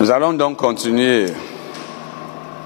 Nous allons donc continuer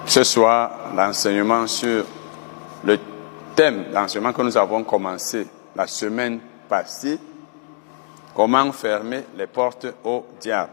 ce soir l'enseignement sur le thème d'enseignement que nous avons commencé la semaine passée, comment fermer les portes au diable.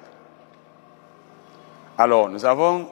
Alors, nous avons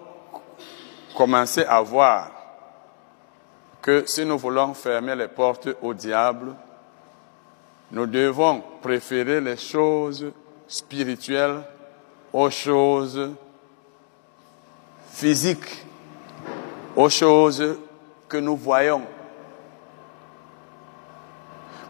commencé à voir que si nous voulons fermer les portes au diable, nous devons préférer les choses spirituelles aux choses physiques, aux choses que nous voyons.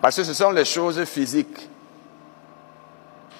Parce que ce sont les choses physiques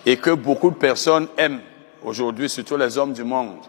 et que beaucoup de personnes aiment aujourd'hui, surtout les hommes du monde.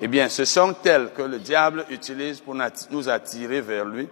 Eh bien, ce sont elles que le diable utilise pour nous attirer vers lui.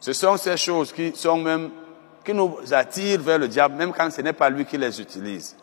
Ce sont ces choses qui sont même qui nous attirent vers le diable, même quand ce n'est pas lui qui les utilise.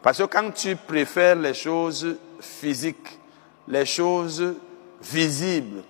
Parce que quand tu préfères les choses physiques, les choses visibles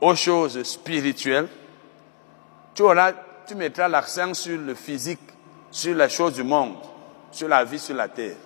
aux choses spirituelles, tu, mettras l'accent sur le physique, sur les choses du monde, sur la vie sur la terre.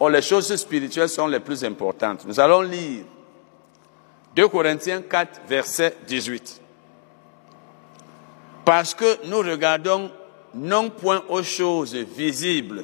Or, les choses spirituelles sont les plus importantes. Nous allons lire 2 Corinthiens 4, verset 18. Parce que nous regardons non point aux choses visibles,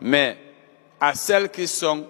mais à celles qui sont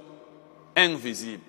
invisibles.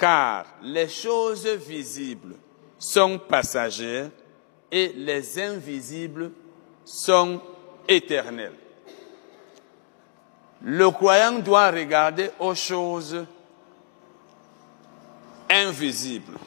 Car les choses visibles sont passagères et les invisibles sont éternelles. Le croyant doit regarder aux choses invisibles.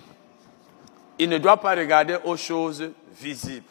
Il ne doit pas regarder aux choses visibles.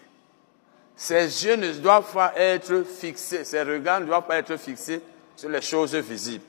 Ses yeux ne doivent pas être fixés, ses regards ne doivent pas être fixés sur les choses visibles,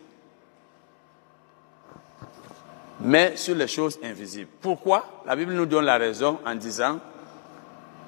mais sur les choses invisibles. Pourquoi? La Bible nous donne la raison en disant,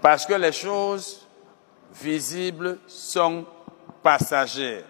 parce que les choses visibles sont passagères.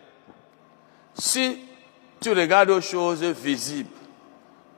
Si tu regardes aux choses visibles,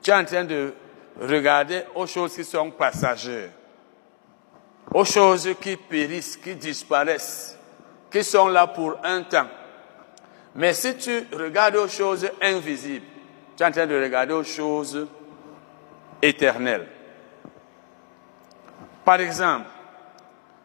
tu es en train de regarder aux choses qui sont passagères, aux choses qui périssent, qui disparaissent, qui sont là pour un temps. Mais si tu regardes aux choses invisibles, tu es en train de regarder aux choses éternelles. Par exemple,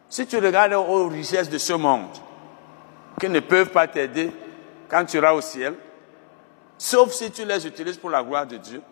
si tu regardes aux richesses de ce monde, qui ne peuvent pas t'aider quand tu iras au ciel, sauf si tu les utilises pour la gloire de Dieu,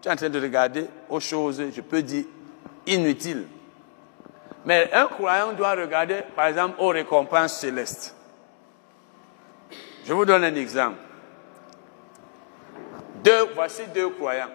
tu es en train de regarder aux choses, je peux dire, inutiles. Mais un croyant doit regarder, par exemple, aux récompenses célestes. Je vous donne un exemple. Deux, voici deux croyants.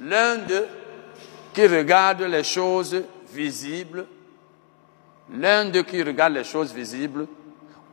L'un d'eux qui regarde les choses visibles, l'un d'eux qui regarde les choses visibles,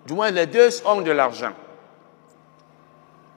du moins les deux ont de l'argent.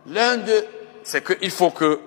L'un d'eux, c'est qu'il faut que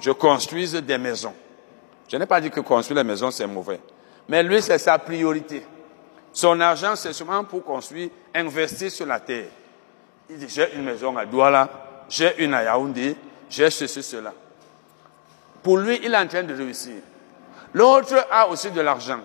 je construise des maisons. Je n'ai pas dit que construire les maisons, c'est mauvais. Mais lui, c'est sa priorité. Son argent, c'est seulement pour construire, investir sur la terre. Il dit, j'ai une maison à Douala, j'ai une à Yaoundé, j'ai ceci, cela. Pour lui, il est en train de réussir. L'autre a aussi de l'argent.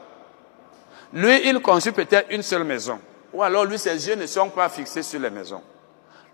Lui, il construit peut-être une seule maison. Ou alors, lui, ses yeux ne sont pas fixés sur les maisons.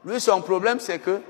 Lui, son problème, c'est que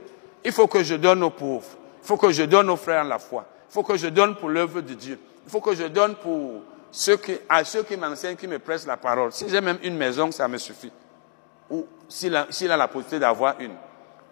il faut que je donne aux pauvres. Il faut que je donne aux frères la foi. Il faut que je donne pour l'œuvre de Dieu. Il faut que je donne pour ceux à ceux qui m'enseignent, qui me pressent la parole. Si j'ai même une maison, ça me suffit. Ou s'il a la possibilité d'avoir une.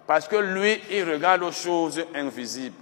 Parce que lui, il regarde aux choses invisibles,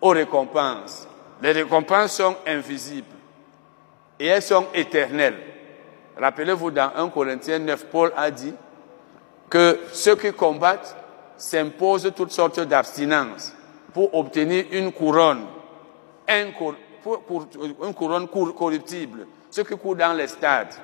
aux récompenses. Les récompenses sont invisibles et elles sont éternelles. Rappelez-vous, dans 1 Corinthiens 9, Paul a dit que ceux qui combattent s'imposent toutes sortes d'abstinences pour obtenir une couronne, une corruptible, ce qui court dans les stades.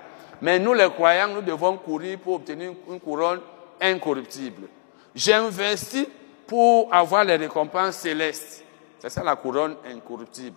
Mais nous, les croyants, nous devons courir pour obtenir une couronne incorruptible. J'investis pour avoir les récompenses célestes. C'est ça la couronne incorruptible.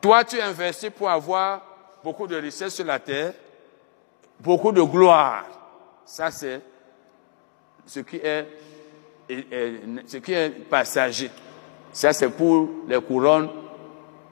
Toi, tu investis pour avoir beaucoup de richesses sur la terre, beaucoup de gloire. Ça, c'est ce qui est, ce qui est passager. Ça, c'est pour les couronnes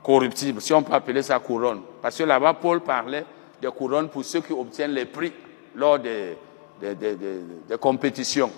corruptibles, si on peut appeler ça couronne. Parce que là-bas, Paul parlait des couronnes pour ceux qui obtiennent les prix lors des, des, des, compétitions.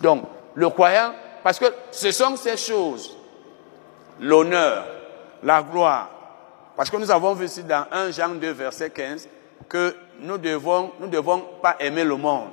Donc, le croyant, parce que ce sont ces choses l'honneur, la gloire. Parce que nous avons vu ici dans 1 Jean 2, verset 15, que nous devons, nous devons pas aimer le monde,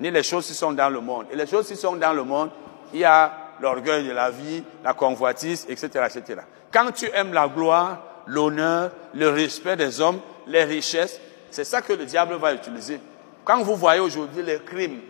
ni les choses qui sont dans le monde. Et les choses qui sont dans le monde, il y a l'orgueil de la vie, la convoitise, etc., etc. Quand tu aimes la gloire, l'honneur, le respect des hommes, les richesses, c'est ça que le diable va utiliser. Quand vous voyez aujourd'hui les crimes,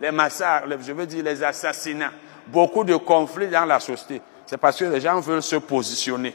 les massacres, je veux dire les assassinats, beaucoup de conflits dans la société, c'est parce que les gens veulent se positionner.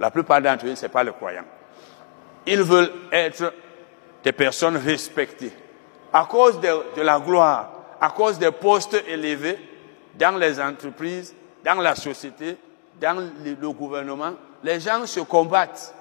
la plupart d'entre eux, ce n'est pas le croyant. Ils veulent être des personnes respectées. À cause de, de la gloire, à cause des postes élevés dans les entreprises, dans la société, dans le gouvernement, les gens se combattent.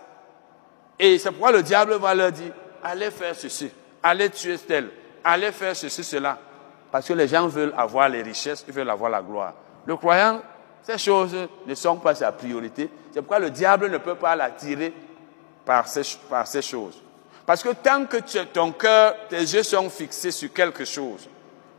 Et c'est pourquoi le diable va leur dire, allez faire ceci, allez tuer tel, allez faire ceci, cela. Parce que les gens veulent avoir les richesses, ils veulent avoir la gloire. Le croyant, ces choses ne sont pas sa priorité. C'est pourquoi le diable ne peut pas l'attirer par ces, par ces choses. Parce que tant que ton cœur, tes yeux sont fixés sur quelque chose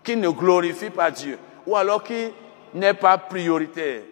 qui ne glorifie pas Dieu, ou alors qui n'est pas prioritaire,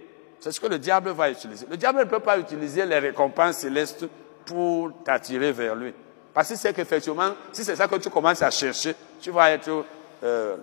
c'est ce que le diable va utiliser. Le diable ne peut pas utiliser les récompenses célestes pour t'attirer vers lui. Parce que c'est qu'effectivement, si c'est ça que tu commences à chercher, tu vas être, euh,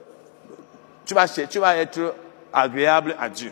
tu, vas, tu vas être agréable à Dieu.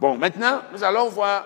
Bon, maintenant, nous allons voir,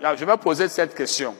je vais poser cette question.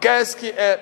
Qu'est-ce qui est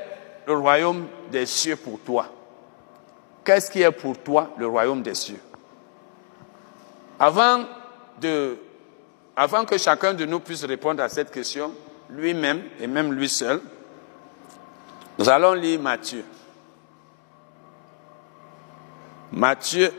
le royaume des cieux pour toi? Qu'est-ce qui est pour toi le royaume des cieux? Avant avant que chacun de nous puisse répondre à cette question, lui-même et même lui seul, nous allons lire Matthieu. Matthieu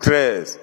13.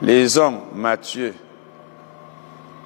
Les hommes, Matthieu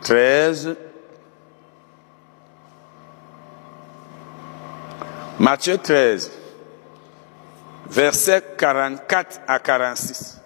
13. Matthieu 13, versets 44 à 46.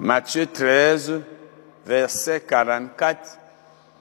Matthieu 13, versets 44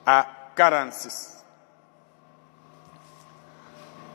à 46.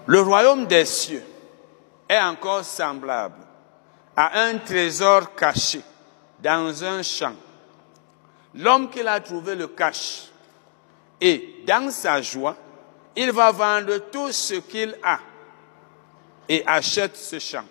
Le royaume des cieux est encore semblable à un trésor caché dans un champ. L'homme qui l'a trouvé le cache et dans sa joie, il va vendre tout ce qu'il a et achète ce champ.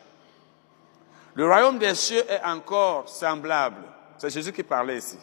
Le royaume des cieux est encore semblable c'est Jésus qui parlait ici,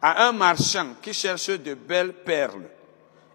à un marchand qui cherchait de belles perles.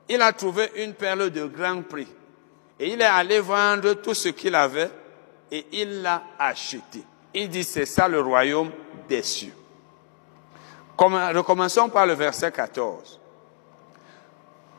Il a trouvé une perle de grand prix et il est allé vendre tout ce qu'il avait et il l'a acheté. Il dit, c'est ça le royaume des cieux. Recommençons par le verset 14.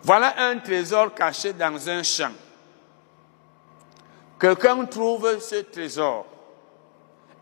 Voilà un trésor caché dans un champ. Quelqu'un trouve ce trésor.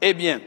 Eh bien,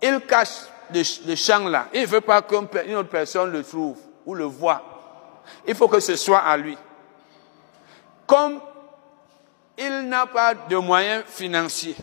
il cache le, champ là. Il ne veut pas qu'une autre personne le trouve ou le voit. Il faut que ce soit à lui. Comme il n'a pas de moyens financiers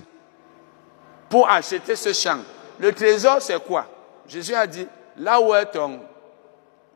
pour acheter ce champ, le trésor c'est quoi? Jésus a dit, là où est ton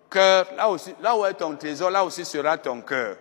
cœur, là, aussi, là où est ton trésor, là aussi sera ton cœur.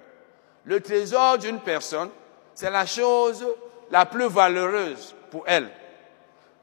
Le trésor d'une personne, c'est la chose la plus valeureuse pour elle.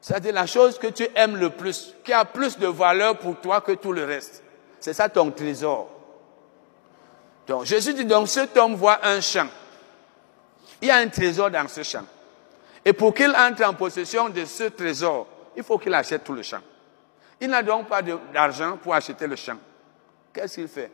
C'est-à-dire la chose que tu aimes le plus, qui a plus de valeur pour toi que tout le reste. C'est ça ton trésor. Donc Jésus dit donc cet homme voit un champ. Il y a un trésor dans ce champ. Et pour qu'il entre en possession de ce trésor, il faut qu'il achète tout le champ. Il n'a donc pas d'argent pour acheter le champ. Qu'est-ce qu'il fait?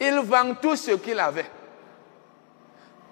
Il vend tout ce qu'il avait.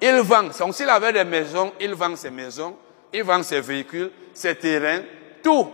Il vend. Donc s'il avait des maisons, il vend ses maisons il vend ses véhicules, ses terrains, tout.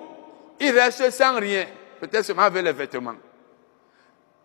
Il reste sans rien, peut-être seulement avec les vêtements.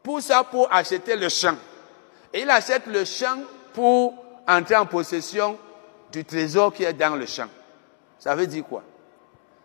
Pour ça, pour acheter le champ. Et il achète le champ pour entrer en possession du trésor qui est dans le champ. Ça veut dire quoi?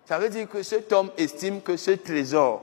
Ça veut dire que cet homme estime que ce trésor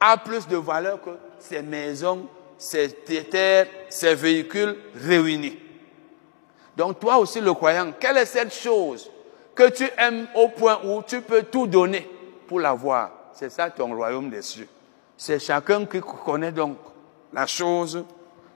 a plus de valeur que ses maisons, ses terres, ses véhicules réunis. Donc toi aussi le croyant, quelle est cette chose que tu aimes au point où tu peux tout donner pour l'avoir? C'est ça ton royaume des cieux. C'est chacun qui connaît donc la chose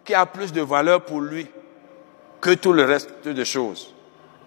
qui a plus de valeur pour lui que tout le reste des choses.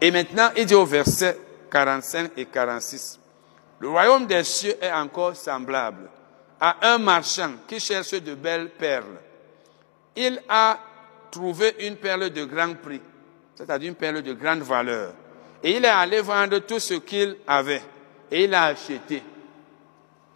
Et maintenant, il dit au verset 45 et 46, Le royaume des cieux est encore semblable à un marchand qui cherche de belles perles. Il a trouvé une perle de grand prix, c'est-à-dire une perle de grande valeur. Et il est allé vendre tout ce qu'il avait. Et il a acheté.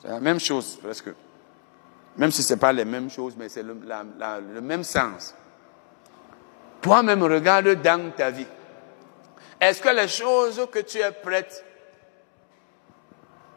C'est la même chose presque. Même si ce n'est pas les mêmes choses, mais c'est le, le même sens. Toi-même, regarde dans ta vie. Est-ce que les choses que tu es prête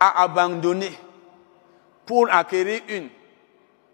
à abandonner pour acquérir une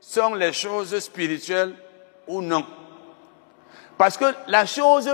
sont les choses spirituelles ou non? Parce que la chose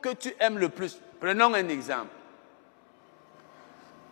que tu aimes le plus, prenons un exemple.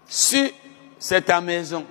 Si c'est ta maison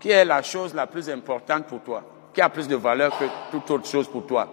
qui est la chose la plus importante pour toi, qui a plus de valeur que toute autre chose pour toi,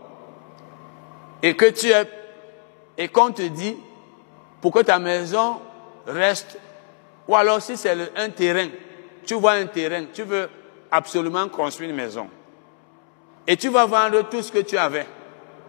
et que tu es, et qu'on te dit, pour que ta maison reste, ou alors si c'est un terrain, tu vois un terrain, tu veux absolument construire une maison, et tu vas vendre tout ce que tu avais.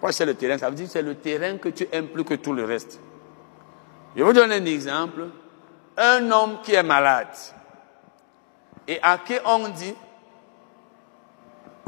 Quoi c'est le terrain? Ça veut dire que c'est le terrain que tu aimes plus que tout le reste. Je vous donne un exemple. Un homme qui est malade et à qui on dit,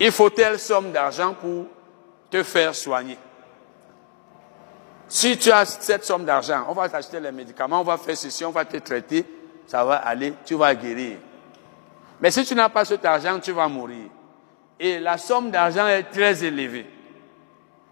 il faut telle somme d'argent pour te faire soigner. Si tu as cette somme d'argent, on va t'acheter les médicaments, on va faire ceci, on va te traiter, ça va aller, tu vas guérir. Mais si tu n'as pas cet argent, tu vas mourir. Et la somme d'argent est très élevée.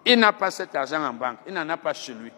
Il n'a pas cet argent en banque, il n'en a pas chez lui.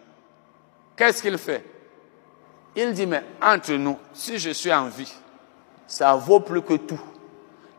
Qu'est-ce qu'il fait? Il dit, mais entre nous, si je suis en vie, ça vaut plus que tout.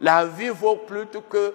La vie vaut plus que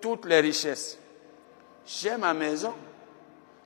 toutes les richesses. J'ai ma maison,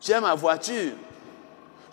j'ai ma voiture,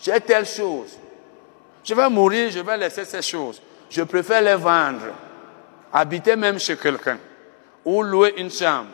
j'ai telle chose. Je vais mourir, je vais laisser ces choses. Je préfère les vendre, habiter même chez quelqu'un, ou louer une chambre,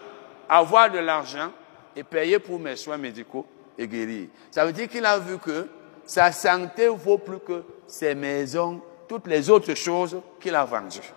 avoir de l'argent et payer pour mes soins médicaux et guérir. Ça veut dire qu'il a vu que sa santé vaut plus que ses maisons, toutes les autres choses qu'il a vendues.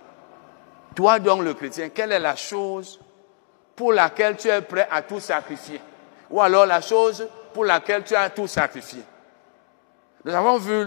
Toi donc le chrétien, quelle est la chose pour laquelle tu es prêt à tout sacrifier? Ou alors la chose pour laquelle tu as tout sacrifié? Nous avons vu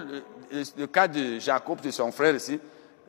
le, cas de Jacob, de son frère ici.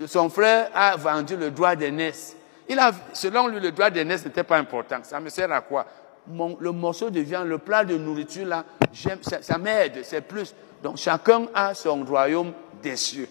Son frère a vendu le droit d'aînesse. Il a, selon lui, le droit d'aînesse n'était pas important. Ça me sert à quoi? Le morceau de viande, le plat de nourriture, là, ça, ça m'aide, c'est plus. Donc chacun a son royaume des cieux.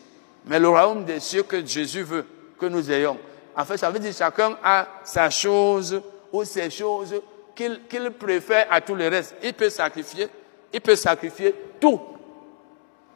Mais le royaume des cieux que Jésus veut que nous ayons, en fait, ça veut dire chacun a sa chose ou ses choses qu'il préfère à tout le reste. Il peut sacrifier, il peut sacrifier tout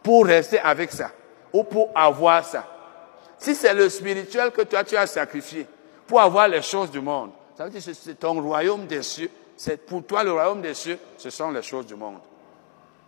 pour rester avec ça ou pour avoir ça. Si c'est le spirituel que toi tu as sacrifié pour avoir les choses du monde, ça veut dire que c'est ton royaume des cieux. C'est pour toi le royaume des cieux, ce sont les choses du monde.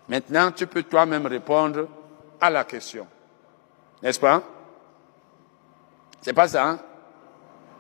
Maintenant, tu peux toi-même répondre à la question. N'est-ce pas? C'est pas ça, hein?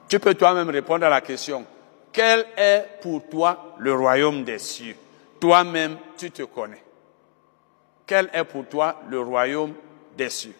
Tu peux toi-même répondre à la question. Quel est pour toi le royaume des cieux? Toi-même, tu te connais quel est pour toi le royaume des cieux.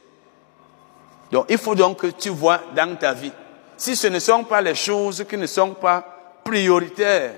Donc il faut donc que tu vois dans ta vie, si ce ne sont pas les choses qui ne sont pas prioritaires,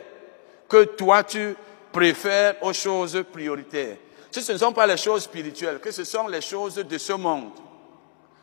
que toi tu préfères aux choses prioritaires, si ce ne sont pas les choses spirituelles, que ce sont les choses de ce monde,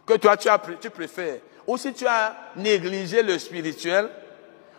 que toi tu, as, préfères, ou si tu as négligé le spirituel,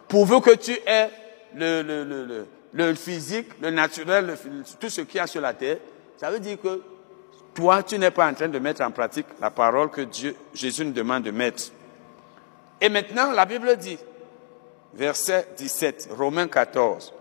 pourvu que tu aies le, le, le, le physique, le naturel, tout ce qu'il y a sur la terre, ça veut dire que toi, tu n'es pas en train de mettre en pratique la parole que Dieu, Jésus nous demande de mettre. Et maintenant, la Bible dit, verset 17, Romains 14.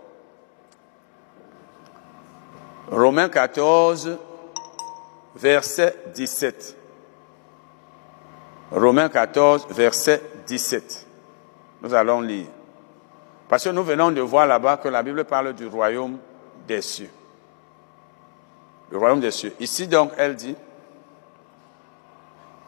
Romains 14, verset 17. Romains 14, verset 17. Nous allons lire. Parce que nous venons de voir là-bas que la Bible parle du royaume des cieux le royaume des cieux. Ici donc, elle dit,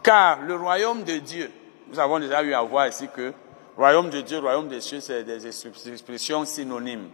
car le royaume de Dieu, nous avons déjà eu à voir ici que royaume de Dieu, royaume des cieux, c'est des expressions synonymes.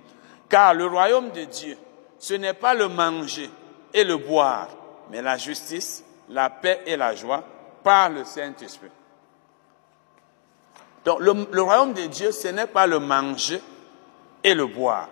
Car le royaume de Dieu, ce n'est pas le manger et le boire, mais la justice, la paix et la joie par le Saint-Esprit. Donc le, le, royaume de Dieu, ce n'est pas le manger et le boire.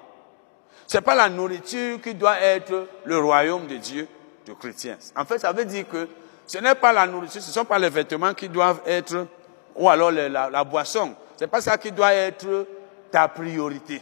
Ce n'est pas la nourriture qui doit être le royaume de Dieu de chrétiens. En fait, ça veut dire que ce n'est pas la nourriture, ce ne sont pas les vêtements qui doivent être ou alors la, boisson. C'est pas ça qui doit être ta priorité.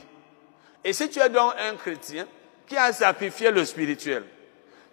Et si tu es donc un chrétien qui a sacrifié le spirituel,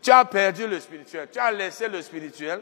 tu as perdu le spirituel, tu as laissé le spirituel,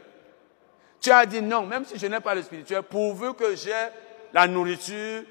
tu as dit non, même si je n'ai pas le spirituel, pourvu que j'ai la nourriture,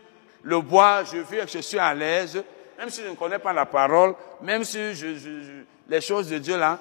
le bois, je vis je suis à l'aise, même si je ne connais pas la parole, même si je, les choses de Dieu là,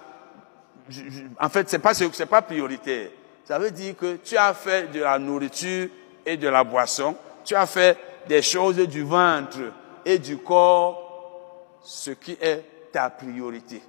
en fait, c'est pas, c'est pas prioritaire. Ça veut dire que tu as fait de la nourriture et de la boisson, tu as fait des choses du ventre et du corps, ce qui est ta priorité.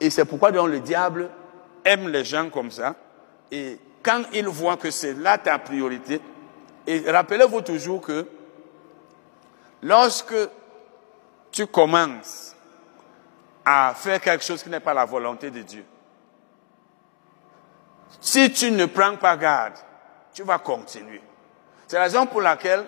Et c'est pourquoi donc le diable aime les gens comme ça. Et quand il voit que c'est là ta priorité, et rappelez-vous toujours que lorsque tu commences à faire quelque chose qui n'est pas la volonté de Dieu, si tu ne prends pas garde, tu vas continuer. C'est la raison pour laquelle,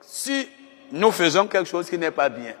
si nous faisons quelque chose qui n'est pas bien,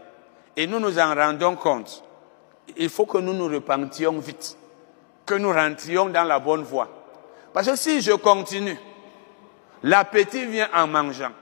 et nous nous en rendons compte, il faut que nous nous repentions vite, que nous rentrions dans la bonne voie. Parce que si je continue, l'appétit vient en mangeant.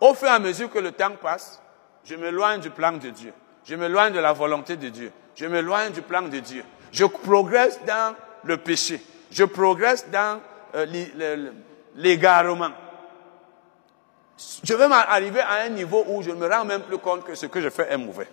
Au fur et à mesure que le temps passe, je m'éloigne du plan de Dieu. Je m'éloigne de la volonté de Dieu. Je m'éloigne du plan de Dieu. Je progresse dans le péché. Je progresse dans euh, l'égarement. Je vais arriver à un niveau où je ne me rends même plus compte que ce que je fais est mauvais.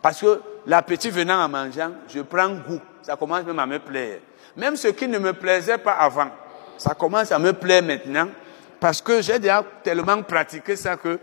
Parce que l'appétit venant en mangeant, je prends goût. Ça commence même à me plaire. Même ce qui ne me plaisait pas avant, ça commence à me plaire maintenant. Parce que j'ai déjà tellement pratiqué ça que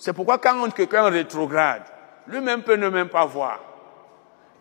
c'est pourquoi quand quelqu'un rétrograde, lui-même peut ne même pas voir.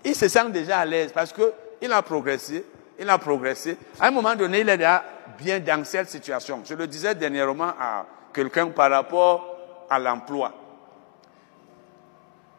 Il se sent déjà à l'aise parce qu'il a progressé, il a progressé. À un moment donné, il est déjà bien dans cette situation. Je le disais dernièrement à quelqu'un par rapport à l'emploi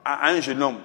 à un jeune homme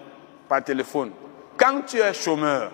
par téléphone, quand tu es chômeur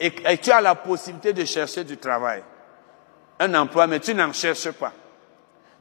et, tu as la possibilité de chercher du travail, un emploi, mais tu n'en cherches pas,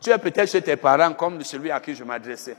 tu es peut-être chez tes parents comme celui à qui je m'adressais.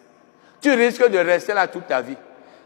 Tu risques de rester là toute ta vie.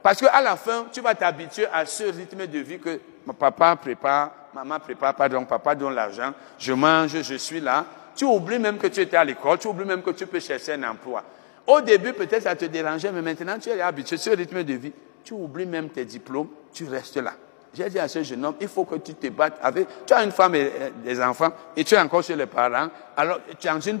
Parce qu'à la fin, tu vas t'habituer à ce rythme de vie que papa prépare, maman prépare, pardon, papa donne l'argent, je mange, je suis là. Tu oublies même que tu étais à l'école, tu oublies même que tu peux chercher un emploi. Au début, peut-être ça te dérangeait, mais maintenant tu es habitué à ce rythme de vie. Tu oublies même tes diplômes, tu restes là. J'ai dit à ce jeune homme, il faut que tu te battes avec. Tu as une femme et des enfants, et tu es encore chez les parents. Alors, tu es dans une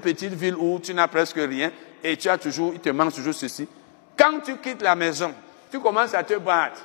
petite ville où tu n'as presque rien, et tu as toujours, il te manque toujours ceci. Quand tu quittes la maison, tu commences à te battre,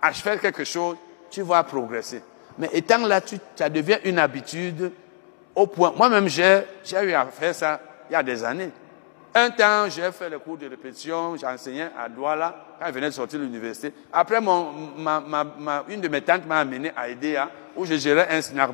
à faire quelque chose, tu vas progresser. Mais étant là, tu, ça devient une habitude au point. Moi-même, j'ai eu à faire ça il y a des années. Un temps, j'ai fait le cours de répétition, j'enseignais à Douala quand je venais de sortir de l'université. Après, mon, ma, ma, une de mes tantes m'a amené à Edea où je gérais un snack.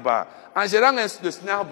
En gérant un, le snack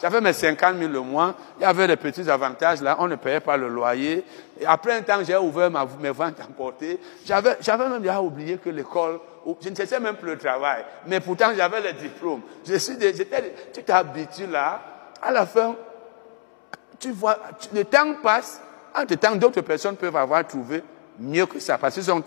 j'avais mes 50 000 le mois. Il y avait des petits avantages là, on ne payait pas le loyer. Et après un temps, j'ai ouvert ma, mes ventes emportées. J'avais, j'avais même déjà oublié que l'école, je ne sais même plus le travail. Mais pourtant, j'avais le diplôme. Je suis, j'étais, tu t'habitues là. À la fin, tu vois, le temps passe, entre temps, d'autres personnes peuvent avoir trouvé mieux que ça, parce qu'elles ont,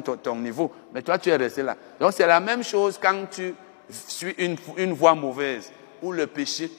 ton, niveau, mais toi, tu es resté là. Donc, c'est la même chose quand tu suis une, une voie mauvaise ou le péché.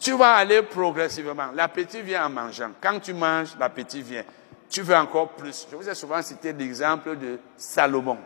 Tu vas aller progressivement. L'appétit vient en mangeant. Quand tu manges, l'appétit vient. Tu veux encore plus. Je vous ai souvent cité l'exemple de Salomon.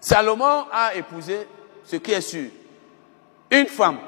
Salomon a épousé, ce qui est sûr, une femme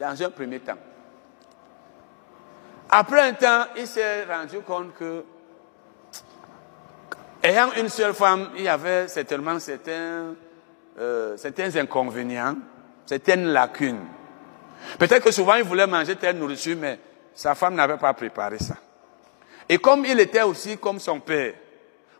dans un premier temps. Après un temps, il s'est rendu compte que, ayant une seule femme, il y avait certainement certains, euh, certains inconvénients, certaines lacunes. Peut-être que souvent il voulait manger telle nourriture, mais sa femme n'avait pas préparé ça. Et comme il était aussi comme son père,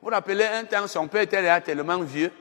vous vous rappelez un temps, son père était tellement vieux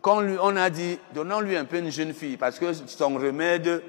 qu'on lui, on a dit, donnons-lui un peu une jeune fille, parce que son remède,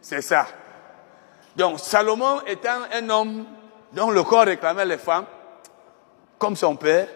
c'est ça. Donc Salomon étant un homme dont le corps réclamait les femmes, comme son père,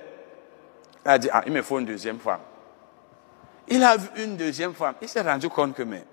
il a dit, ah, il me faut une deuxième femme. Il a vu une deuxième femme. Il s'est rendu compte que, mais,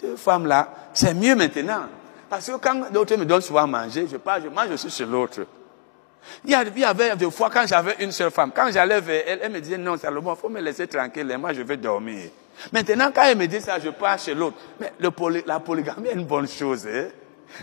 deux femmes là, c'est mieux maintenant. Parce que quand l'autre me donne souvent à manger, je pars, je mange aussi chez l'autre. Il y avait des fois quand j'avais une seule femme, quand j'allais vers elle, elle me disait, non, Salomon, il faut me laisser tranquille, moi je vais dormir. Maintenant, quand elle me dit ça, je pars chez l'autre. Mais la polygamie est une bonne chose. Hein?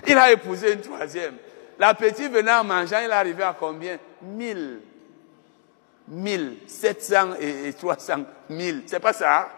Il a épousé une troisième. La petite venait en mangeant, il est arrivé à combien? 1000. 1000, 700 et 300, 1000. C'est pas ça?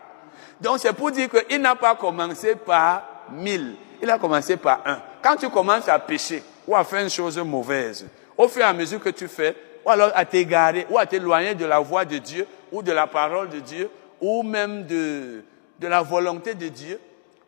Donc c'est pour dire qu'il n'a pas commencé par 1000. Il a commencé par un. Quand tu commences à pécher ou à faire une chose mauvaise, au fur et à mesure que tu fais, ou alors à t'égarer, ou à t'éloigner de la voix de Dieu, ou de la parole de Dieu, ou même de, de la volonté de Dieu,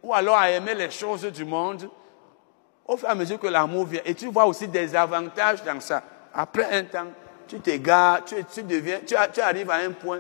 ou alors à aimer les choses du monde, au fur et à mesure que l'amour vient. Et tu vois aussi des avantages dans ça. Après un temps, tu t'égares, tu, tu, deviens, tu, arrives à un point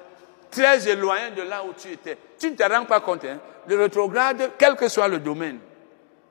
très éloigné de là où tu étais. Tu ne te rends pas compte. Hein. Le rétrograde, quel que soit le domaine,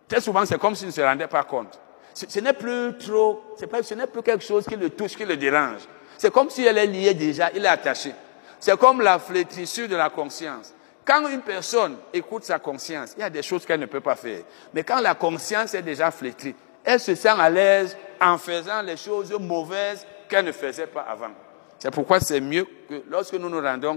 très souvent c'est comme s'il ne se rendait pas compte. Ce, n'est plus trop, ce n'est plus quelque chose qui le touche, qui le dérange. C'est comme si elle est liée déjà, il est attaché. C'est comme la flétrissure de la conscience. Quand une personne écoute sa conscience, il y a des choses qu'elle ne peut pas faire. Mais quand la conscience est déjà flétrie, elle se sent à l'aise en faisant les choses mauvaises qu'elle ne faisait pas avant. C'est pourquoi c'est mieux que lorsque nous nous rendons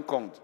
compte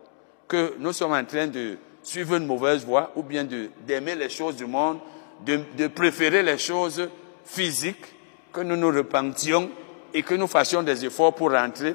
que nous sommes en train de suivre une mauvaise voie ou bien d'aimer les choses du monde, de, de, préférer les choses physiques, que nous nous repentions et que nous fassions des efforts pour rentrer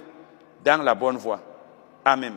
dans la bonne voie. Amen.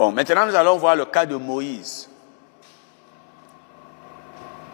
Bon, maintenant nous allons voir le cas de Moïse.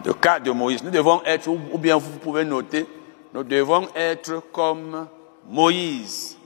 Le cas de Moïse. Nous devons être, ou bien vous pouvez noter, nous devons être comme Moïse.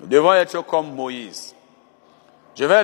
Nous devons être comme Moïse. Je vais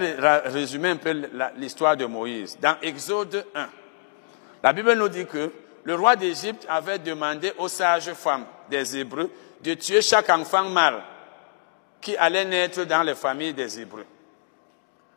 résumer un peu l'histoire de Moïse. Dans Exode 1, la Bible nous dit que le roi d'Égypte avait demandé aux sages femmes des Hébreux de tuer chaque enfant mâle qui allait naître dans les familles des Hébreux.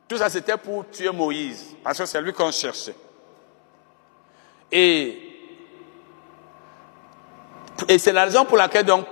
Tout ça, c'était pour tuer Moïse, parce que c'est lui qu'on cherchait. Et et c'est la raison pour laquelle, donc,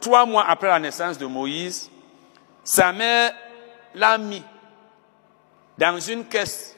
trois mois après la naissance de Moïse, sa mère l'a mis dans une caisse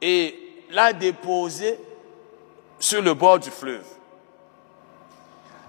et l'a déposé sur le bord du fleuve.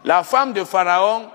La femme de Pharaon,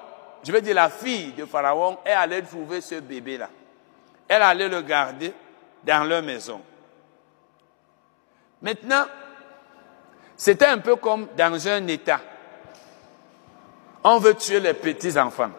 je veux dire la fille de Pharaon, est allée trouver ce bébé-là. Elle allait le garder dans leur maison. Maintenant, c'était un peu comme dans un État on veut tuer les petits-enfants.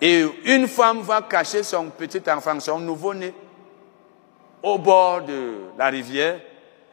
Et une femme va cacher son petit enfant, son nouveau-né, au bord de la rivière.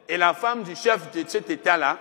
Et la femme du chef de cet État-là,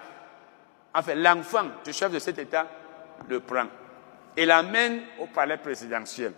enfin l'enfant du chef de cet État, le prend et l'amène au palais présidentiel.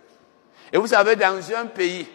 Et vous savez, dans un pays,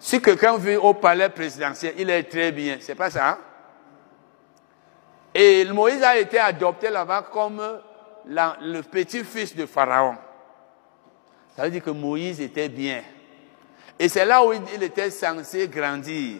si quelqu'un vit au palais présidentiel, il est très bien. C'est pas ça? Hein? Et Moïse a été adopté là-bas comme le petit-fils de Pharaon. Ça veut dire que Moïse était bien. Et c'est là où il était censé grandir.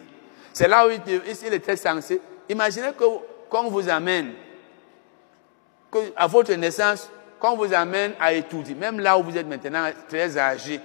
C'est là où il était censé. Imaginez que qu'on vous amène, à votre naissance, qu'on vous amène à étudier, même là où vous êtes maintenant très âgé,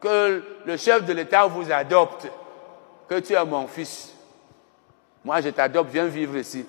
que le chef de l'État vous adopte, que tu es mon fils. Moi, je t'adopte, viens vivre ici.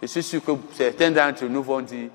Je suis sûr que certains d'entre nous vont dire,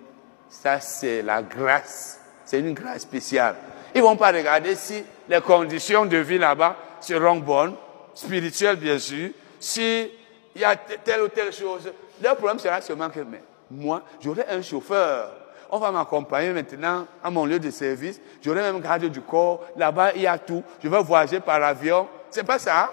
ça, c'est la grâce. C'est une grâce spéciale. Ils ne vont pas regarder si les conditions de vie là-bas seront bonnes, spirituelles bien sûr, s'il y a telle ou telle chose. Leur problème sera seulement que mais, moi, j'aurai un chauffeur. On va m'accompagner maintenant à mon lieu de service. J'aurai même garde du corps. Là-bas, il y a tout. Je vais voyager par avion. C'est pas ça.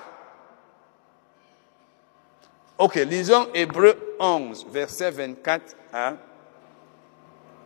Ok, lisons Hébreu 11, verset 24 à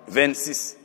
26.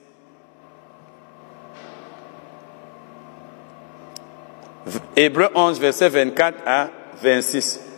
Hébreu 11, verset 24 à 26.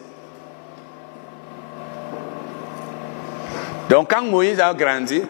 Donc quand Moïse a grandi,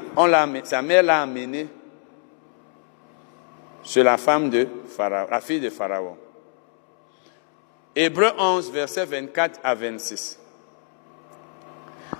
sa mère l'a amené chez la femme de Pharaon, la fille de Pharaon. Hébreu 11, verset 24 à 26.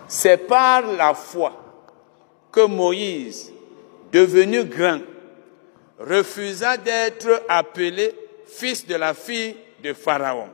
C'est par la foi que Moïse devenu grand, refusa d'être appelé fils de la fille de Pharaon.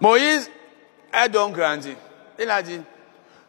Moïse a donc grandi. Il a dit,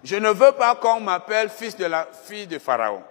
je ne veux pas qu'on m'appelle fils de la fille de Pharaon.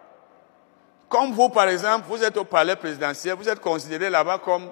Comme vous, par exemple, vous êtes au palais présidentiel, vous êtes considéré là-bas comme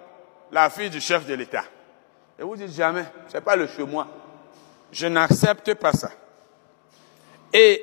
la fille du chef de l'État. Et vous dites jamais, ce n'est pas le chemin. Je n'accepte pas ça. Et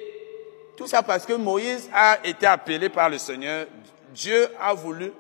tout ça parce que Moïse a été appelé par le Seigneur. Dieu a voulu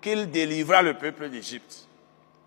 qu'il délivra le peuple d'Égypte,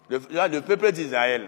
le, le peuple d'Israël.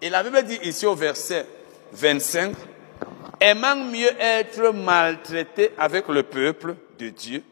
Et la Bible dit ici au verset 25, aimant mieux être maltraité avec le peuple de Dieu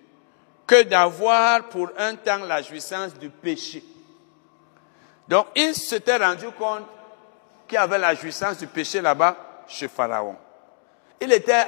que d'avoir pour un temps la jouissance du péché. Donc, il s'était rendu compte qu'il avait la jouissance du péché là-bas chez Pharaon. Il était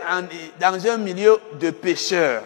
dans un milieu de pécheurs.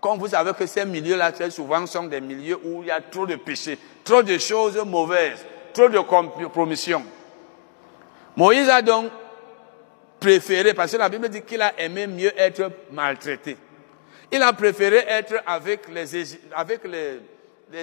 Comme vous savez que ces milieux-là, très souvent, sont des milieux où il y a trop de péchés, trop de choses mauvaises, trop de compromissions. Moïse a donc préféré, parce que la Bible dit qu'il a aimé mieux être maltraité. Il a préféré être avec les, avec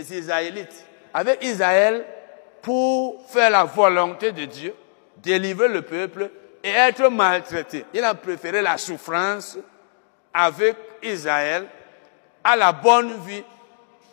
Israélites, avec Israël pour faire la volonté de Dieu, délivrer le peuple et être maltraité. Il a préféré la souffrance avec Israël à la bonne vie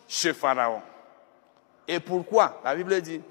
chez Pharaon. Et pourquoi? La Bible dit,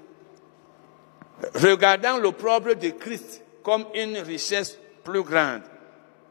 regardant l'opprobre de Christ comme une richesse plus grande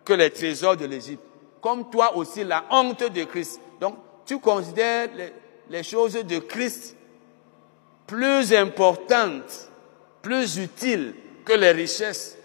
que les trésors de l'Égypte, comme toi aussi la honte de Christ. Donc, tu considères les, les choses de Christ plus importantes, plus utiles que les richesses.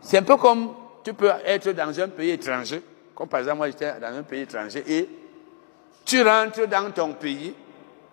C'est un peu comme tu peux être dans un pays étranger, comme par exemple moi j'étais dans un pays étranger, et tu rentres dans ton pays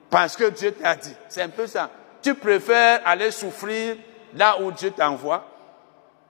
parce que Dieu t'a dit. C'est un peu ça. Tu préfères aller souffrir là où Dieu t'envoie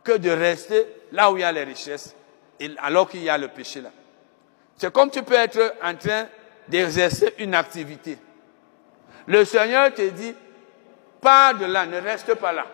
que de rester là où il y a les richesses, alors qu'il y a le péché là. C'est comme tu peux être en train d'exercer une activité. Le Seigneur te dit, pars de là, ne reste pas là.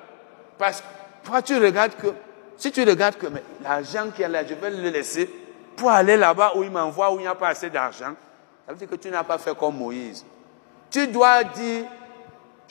Parce que toi, tu regardes que, si tu regardes que l'argent qui est là, je vais le laisser pour aller là-bas où il m'envoie, où il n'y a pas assez d'argent, ça veut dire que tu n'as pas fait comme Moïse. Tu dois dire,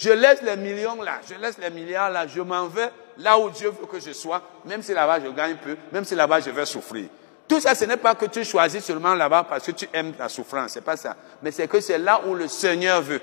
je laisse les millions là, je laisse les milliards là, je m'en vais là où Dieu veut que je sois, même si là-bas je gagne peu, même si là-bas je vais souffrir. Tout ça, ce n'est pas que tu choisis seulement là-bas parce que tu aimes ta souffrance, c'est pas ça. Mais c'est que c'est là où le Seigneur veut.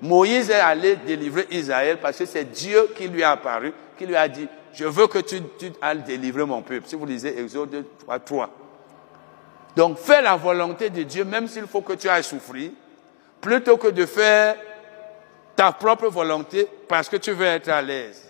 Moïse est allé délivrer Israël parce que c'est Dieu qui lui a apparu, qui lui a dit, je veux que tu, tu ailles délivrer mon peuple. Si vous lisez Exode 3, 3. Donc fais la volonté de Dieu, même s'il faut que tu ailles souffrir, plutôt que de faire ta propre volonté parce que tu veux être à l'aise.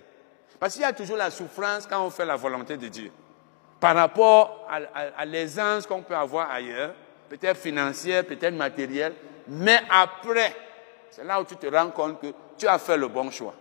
Parce qu'il y a toujours la souffrance quand on fait la volonté de Dieu. Par rapport à, l'aisance qu'on peut avoir ailleurs, peut-être financière, peut-être matérielle, mais après, c'est là où tu te rends compte que tu as fait le bon choix.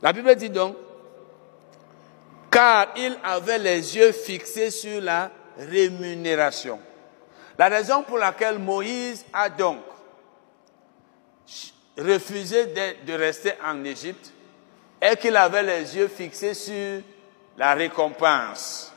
La Bible dit donc, car il avait les yeux fixés sur la rémunération. La raison pour laquelle Moïse a donc refusé de, rester en Égypte est qu'il avait les yeux fixés sur la récompense.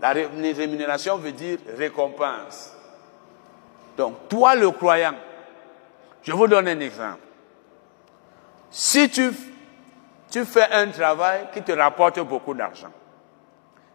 La rémunération veut dire récompense. Donc, toi le croyant, je vous donne un exemple. Si tu, tu fais un travail qui te rapporte beaucoup d'argent,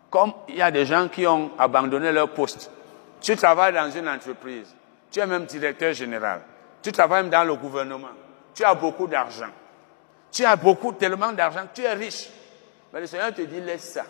comme il y a des gens qui ont abandonné leur poste, tu travailles dans une entreprise, tu es même directeur général, tu travailles dans le gouvernement, tu as beaucoup d'argent, tu as beaucoup, tellement d'argent, tu es riche. Mais le Seigneur te dit, laisse ça.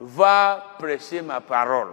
Va prêcher ma parole.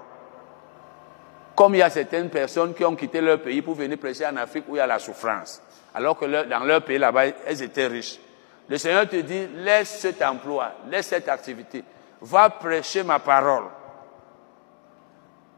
Comme il y a certaines personnes qui ont quitté leur pays pour venir prêcher en Afrique où il y a la souffrance, alors que dans leur pays là-bas, elles étaient riches. Le Seigneur te dit, laisse cet emploi, laisse cette activité, va prêcher ma parole.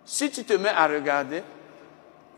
Si tu te mets à regarder,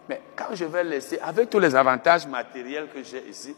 mais quand je vais laisser, avec tous les avantages matériels que j'ai ici,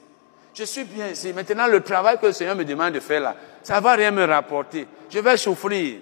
je suis bien ici. Maintenant, le travail que le Seigneur me demande de faire là, ça ne va rien me rapporter. Je vais souffrir.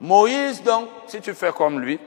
Moïse, donc, si tu fais comme lui,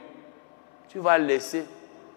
tu vas laisser.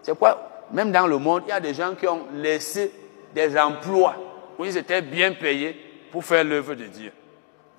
C'est quoi? Même dans le monde, il y a des gens qui ont laissé des emplois où ils étaient bien payés pour faire l'œuvre de Dieu.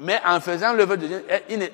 Mais en faisant l'œuvre de Dieu,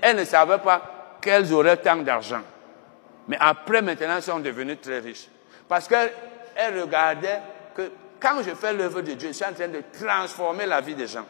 elles ne savaient pas qu'elles auraient tant d'argent. Mais après, maintenant, elles sont devenues très riches. Parce qu'elles regardaient que quand je fais l'œuvre de Dieu, je suis en train de transformer la vie des gens.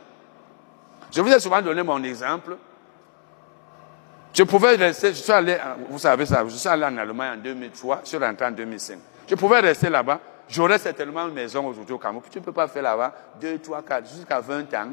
Je vous ai souvent donné mon exemple. Je pouvais rester, je suis allé, vous savez ça, je suis allé en Allemagne en 2003, je suis rentré en 2005. Je pouvais rester là-bas j'aurais certainement une maison aujourd'hui au Cameroun. Tu ne peux pas faire là-bas 2, 3, 4, jusqu'à 20 ans.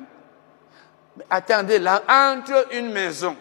Mais attendez, là, entre une maison,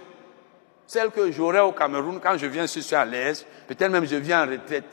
celle que j'aurai au Cameroun quand je viens, si je suis à l'aise, peut-être même je viens en retraite,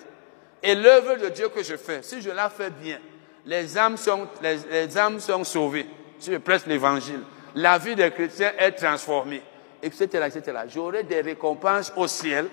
et l'œuvre de Dieu que je fais, si je la fais bien, les âmes sont, les, âmes sont sauvées. Si je presse l'évangile, la vie des chrétiens est transformée, etc., etc. J'aurai des récompenses au ciel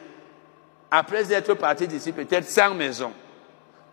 après être parti d'ici, peut-être sans maison.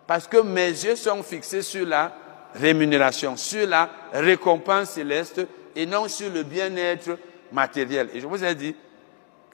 Parce que mes yeux sont fixés sur la rémunération, sur la récompense céleste et non sur le bien-être matériel. Et je vous ai dit,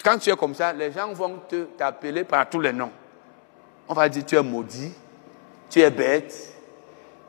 quand tu es comme ça, les gens vont t'appeler par tous les noms. On va dire tu es maudit, tu es bête.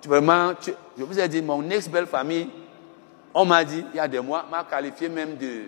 Tu, vraiment, je vous ai dit, mon ex-belle famille, on m'a dit, il y a des mois, m'a qualifié même de,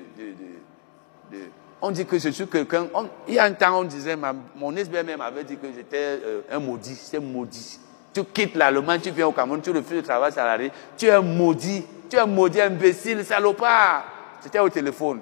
On dit que je suis quelqu'un. Il y a un temps, on disait, mon ex-belle même avait dit que j'étais euh, un maudit. C'est maudit. Tu quittes l'Allemagne, tu viens au Cameroun, tu refuses le travail salarié. Tu es maudit. Tu es maudit, imbécile, salopard. C'était au téléphone.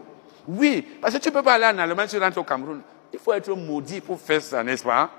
Oui, parce que tu ne peux pas aller en Allemagne, tu rentres au Cameroun. Il faut être maudit pour faire ça, n'est-ce pas?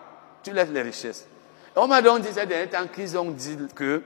Tu laisses les richesses. On m'a donc dit ces derniers temps qu'ils ont dit que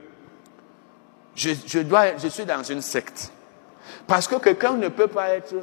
je, dois, je suis dans une secte. Parce que quelqu'un ne peut pas être...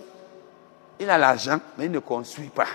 Il a l'argent, mais il ne construit pas.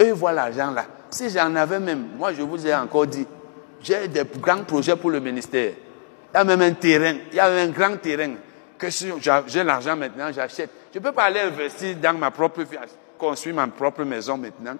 Eux, voient l'argent là. Si j'en avais même, moi je vous ai encore dit, j'ai des grands projets pour le ministère. Il y a même un terrain, il y a un grand terrain que j'ai l'argent maintenant, j'achète. Je ne peux pas aller investir dans ma propre vie, construire ma propre maison maintenant.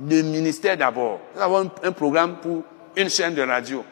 Le ministère d'abord. Nous avons un programme pour une chaîne de radio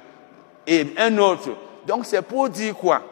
et un autre. Donc c'est pour dire quoi?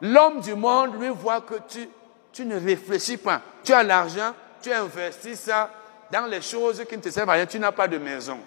L'homme du monde, lui, voit que tu, tu ne réfléchis pas. Tu as l'argent, tu investis ça dans les choses qui ne te servent à rien. Tu n'as pas de maison.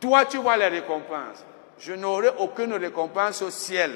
Toi, tu vois les récompenses. Je n'aurai aucune récompense au ciel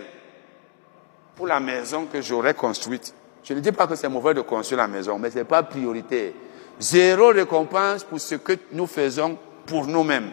pour la maison que j'aurais construite. Je ne dis pas que c'est mauvais de construire la maison, mais ce n'est pas prioritaire. Zéro récompense pour ce que nous faisons pour nous-mêmes.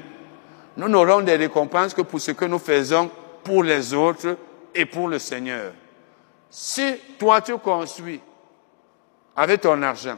Nous n'aurons des récompenses que pour ce que nous faisons pour les autres et pour le Seigneur. Si toi tu construis avec ton argent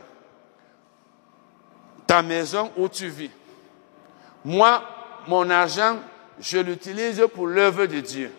ta maison où tu vis, moi, mon argent, je l'utilise pour l'œuvre de Dieu.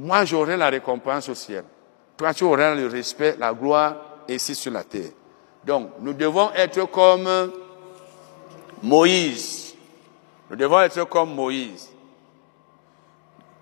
Moi, j'aurai la récompense au ciel. Toi, tu auras le respect, la gloire ici sur la terre. Donc, nous devons être comme Moïse. Nous devons être comme Moïse.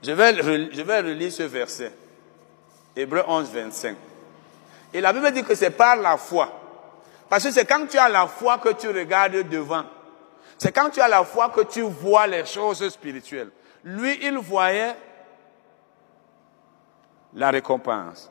Je vais, je vais relire ce verset. Hébreu 11, 25. Et la Bible dit que c'est par la foi. Parce que c'est quand tu as la foi que tu regardes devant. C'est quand tu as la foi que tu vois les choses spirituelles. Lui, il voyait la récompense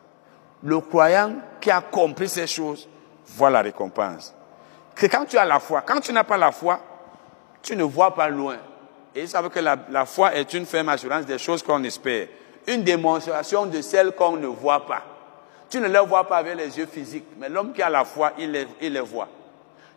le croyant qui a compris ces choses voit la récompense. Quand tu as la foi, quand tu n'as pas la foi, tu ne vois pas loin. Et vous savez que la, foi est une ferme assurance des choses qu'on espère. Une démonstration de celles qu'on ne voit pas. Tu ne les vois pas avec les yeux physiques, mais l'homme qui a la foi, il les, voit.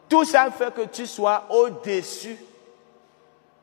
Tout ça fait que tu sois au-dessus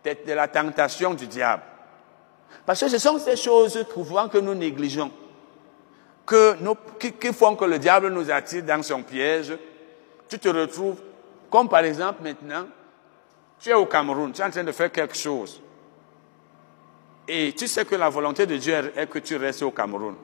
de, de, la tentation du diable. Parce que ce sont ces choses souvent que nous négligeons que nous, qui, font que le diable nous attire dans son piège, tu te retrouves, comme par exemple maintenant, tu es au Cameroun, tu es en train de faire quelque chose. Et tu sais que la volonté de Dieu est que tu restes au Cameroun.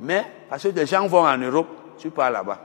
Mais, parce que des gens vont en Europe, tu pars là-bas.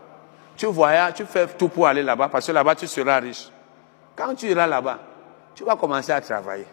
Tu voyages, tu fais tout pour aller là-bas, parce que là-bas, tu seras riche. Quand tu iras là-bas, tu vas commencer à travailler.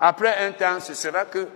Après un temps, ce sera que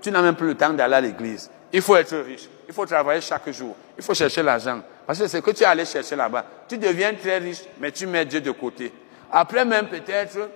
tu n'as même plus le temps d'aller à l'église. Il faut être riche. Il faut travailler chaque jour. Il faut chercher l'argent. Parce que c'est que tu es allé chercher là-bas. Tu deviens très riche, mais tu mets Dieu de côté. Après même, peut-être,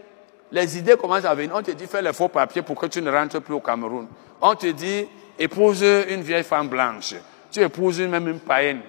les idées commencent à venir. On te dit, fais les faux papiers pour que tu ne rentres plus au Cameroun. On te dit, épouse une vieille femme blanche. Tu épouses même une païenne.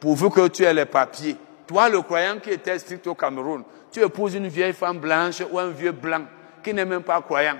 Pourvu que tu aies les papiers. Toi, le croyant qui était strict au Cameroun, tu épouses une vieille femme blanche ou un vieux blanc qui n'est même pas croyant.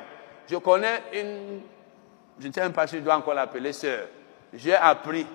Je connais une je ne sais même pas si je dois encore l'appeler sœur. J'ai appris,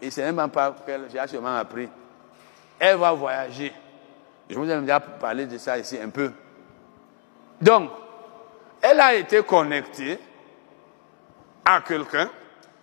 et c'est même pas qu'elle, j'ai seulement appris. Elle va voyager. Je vous ai déjà parlé de ça ici un peu. Donc, elle a été connectée à quelqu'un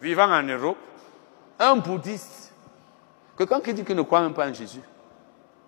vivant en Europe, un bouddhiste, quelqu'un qui dit qu'il ne croit même pas en Jésus.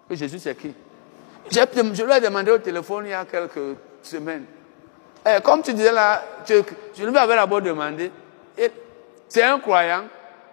Que Jésus c'est qui? Je lui ai demandé au téléphone il y a quelques semaines. Eh, comme tu disais là, je lui avais d'abord demandé, c'est un croyant,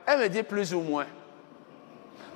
elle me dit plus ou moins.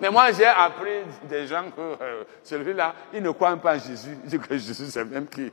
Mais moi, j'ai appris des gens que euh, celui-là, il ne croit pas en Jésus. Il dit que Jésus, c'est même qui.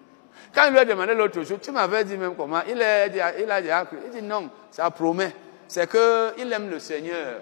Quand il lui a demandé l'autre jour, tu m'avais dit même comment, il, a. Il dit non, ça promet. C'est qu'il aime le Seigneur.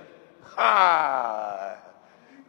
Ah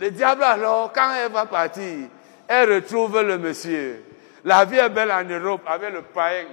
Le diable alors, quand elle va partir, elle retrouve le monsieur. La vie est belle en Europe avec le païen.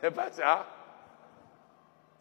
C'est pas ça?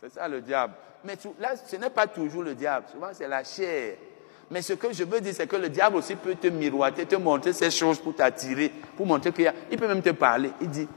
C'est ça le diable. Mais là, ce n'est pas toujours le diable. Souvent, c'est la chair. Mais ce que je veux dire, c'est que le diable aussi peut te miroiter, te montrer ces choses pour t'attirer, pour montrer qu'il y a. Il peut même te parler. Il dit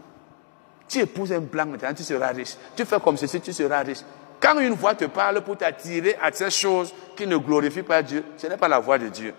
Tu épouses un plan maintenant, tu seras riche. Tu fais comme ceci, tu seras riche. Quand une voix te parle pour t'attirer à ces choses qui ne glorifient pas Dieu, ce n'est pas la voix de Dieu.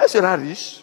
elle sera riche,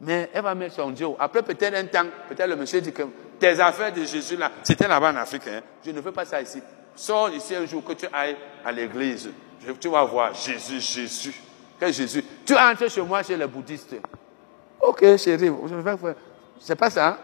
mais elle va mettre son Dieu. Après peut-être un temps, peut-être le monsieur dit que tes affaires de Jésus là, c'était là-bas en Afrique. Hein. Je ne veux pas ça ici. Sors ici un jour que tu ailles à l'église. Tu vas voir Jésus, Jésus. Quel Jésus Tu entres chez moi chez les bouddhistes. Ok, chérie, c'est pas ça.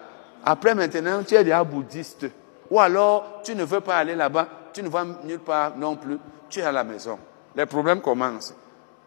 Après maintenant, tu es déjà bouddhiste. Ou alors, tu ne veux pas aller là-bas, tu ne vas nulle part non plus, tu es à la maison. Les problèmes commencent.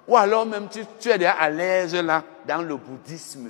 Ou alors même, tu, tu es déjà à l'aise là, dans le bouddhisme.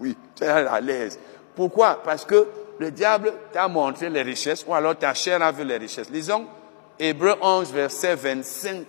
Oui, tu es à l'aise. Pourquoi? Parce que le diable t'a montré les richesses, ou alors ta chair a vu les richesses. Lisons Hébreu 11, verset 25,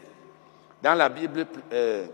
dans la Bible euh,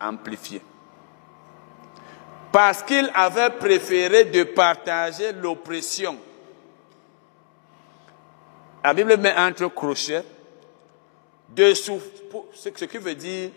amplifiée. Parce qu'il avait préféré de partager l'oppression. La Bible met entre crochets de ce qui veut dire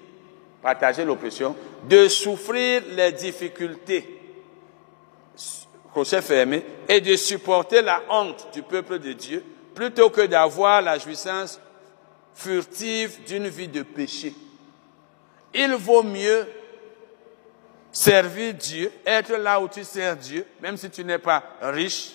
partager l'oppression, de souffrir les difficultés, crochet fermé, et de supporter la honte du peuple de Dieu plutôt que d'avoir la jouissance furtive d'une vie de péché. Il vaut mieux servir Dieu, être là où tu sers Dieu, même si tu n'es pas riche,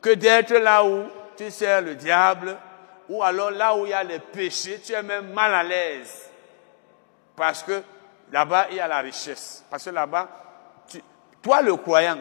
que d'être là où tu sers le diable, ou alors là où il y a les péchés, tu es même mal à l'aise. Parce que là-bas, il y a la richesse. Parce que là-bas, toi le croyant,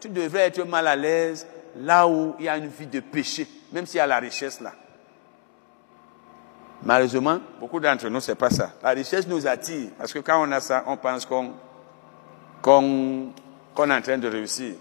tu devrais être mal à l'aise là où il y a une vie de péché même s'il y a la richesse là. Malheureusement, beaucoup d'entre nous, ce n'est pas ça. La richesse nous attire, parce que quand on a ça, on pense qu'on est en train de réussir.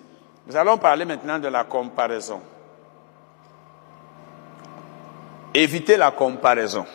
Nous allons parler maintenant de la comparaison. Éviter la comparaison.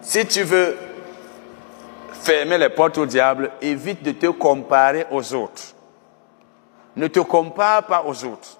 Si tu veux fermer les portes au diable, évite de te comparer aux autres. Ne te compare pas aux autres.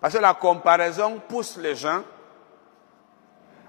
Parce que la comparaison pousse les gens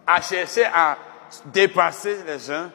à chercher à dépasser les uns,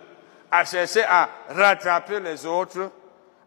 à chercher à rattraper les autres,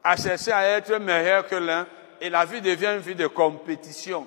à chercher à être meilleur que l'un, et la vie devient une vie de compétition.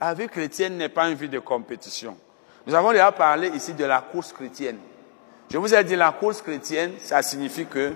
La vie chrétienne n'est pas une vie de compétition. Nous avons déjà parlé ici de la course chrétienne. Je vous ai dit la course chrétienne, ça signifie que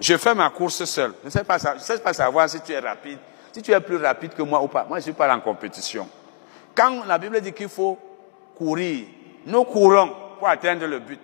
je fais ma course seul. Je ne sais pas, je sais pas savoir si tu es rapide, si tu es plus rapide que moi ou pas, moi je ne suis pas en compétition. Quand la Bible dit qu'il faut courir, nous courons pour atteindre le but.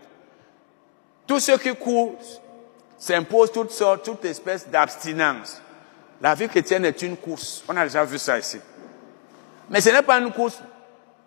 Tous ceux qui courent s'imposent toutes sortes, toutes espèces d'abstinence. La vie chrétienne est une course. On a déjà vu ça ici. Mais ce n'est pas une course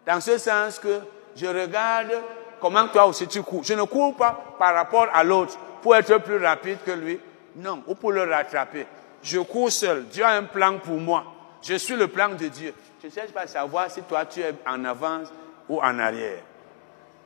dans ce sens que je regarde comment toi aussi tu cours. Je ne cours pas par rapport à l'autre pour être plus rapide que lui. Non, ou pour le rattraper je cours seul. Dieu a un plan pour moi. Je suis le plan de Dieu. Je ne cherche pas à savoir si toi tu es en avance ou en arrière.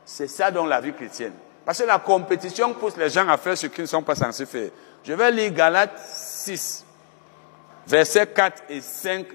C'est ça dans la vie chrétienne. Parce que la compétition pousse les gens à faire ce qu'ils ne sont pas censés faire. Je vais lire Galates 6, versets 4 et 5.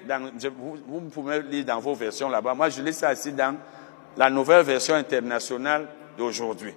vous, vous, pouvez lire dans vos versions là-bas. Moi, je lis ça ici dans la nouvelle version internationale d'aujourd'hui.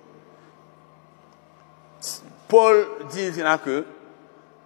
Paul dit là que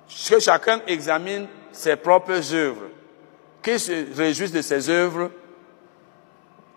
que chacun examine ses propres œuvres, qu'il se réjouisse de ses œuvres,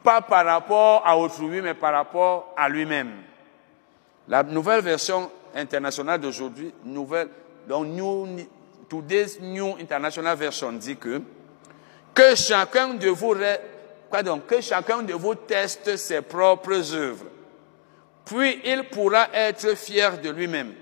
pas par rapport à autrui, mais par rapport à lui-même. La nouvelle version internationale d'aujourd'hui, nouvelle, donc New, Today's New International Version dit que que chacun de vous, donc, que chacun de vous teste ses propres œuvres, puis il pourra être fier de lui-même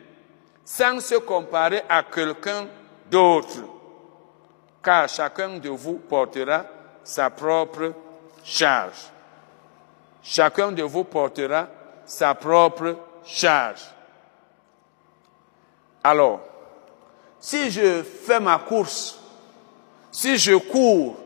sans se comparer à quelqu'un d'autre. car chacun de vous portera sa propre charge. Chacun de vous portera sa propre charge. Alors, si je fais ma course, si je cours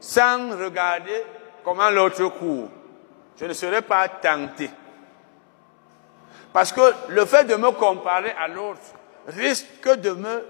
sans regarder comment l'autre court, je ne serai pas tenté. Parce que le fait de me comparer à l'autre risque de me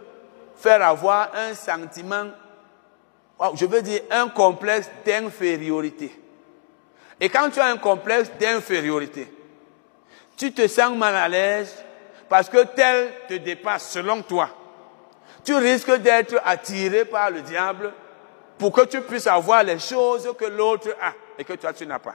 faire avoir un sentiment, je veux dire un complexe d'infériorité. Et quand tu as un complexe d'infériorité, tu te sens mal à l'aise parce que tel te dépasse selon toi. Tu risques d'être attiré par le diable pour que tu puisses avoir les choses que l'autre a et que toi tu n'as pas.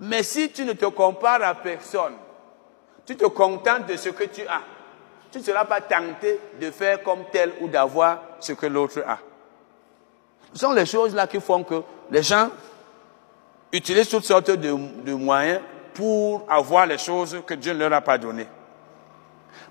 Mais si tu ne te compares à personne, tu te contentes de ce que tu as, tu ne seras pas tenté de faire comme tel ou d'avoir ce que l'autre a. Ce sont les choses là qui font que les gens utilisent toutes sortes de, moyens pour avoir les choses que Dieu ne leur a pas données.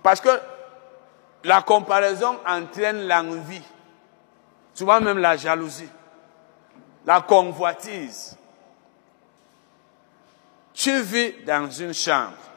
Parce que la comparaison entraîne l'envie, souvent même la jalousie, la convoitise. Tu vis dans une chambre.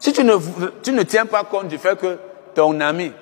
Si tu ne, tiens pas compte du fait que ton ami,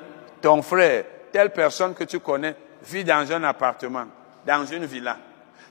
ton frère, telle personne que tu connais vit dans un appartement, dans une villa,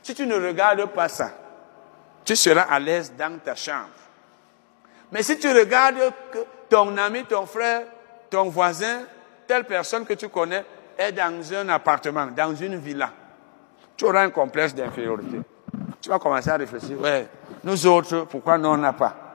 si tu ne regardes pas ça, tu seras à l'aise dans ta chambre. Mais si tu regardes que ton ami, ton frère, ton voisin, telle personne que tu connais est dans un appartement, dans une villa, tu auras un complexe d'infériorité. Tu vas commencer à réfléchir, ouais, nous autres, pourquoi nous on n'a pas?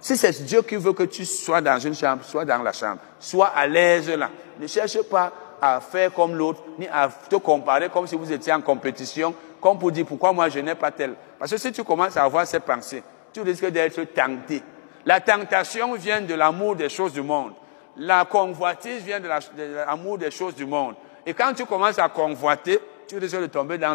Si c'est Dieu qui veut que tu sois dans une chambre, sois dans la chambre, sois à l'aise là. Ne cherche pas à faire comme l'autre, ni à te comparer comme si vous étiez en compétition comme pour dire pourquoi moi je n'ai pas tel? Parce que si tu commences à avoir ces pensées, tu risques d'être tenté. La tentation vient de l'amour des choses du monde. La convoitise vient de l'amour des choses du monde. Et quand tu commences à convoiter, tu risques de tomber dans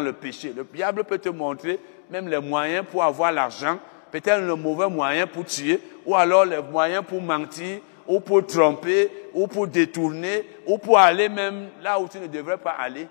le péché. Le diable peut te montrer même les moyens pour avoir l'argent, peut-être le mauvais moyen pour tuer, ou alors les moyens pour mentir, ou pour tromper, ou pour détourner, ou pour aller même là où tu ne devrais pas aller.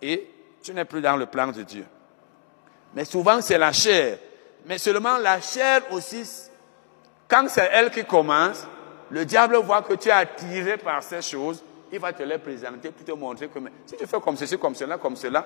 Et tu n'es plus dans le plan de Dieu. Mais souvent, c'est la chair. Mais seulement la chair aussi, quand c'est elle qui commence, le diable voit que tu es attiré par ces choses, il va te les présenter pour te montrer que si tu fais comme ceci, comme cela, comme cela,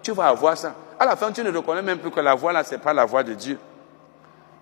tu vas avoir ça. À la fin, tu ne reconnais même plus que la voix là, ce n'est pas la voix de Dieu.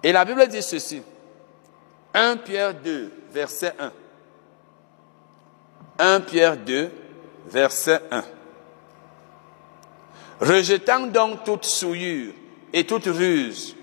Et la Bible dit ceci. 1 Pierre 2, verset 1. 1 Pierre 2, verset 1. Rejetant donc toute souillure et toute ruse,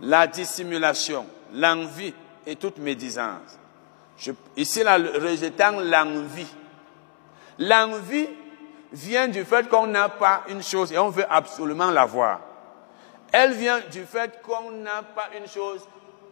la dissimulation, l'envie et toute médisance. ici, là, rejetant l'envie. L'envie vient du fait qu'on n'a pas une chose et on veut absolument l'avoir. Elle vient du fait qu'on n'a pas une chose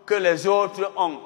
que les autres ont.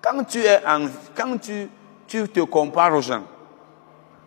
Quand tu, es en, quand tu, tu te compares aux gens,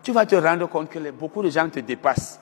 tu vas te rendre compte que beaucoup de gens te dépassent.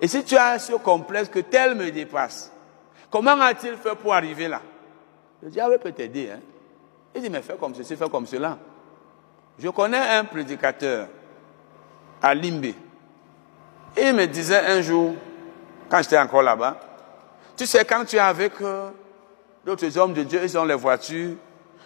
Et si tu as ce complexe que tel me dépasse, comment a-t-il fait pour arriver là? Le diable peut t'aider. Hein? Il dit, mais fais comme ceci, fais comme cela. Je connais un prédicateur à Limbe. Il me disait un jour, quand j'étais encore là-bas, tu sais, quand tu es avec euh, d'autres hommes de Dieu, ils ont les voitures,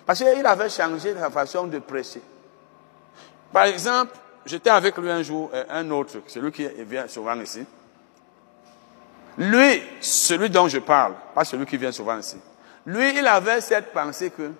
parce qu'il avait changé sa façon de prêcher. Par exemple, j'étais avec lui un jour, euh, un autre, celui qui vient souvent ici. Lui, celui dont je parle, pas celui qui vient souvent ici. Lui, il avait cette pensée que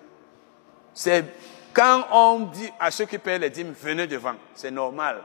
c'est quand on dit à ceux qui paient les dîmes, venez devant, c'est normal.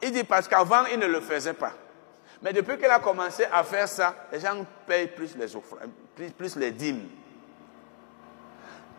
Il dit parce qu'avant, il ne le faisait pas. Mais depuis qu'il a commencé à faire ça, les gens payent plus les, plus, plus les dîmes.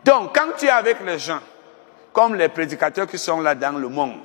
Donc, quand tu es avec les gens, comme les prédicateurs qui sont là dans le monde,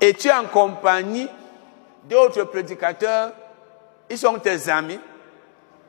et tu es en compagnie d'autres prédicateurs, ils sont tes amis,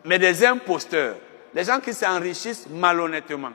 mais des imposteurs, des gens qui s'enrichissent malhonnêtement.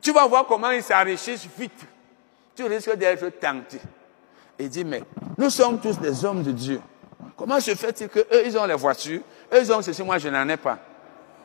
Tu vas voir comment ils s'enrichissent vite. Tu risques d'être tenté. Et dis, mais nous sommes tous des hommes de Dieu. Comment se fait-il qu'eux, ils ont les voitures, eux, ils ont ceci, moi, je n'en ai pas?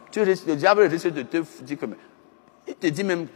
Tu le diable risque de te dire que, il te dit même,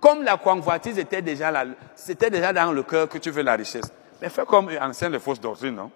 Comme la convoitise était déjà là, c'était déjà dans le cœur que tu veux la richesse. Mais fais comme enseigne de fausses doctrines, non?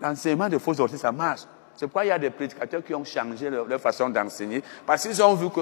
L'enseignement de fausses doctrines, ça marche. C'est pourquoi il y a des prédicateurs qui ont changé leur, leur façon d'enseigner, parce qu'ils ont vu que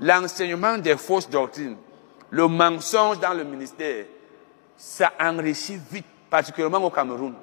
l'enseignement des fausses doctrines, le mensonge dans le ministère, ça enrichit vite, particulièrement au Cameroun.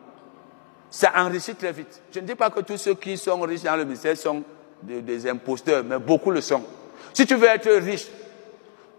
Ça enrichit très vite. Je ne dis pas que tous ceux qui sont riches dans le ministère sont des, imposteurs, mais beaucoup le sont. Si tu veux être riche,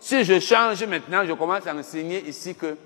si je change maintenant, je commence à enseigner ici que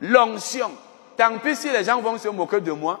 l'onction, tant pis si les gens vont se moquer de moi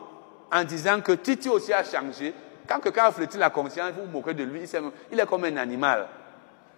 en disant que Titi aussi a changé, quand quelqu'un a la conscience, vous vous moquez de lui, il est comme un animal.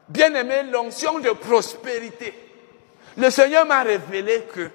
Bien aimé, l'onction de prospérité. Le Seigneur m'a révélé que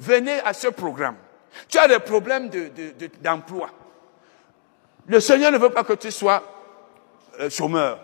venez à ce programme. Tu as des problèmes d'emploi. De, le Seigneur ne veut pas que tu sois euh, chômeur.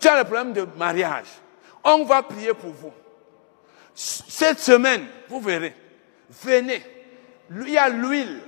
Tu as des problèmes de mariage. On va prier pour vous. Cette semaine, vous verrez, venez. Il y a l'huile,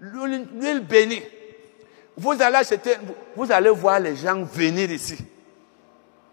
l'huile bénie. Vous allez vous allez voir les gens venir ici.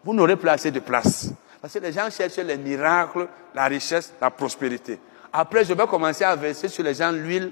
Vous n'aurez plus assez de place. Parce que les gens cherchent les miracles, la richesse, la prospérité. Après, je vais commencer à verser sur les gens l'huile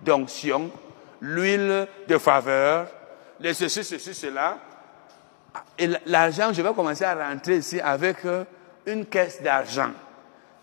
d'onction, l'huile de faveur, les ceci, ceci, cela. Et l'argent, je vais commencer à rentrer ici avec euh, une caisse d'argent,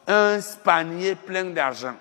un panier plein d'argent.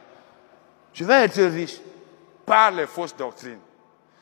Je vais être riche par les fausses doctrines.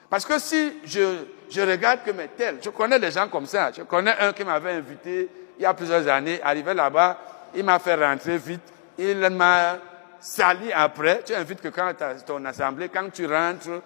Parce que si je, je regarde que mes tels, je connais des gens comme ça. Je connais un qui m'avait invité il y a plusieurs années, arrivé là-bas, il m'a fait rentrer vite. Il m'a sali après. Tu invites quelqu'un à ton assemblée, quand tu rentres,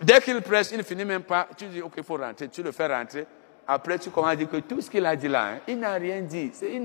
dès qu'il presse, il ne finit même pas, tu dis, OK, il faut rentrer. Tu le fais rentrer. Après, tu commences à dire que tout ce qu'il a dit là, hein, il n'a rien dit. il,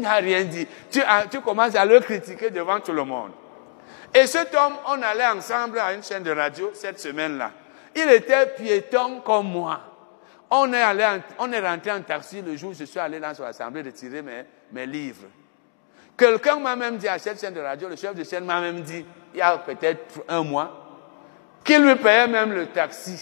n'a rien dit. Tu, tu commences à le critiquer devant tout le monde. Et cet homme, on allait ensemble à une chaîne de radio cette semaine-là. Il était piéton comme moi. On est, allé on est rentré en taxi le jour où je suis allé dans son assemblée retirer mes, mes livres. Quelqu'un m'a même dit à cette chaîne de radio, le chef de chaîne m'a même dit, il y a peut-être un mois, qu'il lui payait même le taxi.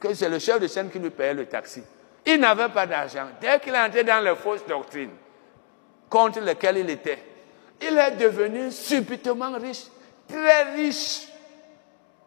Que c'est le chef de chaîne qui lui payait le taxi. Il n'avait pas d'argent. Dès qu'il est entré dans les fausses doctrines contre lesquelles il était, il est devenu subitement riche, très riche.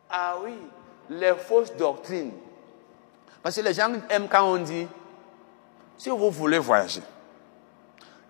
Ah oui, les fausses doctrines. Parce que les gens aiment quand on dit, si vous voulez voyager,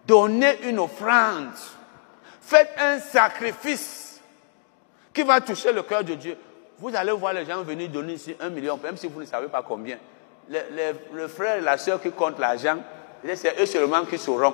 donnez une offrande, faites un sacrifice qui va toucher le cœur de Dieu. Vous allez voir les gens venir donner ici un million, même si vous ne savez pas combien. le frère et la soeur qui comptent l'argent, c'est eux seulement qui sauront.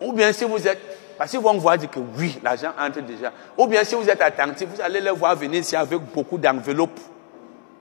Ou bien si vous êtes, parce qu'ils vont voir que oui, l'argent entre déjà. Ou bien si vous êtes attentif, vous allez les voir venir ici avec beaucoup d'enveloppes.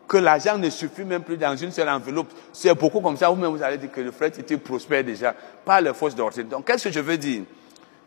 Que l'argent ne suffit même plus dans une seule enveloppe. C'est beaucoup comme ça, vous-même vous allez dire que le frère était prospère déjà, par les fausses doctrines. Donc qu'est-ce que je veux dire?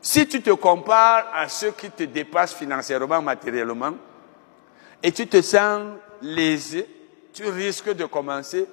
Si tu te compares à ceux qui te dépassent financièrement, matériellement, et tu te sens lésé, tu risques de commencer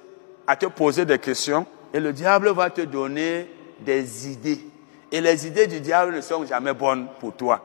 à te poser des questions et le diable va te donner des idées. Et les idées du diable ne sont jamais bonnes pour toi.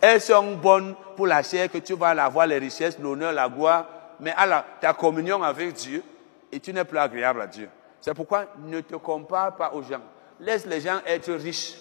Elles sont bonnes pour la chair que tu vas avoir les richesses, l'honneur, la gloire, mais à la, ta communion avec Dieu, et tu n'es plus agréable à Dieu. C'est pourquoi ne te compare pas aux gens. Laisse les gens être riches,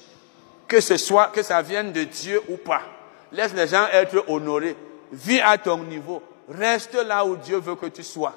que ce soit, que ça vienne de Dieu ou pas. Laisse les gens être honorés. Vis à ton niveau. Reste là où Dieu veut que tu sois.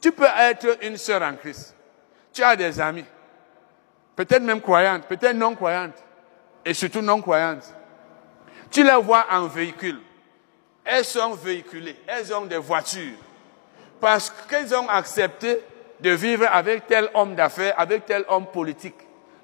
Tu peux être une sœur en Christ. Tu as des amis. Peut-être même croyantes, peut-être non croyantes. Et surtout non croyantes. Tu les vois en véhicule. Elles sont véhiculées. Elles ont des voitures. Parce qu'elles ont accepté de vivre avec tel homme d'affaires, avec tel homme politique.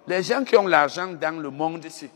Les gens qui ont l'argent dans le monde ici,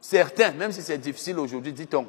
certains, même si c'est difficile aujourd'hui, dit-on,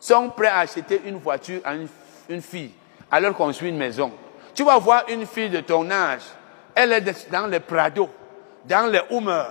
sont prêts à acheter une voiture à une, fille, alors qu'on suit une maison. Tu vas voir une fille de ton âge, elle est dans les prados, dans les Hummer,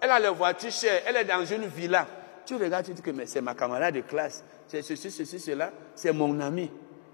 elle a les voitures chères, elle est dans une villa. Tu regardes, tu dis que c'est ma camarade de classe, c'est ceci, ceci, cela, c'est mon ami.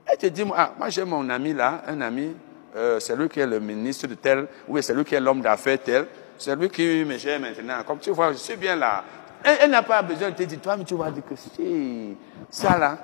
Elle te dit, ah, moi j'ai mon ami là, un ami, euh, c'est lui qui est le ministre de tel, oui, c'est lui qui est l'homme d'affaires tel, c'est lui qui me gère maintenant. Comme tu vois, je suis bien là. Elle, n'a pas besoin de te dire, toi, mais tu vas dire que c'est ça là.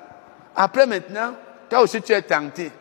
Après maintenant, toi aussi tu es tenté.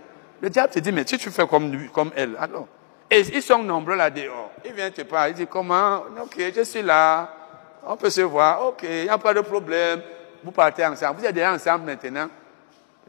Le diable te dit, mais si tu fais comme comme elle, alors. Et ils sont nombreux là dehors. Il vient te parler, il dit, comment? Ok, je suis là. On peut se voir, ok, il n'y a pas de problème. Vous partez ensemble. Vous êtes déjà ensemble maintenant.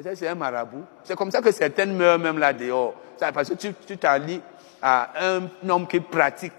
C'est un marabout. C'est comme ça que certaines meurent même là dehors. Parce que tu t'allies à un homme qui pratique.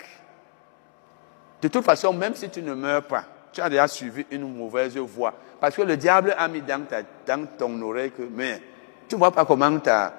De toute façon, même si tu ne meurs pas, tu as déjà suivi une mauvaise voie. Parce que le diable a mis dans ton oreille que, mais tu ne vois pas comment ta,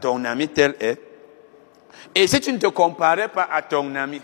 ton ami tel est. Et si tu ne te comparais pas à ton ami,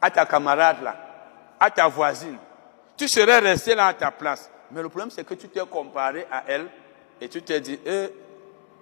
à ta camarade là, à ta voisine, tu serais resté là à ta place. Mais le problème, c'est que tu t'es comparé à elle et tu t'es dit, eh,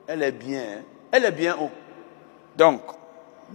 elle est bien, hein. elle est bien haut. Donc,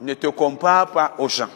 ne te compare pas aux gens.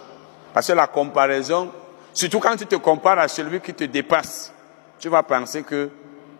Parce que la comparaison, surtout quand tu te compares à celui qui te dépasse, tu vas penser que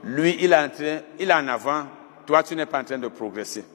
lui, il est en, train, il est en avant, toi, tu n'es pas en train de progresser.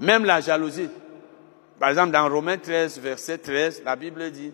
Même la jalousie. Par exemple, dans Romains 13, verset 13, la Bible dit,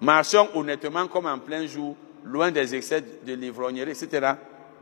marchons honnêtement comme en plein jour, loin des excès de l'ivrognerie, etc.,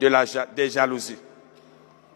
de la, des jalousies.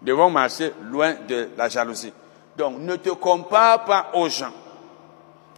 Devons marcher loin de la jalousie. Donc, ne te compare pas aux gens.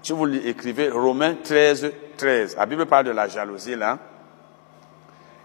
Si vous écrivez Romains 13, 13, la Bible parle de la jalousie là.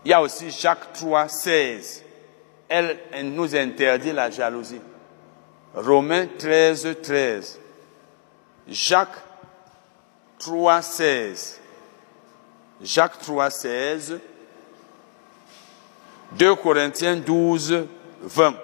Il y a aussi Jacques 3, 16. Elle, elle nous interdit la jalousie. Romains 13, 13. Jacques 3, 16. Jacques 3, 16. 2 Corinthiens 12, 20.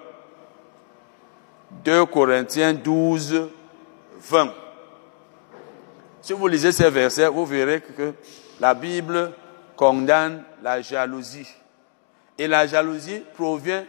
2 Corinthiens 12, 20. Si vous lisez ces versets, vous verrez que la Bible condamne la jalousie. Et la jalousie provient,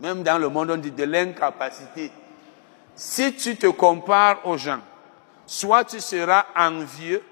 même dans le monde, on dit de l'incapacité. Si tu te compares aux gens, soit tu seras envieux,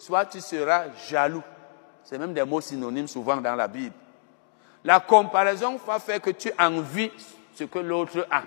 soit tu seras jaloux. C'est même des mots synonymes souvent dans la Bible. La comparaison va faire que tu envies ce que l'autre a.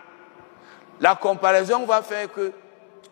La comparaison va faire que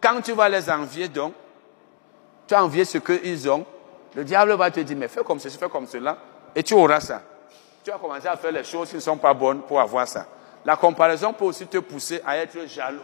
quand tu vas les envier, donc, tu as envié ce qu'ils ont, le diable va te dire, mais fais comme ceci, fais comme cela, et tu auras ça. Tu vas commencer à faire les choses qui ne sont pas bonnes pour avoir ça. La comparaison peut aussi te pousser à être jaloux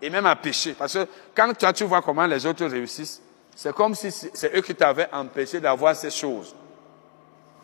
et même à pécher. Parce que quand toi, tu vois comment les autres réussissent, c'est comme si c'est eux qui t'avaient empêché d'avoir ces choses.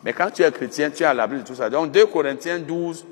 Mais quand tu es chrétien, tu es à l'abri de tout ça. Donc 2 Corinthiens 12,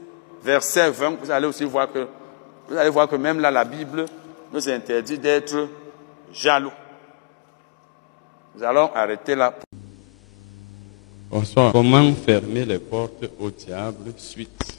verset 20, vous allez aussi voir que vous allez voir que même là, la Bible nous interdit d'être jaloux. Nous allons arrêter là. Bonsoir. Comment fermer les portes au diable suite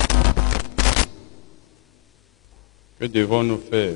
Que devons-nous faire?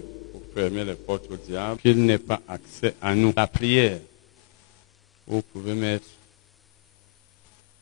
Fermer les portes au diable Qu'il n'ait pas accès à nous. La prière. Vous pouvez mettre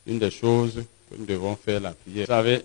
une des choses que nous devons faire, la prière. Vous savez,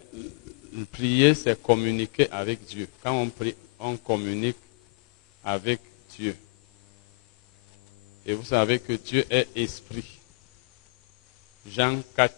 prier, c'est communiquer avec Dieu. Quand on prie, on communique avec Dieu. Et vous savez que Dieu est esprit. Jean 4,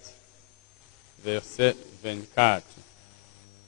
verset 24.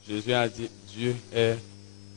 Jésus a dit, Dieu est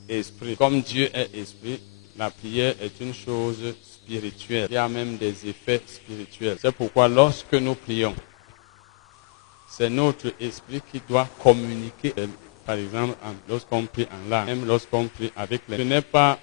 esprit. Comme Dieu est esprit, la prière est une chose spirituelle. Il y a même des effets spirituels. C'est pourquoi lorsque nous prions, c'est notre esprit qui doit communiquer par exemple, lorsqu'on prie en langue, même lorsqu'on prie avec les... Ce n'est pas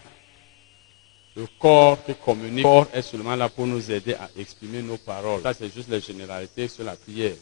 le corps qui communique. Le corps est seulement là pour nous aider à exprimer nos paroles. Ça, c'est juste les généralités sur la prière.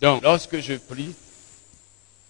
Donc, lorsque je prie,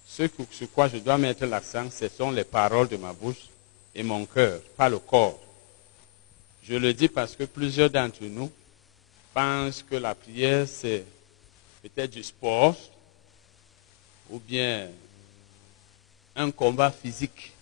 ce sur quoi je dois mettre l'accent, ce sont les paroles de ma bouche et mon cœur, pas le corps. Je le dis parce que plusieurs d'entre nous pensent que la prière, c'est peut-être du sport ou bien un combat physique.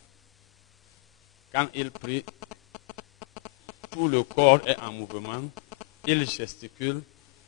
Quand il prie, tout le corps est en mouvement, il gesticule,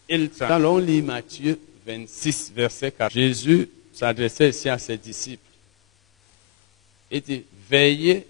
il. Allons lire Matthieu 26, verset 4. Jésus s'adressait ici à ses disciples. Il dit, veillez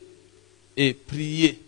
et priez.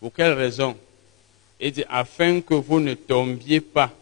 Pour quelle raison? Il dit, afin que vous ne tombiez pas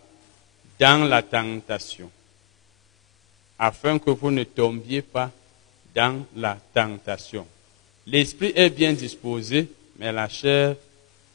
dans la tentation. Afin que vous ne tombiez pas dans la tentation. L'esprit est bien disposé, mais la chair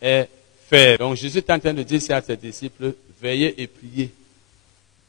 est faible. Donc Jésus est en train de dire à ses disciples, veillez et priez.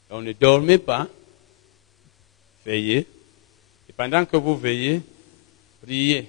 Donc ne dormez pas, veillez. Et pendant que vous veillez, priez.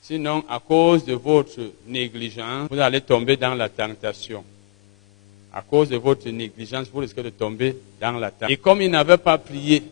Sinon, à cause de votre négligence, vous allez tomber dans la tentation. à cause de votre négligence, vous risquez de tomber dans la tente. Et comme ils n'avaient pas prié,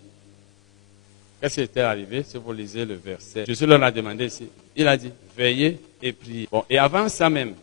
qu'est-ce qui était arrivé? Si vous lisez le verset, Jésus leur a demandé ici, il a dit, veillez et priez. Bon, et avant ça même,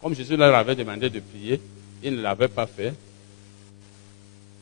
comme Jésus leur avait demandé de prier, ils ne l'avaient pas fait.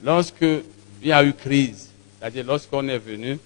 Lorsque il y a eu crise, c'est-à-dire lorsqu'on est venu,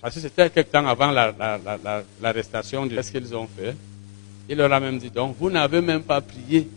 parce que c'était quelque temps avant l'arrestation, de ce qu'ils ont fait, il leur a même dit, donc, vous n'avez même pas prié.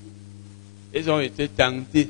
Ils ont été tentés.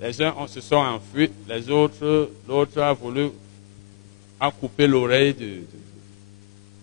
Les uns se sont enfuis, les autres, l'autre a voulu a l'oreille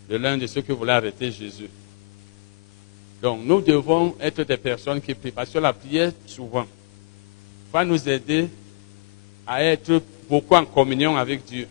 de l'un de ceux qui voulaient arrêter Jésus. Donc nous devons être des personnes qui prient, parce que la prière, souvent, va nous aider à être beaucoup en communion avec Dieu.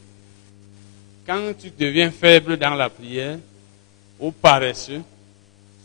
Quand tu deviens faible dans la prière ou paresseux,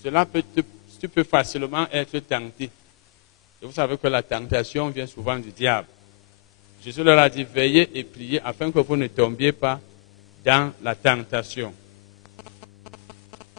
cela peut tu peux facilement être tenté. Et vous savez que la tentation vient souvent du diable. Jésus leur a dit, veillez et priez afin que vous ne tombiez pas dans la tentation.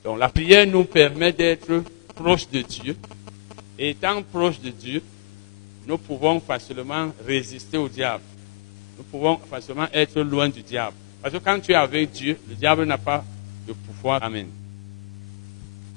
Donc la prière nous permet d'être proches de Dieu. Et étant proches de Dieu, nous pouvons facilement résister au diable. Nous pouvons facilement être loin du diable. Parce que quand tu es avec Dieu, le diable n'a pas de pouvoir. Amen.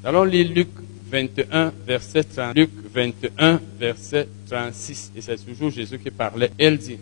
Allons lire Luc 21, verset 30. Luc 21, verset 36. Et c'est toujours Jésus qui parlait. Elle dit,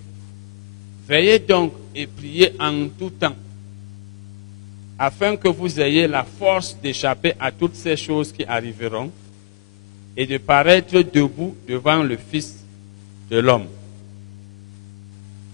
Veillez donc et priez en tout temps afin que vous ayez la force d'échapper à toutes ces choses qui arriveront et de paraître debout devant le Fils de l'homme.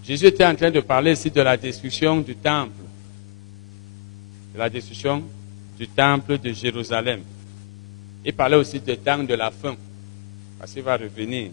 Jésus était en train de parler ici de la destruction du temple, de la destruction du temple de Jérusalem. Il parlait aussi du temps de la fin, parce qu'il va revenir.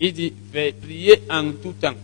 Il dit, priez en tout temps.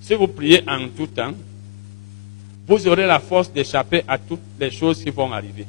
Si vous priez en tout temps, vous aurez la force d'échapper à toutes les choses qui vont arriver.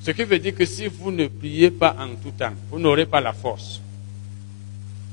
Ce qui veut dire que si vous ne priez pas en tout temps, vous n'aurez pas la force.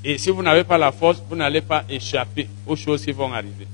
Et si vous n'avez pas la force, vous n'allez pas échapper aux choses qui vont arriver.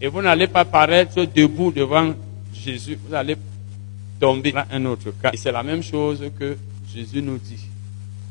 Et vous n'allez pas paraître debout devant Jésus. Vous allez tomber dans un autre cas. Et c'est la même chose que Jésus nous dit.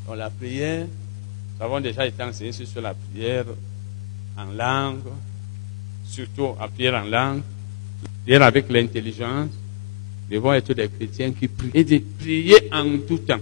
Dans la prière, nous avons déjà été enseignés sur la prière en langue, surtout à prier en langue, prier avec l'intelligence, devons être des chrétiens qui prient. Et dit prier en tout temps.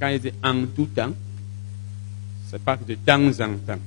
Quand il dit en tout temps, c'est pas de temps en temps.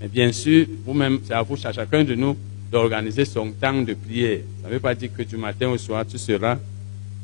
Mais bien sûr, vous-même, c'est à vous, à chacun de nous, d'organiser son temps de prière. Ça ne veut pas dire que du matin au soir, tu seras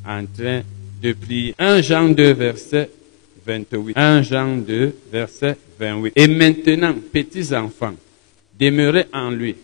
en train de prier. 1 Jean 2, verset 28. 1 Jean 2, verset 28. Et maintenant, petits enfants, demeurer en lui,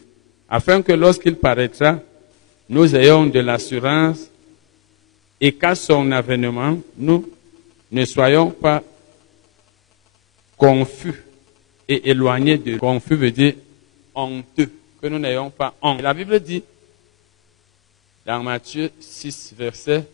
afin que lorsqu'il paraîtra, nous ayons de l'assurance et qu'à son avènement, nous ne soyons pas confus et éloignés de confus veut dire honteux, que nous n'ayons pas honte. La Bible dit dans Matthieu 6, verset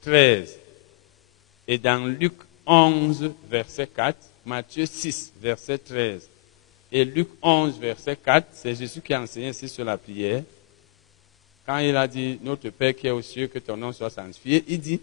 13 et dans Luc 11, verset 4, Matthieu 6, verset 13 et Luc 11, verset 4, c'est Jésus qui a enseigné ici sur la prière. Quand il a dit, Notre Père qui est aux cieux, que ton nom soit sanctifié, il dit,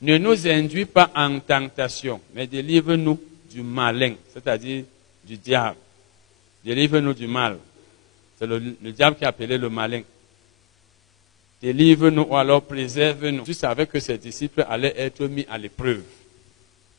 ne nous induis pas en tentation, mais délivre-nous du malin, c'est-à-dire du diable. Délivre-nous du mal. C'est le, diable qui a appelé le malin. Délivre-nous ou alors préserve-nous. Tu savais que ses disciples allaient être mis à l'épreuve.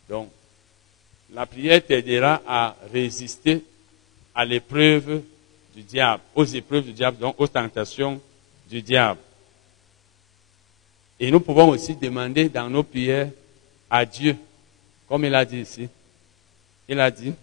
Donc, la prière t'aidera à résister à l'épreuve du diable, aux épreuves du diable, donc aux tentations du diable. Et nous pouvons aussi demander dans nos prières à Dieu, comme il a dit ici. Il a dit,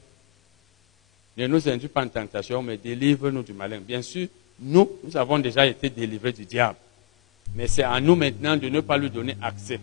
ne nous induis pas en tentation, mais délivre-nous du malin. Bien sûr, nous, nous avons déjà été délivrés du diable. Mais c'est à nous maintenant de ne pas lui donner accès.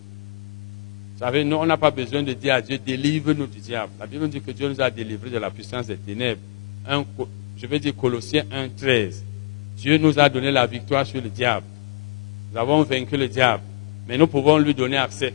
Vous savez, nous, on n'a pas besoin de dire à Dieu, délivre-nous du diable. La Bible dit que Dieu nous a délivrés de la puissance des ténèbres. je veux dire Colossiens 1, 13. Dieu nous a donné la victoire sur le diable. Nous avons vaincu le diable. Mais nous pouvons lui donner accès.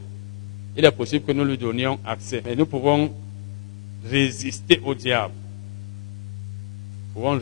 Il est possible que nous lui donnions accès. Mais nous pouvons résister au diable. Pouvons.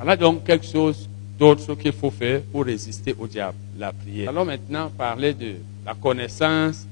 On a donc quelque chose d'autre qu'il faut faire pour résister au diable. La prière. Allons maintenant parler de la connaissance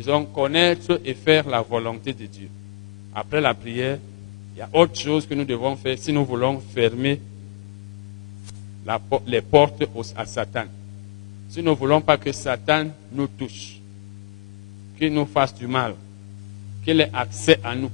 disons, connaître et faire la volonté de Dieu. Après la prière, il y a autre chose que nous devons faire si nous voulons fermer les portes à Satan. Si nous ne voulons pas que Satan nous touche, qu'il nous fasse du mal, qu'il ait accès à nous.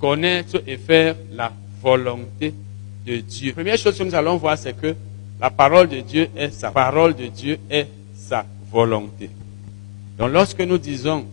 Connaître et faire la volonté de Dieu. La première chose que nous allons voir, c'est que la parole de Dieu est sa parole de Dieu est sa volonté. Donc lorsque nous disons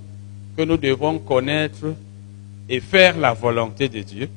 que nous devons connaître et faire la volonté de Dieu,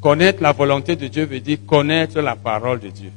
connaître la volonté de Dieu veut dire connaître la parole de Dieu.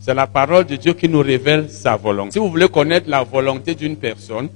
C'est la parole de Dieu qui nous révèle sa volonté. Si vous voulez connaître la volonté d'une personne,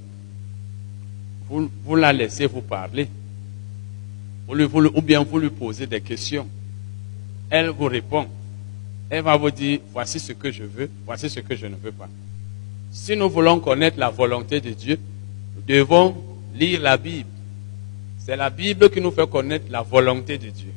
vous, vous, la laissez vous parler. Ou bien vous lui posez des questions. Elle vous répond. Elle va vous dire, voici ce que je veux, voici ce que je ne veux pas. Si nous voulons connaître la volonté de Dieu, nous devons lire la Bible. C'est la Bible qui nous fait connaître la volonté de Dieu.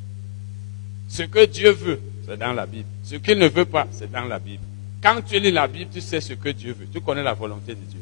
Ce que Dieu veut, c'est dans la Bible. Ce qu'il ne veut pas, c'est dans la Bible. Quand tu lis la Bible, tu sais ce que Dieu veut. Tu connais la volonté de Dieu.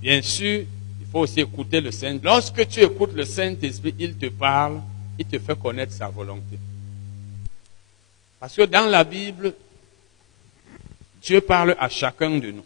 Bien sûr, faut aussi écouter le Saint. Lorsque tu écoutes le Saint-Esprit, il te parle, il te fait connaître sa volonté. Parce que dans la Bible, Dieu parle à chacun de nous.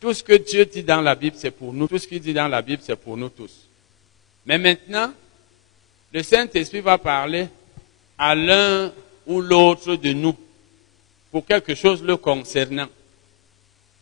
Tout ce que Dieu dit dans la Bible, c'est pour nous. Tout ce qu'il dit dans la Bible, c'est pour nous tous. Mais maintenant, le Saint-Esprit va parler à l'un ou l'autre de nous pour quelque chose le concernant.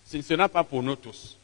Ce ne sera pas pour nous tous.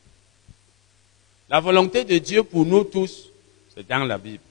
La volonté de Dieu pour nous tous, c'est dans la Bible.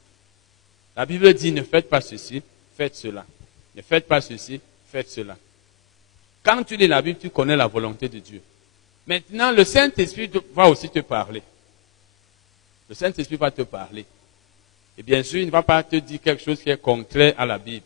La Bible dit ne faites pas ceci, faites cela. Ne faites pas ceci, faites cela. Quand tu lis la Bible, tu connais la volonté de Dieu. Maintenant, le Saint-Esprit va aussi te parler. Le Saint-Esprit va te parler. Et bien sûr, il ne va pas te dire quelque chose qui est contraire à la Bible.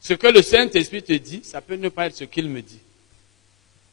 Ce que le Saint-Esprit te dit, ça peut ne pas être ce qu'il me dit.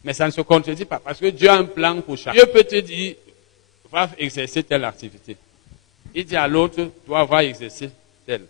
Mais ça ne se contredit pas, parce que Dieu a un plan pour chacun. Dieu peut te dire, va exercer telle activité. Il dit à l'autre, toi, va exercer telle.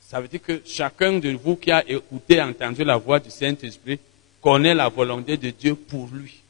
Ça veut dire que chacun de vous qui a écouté, entendu la voix du Saint-Esprit, connaît la volonté de Dieu pour lui.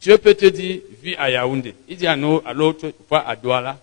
Dieu peut te dire, vis à Yaoundé. Il dit à l'autre, va à Douala.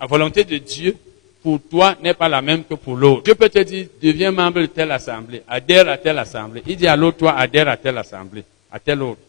La volonté deEu pour toi n'est pas la même que pour l'autre. Dieu peut te dire, deviens membre de telle assemblée, adhère à telle assemblée. Il dit à l'autre, toi, adhère à telle assemblée, à telle autre.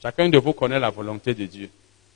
Chacun de vous connaît la volonté de Dieu.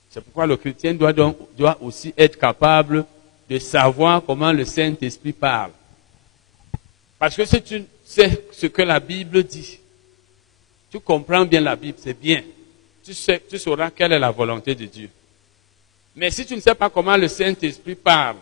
C'est pourquoi le chrétien doit, aussi être capable de savoir comment le Saint-Esprit parle. Parce que si tu sais ce que la Bible dit, tu comprends bien la Bible, c'est bien. Tu, sais, tu sauras quelle est la volonté de Dieu. Mais si tu ne sais pas comment le Saint-Esprit parle,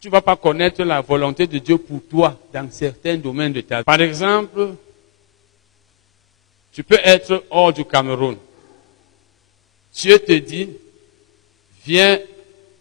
tu ne vas pas connaître la volonté de Dieu pour toi dans certains domaines de ta vie. Par exemple, tu peux être hors du Cameroun. Dieu te dit, viens,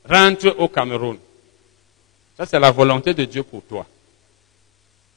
rentre au Cameroun. Ça, c'est la volonté de Dieu pour toi.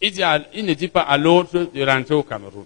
Il, il ne dit pas à l'autre de rentrer au Cameroun.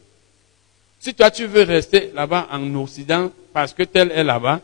Si toi, tu veux rester là-bas en Occident parce que tel est là-bas,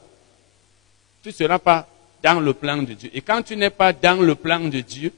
tu ne seras pas dans le plan de Dieu. Et quand tu n'es pas dans le plan de Dieu,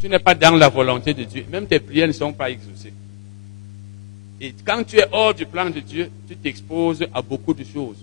tu n'es pas dans la volonté de Dieu. Même tes prières ne sont pas exaucées. Et quand tu es hors du plan de Dieu, tu t'exposes à beaucoup de choses.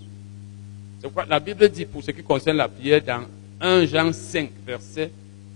C'est pourquoi la Bible dit, pour ce qui concerne la prière, dans 1 Jean 5, versets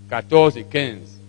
14 et 15,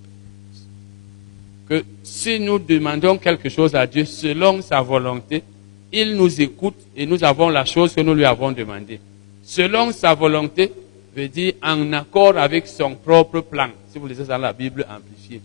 que si nous demandons quelque chose à Dieu selon sa volonté, il nous écoute et nous avons la chose que nous lui avons demandée. Selon sa volonté, veut dire en accord avec son propre plan. Si vous lisez dans la Bible amplifiée.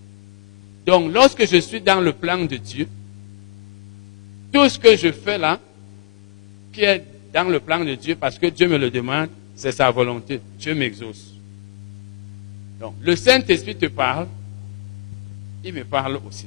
Donc, lorsque je suis dans le plan de Dieu, tout ce que je fais là, qui est dans le plan de Dieu, parce que Dieu me le demande, c'est sa volonté. Dieu m'exauce. Donc, le Saint-Esprit te parle, il me parle aussi.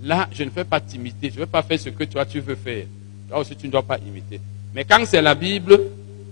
Là, je ne fais pas t'imiter, je ne veux pas faire ce que toi tu veux faire. Toi aussi, tu ne dois pas imiter. Mais quand c'est la Bible,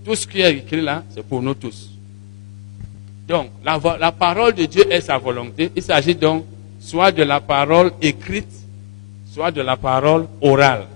tout ce qui est écrit là, c'est pour nous tous. Donc, la, la, parole de Dieu est sa volonté. Il s'agit donc soit de la parole écrite, soit de la parole orale.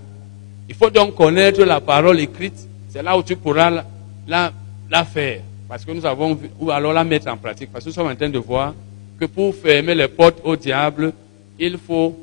Il faut donc connaître la parole écrite. C'est là où tu pourras la, faire. Parce que nous avons vu, ou alors la mettre en pratique. Parce que nous sommes en train de voir que pour fermer les portes au diable, il faut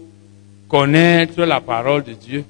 connaître la parole de Dieu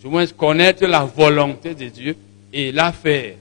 Du moins connaître la volonté de Dieu et la faire.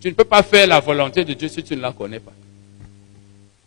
Tu ne peux pas faire la volonté de Dieu si tu ne la connais pas.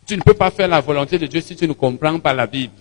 Tu ne peux pas faire la volonté de Dieu si tu ne comprends pas la Bible.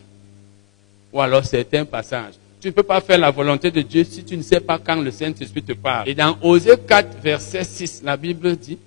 Ou alors certains passages. Tu ne peux pas faire la volonté de Dieu si tu ne sais pas quand le Saint-Esprit te parle. Et dans Osée 4, verset 6, la Bible dit,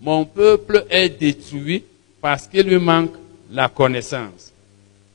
Mon peuple est détruit parce qu'il lui manque la connaissance.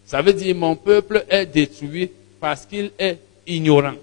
Ça veut dire, mon peuple est détruit parce qu'il est ignorant.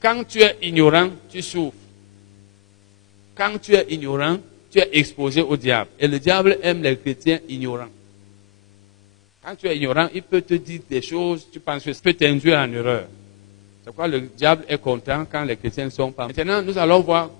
Quand tu es ignorant, tu souffres. Quand tu es ignorant, tu es exposé au diable. Et le diable aime les chrétiens ignorants. Quand tu es ignorant, il peut te dire des choses, tu penses que ça peut t'induire en erreur. C'est pourquoi le diable est content quand les chrétiens ne sont pas. Maintenant, nous allons voir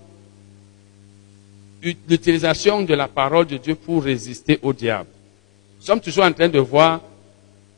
l'utilisation de la parole de Dieu pour résister au diable. Nous sommes toujours en train de voir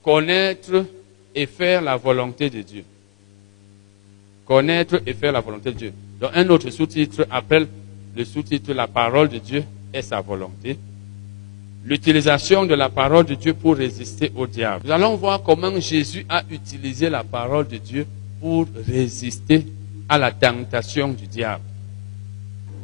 connaître et faire la volonté de Dieu. Connaître et faire la volonté de Dieu. Donc un autre sous-titre appelle le sous-titre La parole de Dieu et sa volonté. L'utilisation de la parole de Dieu pour résister au diable. Nous allons voir comment Jésus a utilisé la parole de Dieu pour résister à la tentation du diable.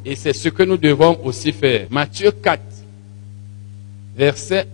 Et c'est ce que nous devons aussi faire. Matthieu 4, versets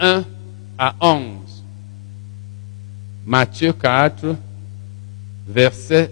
1 à 11. Matthieu 4, versets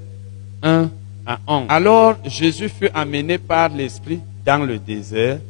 1 à 11. Alors Jésus fut amené par l'Esprit dans le désert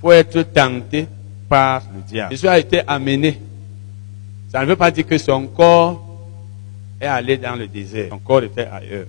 pour être tenté par le diable. Jésus a été amené. Ça ne veut pas dire que son corps est allé dans le désert. Son corps était ailleurs.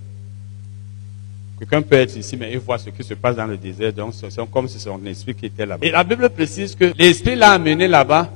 Quelqu'un peut être ici, mais il voit ce qui se passe dans le désert, donc c'est comme si son esprit qui était là-bas. Et la Bible précise que l'esprit l'a amené là-bas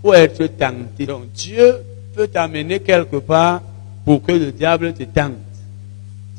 pour être tenté. Donc Dieu peut t'amener quelque part pour que le diable te tente.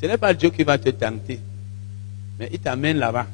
Ce n'est pas Dieu qui va te tenter, mais il t'amène là-bas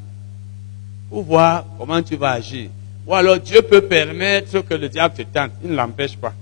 pour voir comment tu vas agir. Ou alors Dieu peut permettre que le diable te tente, il ne l'empêche pas.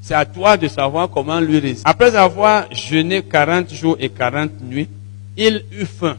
C'est à toi de savoir comment lui résister. Après avoir jeûné 40 jours et 40 nuits, il eut faim.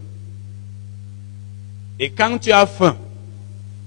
Et quand tu as faim,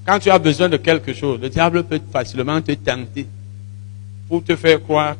quand tu as besoin de quelque chose, le diable peut facilement te tenter pour te faire croire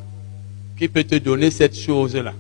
qu'il peut te donner cette chose-là.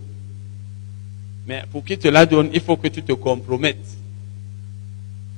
Mais pour qu'il te la donne, il faut que tu te compromettes.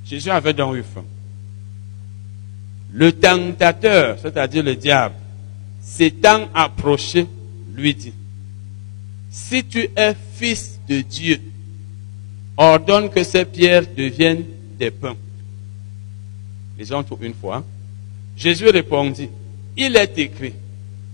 Jésus avait donc eu faim. Le tentateur, c'est-à-dire le diable, s'étant approché, lui dit, si tu es fils de Dieu, ordonne que ces pierres deviennent des pains. Lisons tout une fois. Jésus répondit, il est écrit,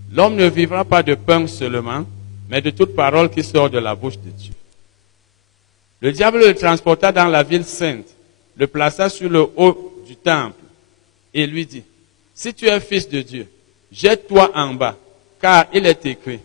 l'homme ne vivra pas de pain seulement, mais de toute parole qui sort de la bouche de Dieu. Le diable le transporta dans la ville sainte, le plaça sur le haut du temple et lui dit, si tu es fils de Dieu, jette-toi en bas, car il est écrit,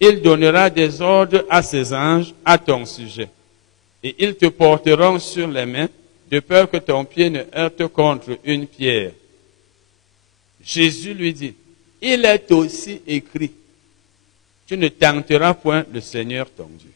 il donnera des ordres à ses anges à ton sujet et ils te porteront sur les mains, de peur que ton pied ne heurte contre une pierre. Jésus lui dit, il est aussi écrit, tu ne tenteras point le Seigneur ton Dieu.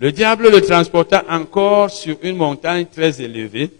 Le diable le transporta encore sur une montagne très élevée,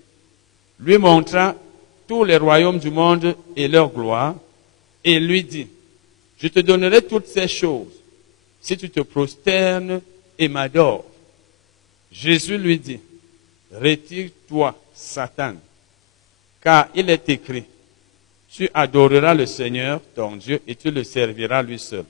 lui montra tous les royaumes du monde et leur gloire, et lui dit, je te donnerai toutes ces choses si tu te prosternes et m'adores. Jésus lui dit, retire-toi, Satan, car il est écrit, tu adoreras le Seigneur, ton Dieu, et tu le serviras lui seul.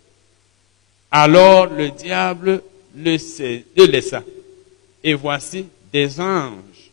Alors le diable le, laissa. Et voici, des anges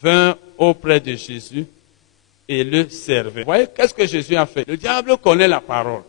vinrent auprès de Jésus et le servaient. Vous voyez, qu'est-ce que Jésus a fait? Le diable connaît la parole.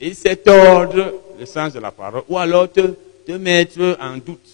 Il sait tordre le sens de la parole, ou alors te, te mettre en doute.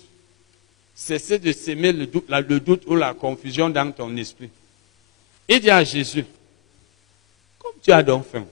Cessez de s'aimer le doute, le doute ou la confusion dans ton esprit. Il dit à Jésus, comme tu as donc faim,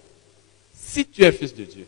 si tu es fils de Dieu,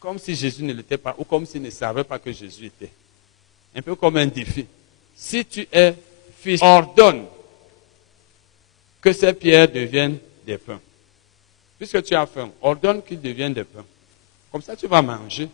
comme si Jésus ne l'était pas, ou comme s'il ne savait pas que Jésus était. Un peu comme un défi. Si tu es fils, ordonne que ces pierres deviennent des pains. Puisque tu as faim, ordonne qu'ils deviennent des pains. Comme ça, tu vas manger.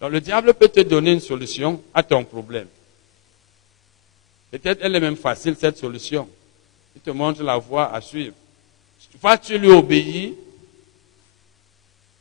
Donc le diable peut te donner une solution à ton problème. Peut-être elle est même facile, cette solution. Il te montre la voie à suivre. Soit tu lui obéis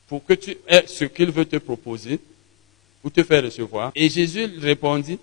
pour que tu aies ce qu'il veut te proposer, pour te faire recevoir? Et Jésus répondit,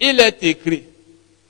il est écrit,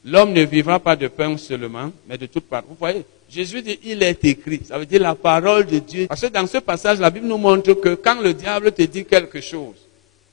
l'homme ne vivra pas de pain seulement, mais de toute part. Vous voyez, Jésus dit, il est écrit. Ça veut dire la parole de Dieu. Parce que dans ce passage, la Bible nous montre que quand le diable te dit quelque chose,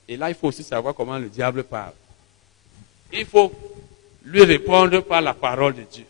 et là, il faut aussi savoir comment le diable parle. Il faut lui répondre par la parole de Dieu.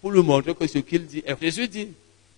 Pour lui montrer que ce qu'il dit est. Jésus dit,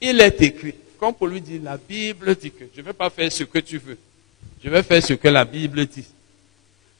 il est écrit. Comme pour lui dire, la Bible dit que je ne vais pas faire ce que tu veux. Je vais faire ce que la Bible dit.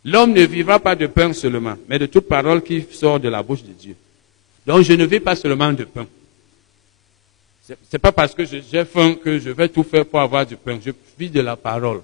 L'homme ne vivra pas de pain seulement, mais de toute parole qui sort de la bouche de Dieu. Donc je ne vis pas seulement de pain. Ce n'est pas parce que j'ai faim que je vais tout faire pour avoir du pain. Je vis de la parole.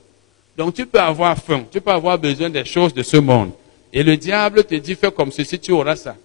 Donc tu peux avoir faim, tu peux avoir besoin des choses de ce monde. Et le diable te dit, fais comme ceci, tu auras ça.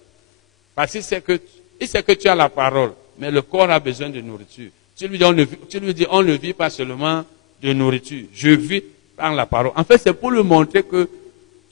Parce qu'il sait que, il sait que tu as la parole, mais le corps a besoin de nourriture. Tu lui dis, on ne, tu lui dis, on ne vit pas seulement de nourriture. Je vis par la parole. En fait, c'est pour lui montrer que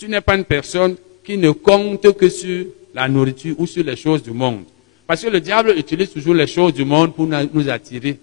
tu n'es pas une personne qui ne compte que sur la nourriture ou sur les choses du monde. Parce que le diable utilise toujours les choses du monde pour nous attirer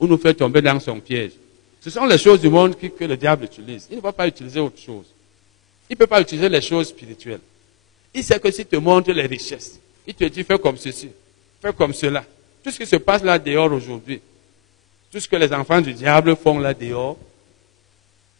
ou nous faire tomber dans son piège. Ce sont les choses du monde que le diable utilise. Il ne va pas utiliser autre chose. Il ne peut pas utiliser les choses spirituelles. Il sait que s'il te montre les richesses, il te dit fais comme ceci, fais comme cela. Tout ce qui se passe là dehors aujourd'hui, tout ce que les enfants du diable font là dehors,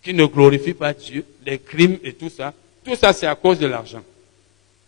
qui ne glorifient pas Dieu, les crimes et tout ça, tout ça c'est à cause de l'argent.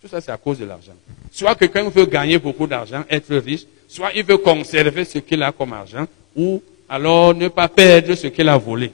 Tout ça, c'est à cause de l'argent. Soit quelqu'un veut gagner beaucoup d'argent, être riche, soit il veut conserver ce qu'il a comme argent, ou alors ne pas perdre ce qu'il a volé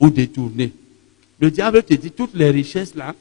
ou détourné. Le diable te dit toutes les richesses là.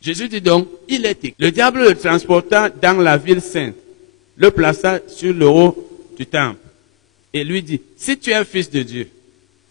Jésus dit donc, il était. Le diable le transporta dans la ville sainte, le plaça sur le haut du temple et lui dit, si tu es fils de Dieu,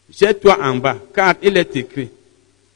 jette-toi en bas, car il est écrit,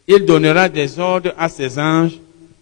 il donnera des ordres à ses anges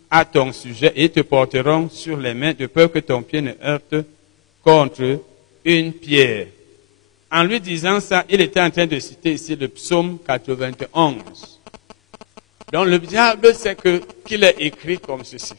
à ton sujet et te porteront sur les mains de peur que ton pied ne heurte contre une pierre. En lui disant ça, il était en train de citer ici le psaume 91. Donc le diable sait que, qu'il est écrit comme ceci.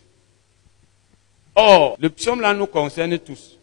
Or, le psaume là nous concerne tous.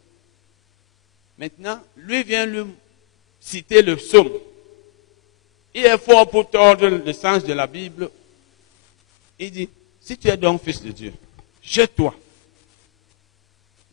Maintenant, lui vient lui citer le psaume. Il est fort pour tordre le sens de la Bible. Il dit, si tu es donc fils de Dieu, jette-toi.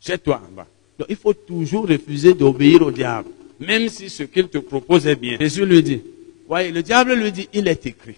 Jette-toi en bas. Donc il faut toujours refuser d'obéir au diable, même si ce qu'il te propose est bien. Jésus lui dit, voyez, le diable lui dit, il est écrit.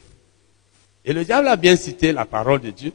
Et le diable a bien cité la parole de Dieu,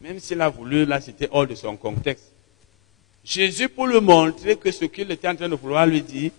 même s'il a voulu la citer hors de son contexte. Jésus, pour lui montrer que ce qu'il était en train de vouloir lui dire,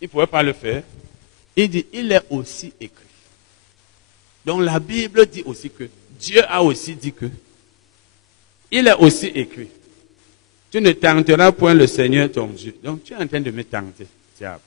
il ne pouvait pas le faire, il dit, il est aussi écrit. Donc la Bible dit aussi que Dieu a aussi dit que, il est aussi écrit, tu ne tenteras point le Seigneur ton Dieu. Donc tu es en train de me tenter, diable.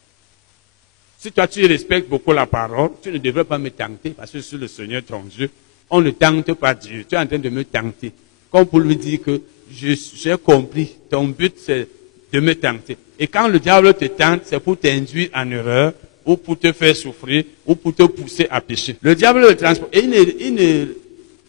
Si toi tu respectes beaucoup la parole, tu ne devrais pas me tenter parce que sur le Seigneur ton Dieu, on ne tente pas Dieu. Tu es en train de me tenter. Comme pour lui dire que j'ai compris, ton but c'est de me tenter. Et quand le diable te tente, c'est pour t'induire en erreur, ou pour te faire souffrir, ou pour te pousser à pécher. Le diable le transporte. Et il ne, il ne,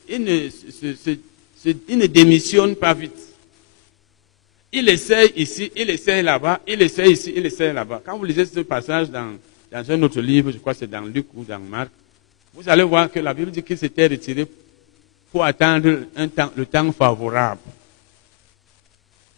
il ne, il ne démissionne pas vite. Il essaye ici, il essaye là-bas, il essaye ici, il essaye là-bas. Quand vous lisez ce passage dans, dans un autre livre, je crois que c'est dans Luc ou dans Marc, vous allez voir que la Bible dit qu'il s'était retiré pour attendre un temps, le temps favorable.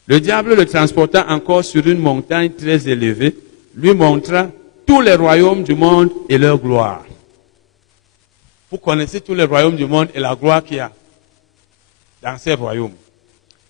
Le diable le transporta encore sur une montagne très élevée, lui montra tous les royaumes du monde et leur gloire. Vous connaissez tous les royaumes du monde et la gloire qu'il y a dans ces royaumes.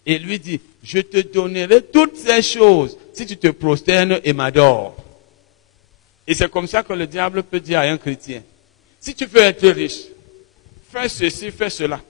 Et lui dit, je te donnerai toutes ces choses si tu te prosternes et m'adores. Et c'est comme ça que le diable peut dire à un chrétien, si tu veux être riche, fais ceci, fais cela.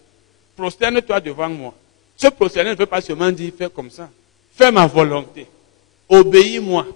Prosterne-toi devant moi. Ce prosterner ne veut pas seulement dire fais comme ça. Fais ma volonté. Obéis-moi.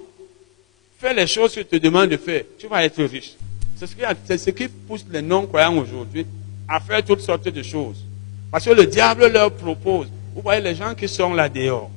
Fais les choses que je te demande de faire. Tu vas être riche. C'est ce, qui pousse les non-croyants aujourd'hui à faire toutes sortes de choses. Parce que le diable leur propose. Vous voyez les gens qui sont là dehors.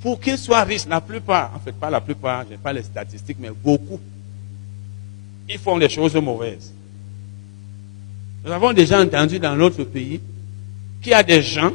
Pour qu'ils soient riches, la plupart, en fait pas la plupart, je n'ai pas les statistiques, mais beaucoup, ils font des choses mauvaises. Nous avons déjà entendu dans notre pays qu'il y a des gens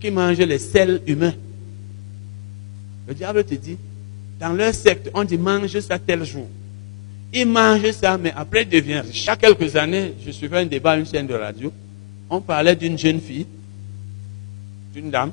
qui mangent les sels humains. Le diable te dit, dans leur secte, on dit mange ça tel jour. Il mange ça, mais après il devient riche. Il y a quelques années, je suivais un débat à une chaîne de radio. On parlait d'une jeune fille, d'une dame,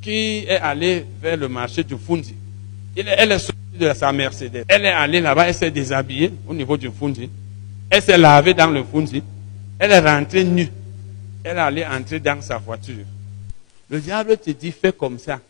qui est allée vers le marché du Fundi. Elle est sortie de sa Mercedes. Elle est allée là-bas, elle s'est déshabillée au niveau du Fundi. Elle s'est lavée dans le Fundi. Elle est rentrée nue. Elle est allée entrer dans sa voiture. Le diable te dit, fais comme ça.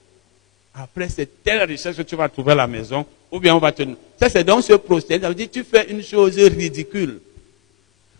Après, c'est telle richesse que tu vas trouver à la maison, ou bien on va te... Ça, c'est dans ce procès. Ça veut dire, tu fais une chose ridicule.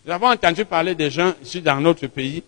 Nous avons entendu parler des gens ici dans notre pays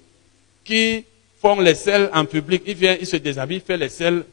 qui font les selles en public. Ils viennent, ils se déshabillent, font les selles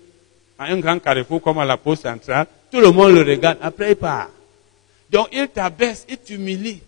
à un grand carrefour comme à la poste centrale. Tout le monde le regarde. Après, il part. Donc, il t'abaisse, il t'humilie,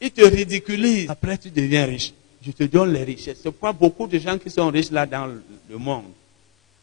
il te ridiculise. Après, tu deviens riche. Je te donne les richesses. C'est pourquoi beaucoup de gens qui sont riches là dans le monde,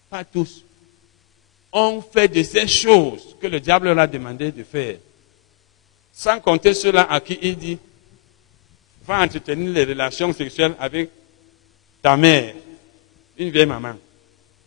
pas tous, ont fait de ces choses que le diable leur a demandé de faire. Sans compter ceux-là à qui il dit, va entretenir les relations sexuelles avec ta mère, une vieille maman.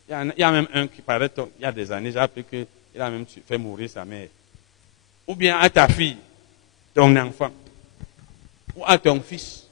Il y, a, même un qui paraît, il y a des années, j'ai appris qu'il a même fait mourir sa mère. Ou bien à ta fille, ton enfant, ou à ton fils.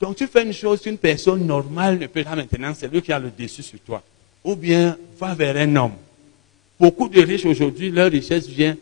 Donc tu fais une chose qu'une personne normale ne peut pas maintenant, c'est lui qui a le dessus sur toi. Ou bien va vers un homme. Beaucoup de riches aujourd'hui, leur richesse vient,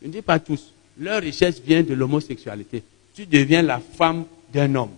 je ne dis pas tous, leur richesse vient de l'homosexualité. Tu deviens la femme d'un homme.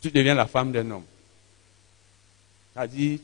Tu deviens la femme d'un homme. C'est-à-dire,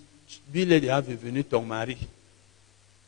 il est déjà devenu ton mari.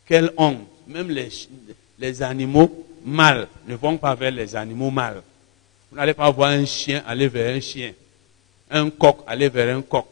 Quelle honte. Même les, les animaux mâles ne vont pas vers les animaux mâles. Vous n'allez pas voir un chien aller vers un chien. Un coq aller vers un coq.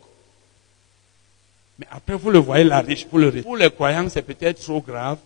Mais après, vous le voyez la riche pour le riche. Pour les croyants, c'est peut-être trop grave.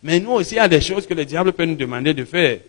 Mais nous aussi, il y a des choses que le diable peut nous demander de faire.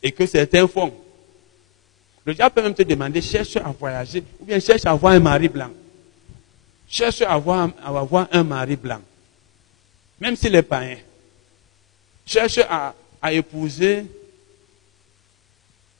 Et que certains font. Le diable peut même te demander, cherche à voyager. Ou bien cherche à avoir un mari blanc. Cherche à avoir, un mari blanc. Même s'il est païen. Cherche à, à épouser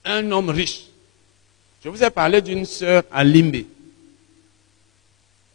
un homme riche. Je vous ai parlé d'une sœur à Limbe.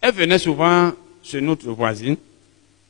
Elle venait souvent chez notre voisine.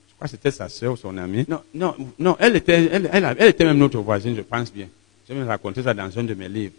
Je crois que c'était sa sœur ou son amie. Non, non, non, elle était, elle, elle, était même notre voisine, je pense bien. Je vais raconter ça dans un de mes livres.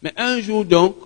Mais un jour donc,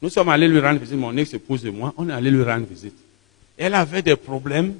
nous sommes allés lui rendre visite, mon ex-épouse et moi, on est allé lui rendre visite. Elle avait des problèmes.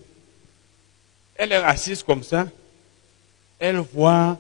Elle est assise comme ça. Elle voit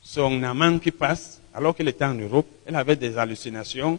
son amant qui passe, alors qu'elle était en Europe, elle avait des hallucinations,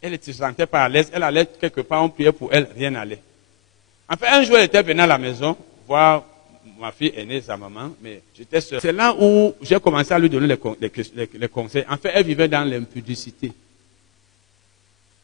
elle ne se sentait pas à l'aise, elle allait quelque part, on priait pour elle, rien n'allait. Enfin, un jour, elle était venue à la maison, voir ma fille aînée, sa maman, mais j'étais seul. C'est là où j'ai commencé à lui donner les, conseils. En fait, elle vivait dans l'impudicité.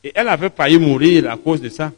Et elle avait failli mourir à cause de ça.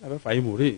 Elle avait failli mourir.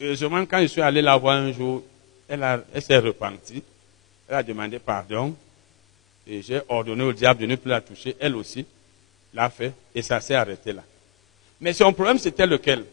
Heureusement, quand je suis allé la voir un jour, elle, elle s'est repentie. Elle a demandé pardon. Et j'ai ordonné au diable de ne plus la toucher. Elle aussi l'a fait. Et ça s'est arrêté là. Mais son problème, c'était lequel?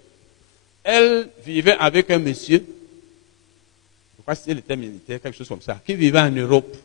Elle vivait avec un monsieur, je crois qu'il était militaire, quelque chose comme ça, qui vivait en Europe.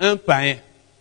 Un païen.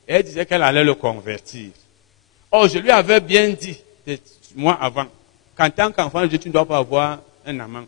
Elle disait qu'elle allait le convertir. Oh, je lui avais bien dit, moi avant, qu'en tant qu'enfant tu ne dois pas avoir un amant.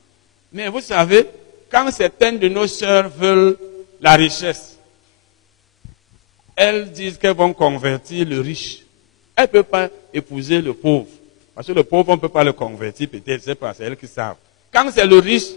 Mais vous savez, quand certaines de nos sœurs veulent la richesse. Elles disent qu'elles vont convertir le riche. Elles ne peuvent pas épouser le pauvre. Parce que le pauvre, on ne peut pas le convertir, peut-être, c'est pas, c'est elles qui savent. Quand c'est le riche,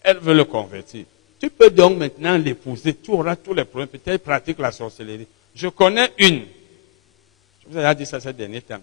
elles veulent le convertir. Tu peux donc maintenant l'épouser, tu auras tous les problèmes, peut-être pratique la sorcellerie. Je connais une. Je vous ai dit ça ces derniers temps.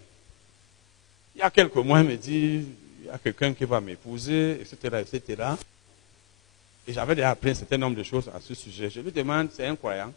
Il y a quelques mois, elle me dit, il y a quelqu'un qui va m'épouser, etc., etc. Et j'avais déjà appris un certain nombre de choses à ce sujet. Je lui demande, c'est un croyant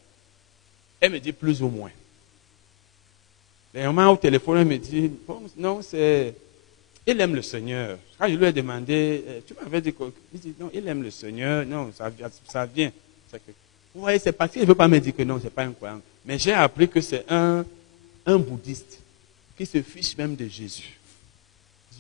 Elle me dit plus ou moins. Moment au téléphone, elle me dit, non, c'est... Il aime le Seigneur. Quand je lui ai demandé, euh, tu m'avais dit quoi? Il dit, non, il aime le Seigneur. Non, ça, ça vient. Vous voyez, c'est parce qu'il ne veut pas me dire que non, ce n'est pas un croyant. Mais j'ai appris que c'est un, un bouddhiste qui se fiche même de Jésus.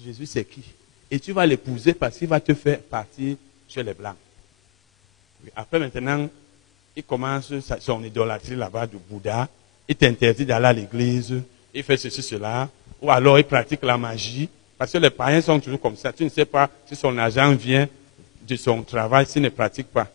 Jésus, c'est qui? Et tu vas l'épouser parce qu'il va te faire partir chez les Blancs. Après, maintenant, il commence son idolâtrie là-bas du Bouddha. Il t'interdit d'aller à l'église. Il fait ceci, cela. Ou alors, il pratique la magie. Parce que les païens sont toujours comme ça. Tu ne sais pas si son agent vient de son travail s'il ne pratique pas.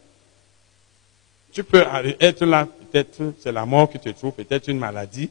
Tu peux être là, peut-être c'est la mort qui te trouve, peut-être une maladie,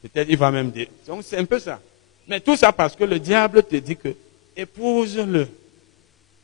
peut-être il va même dire. Donc c'est un peu ça. Mais tout ça parce que le diable te dit que épouse-le.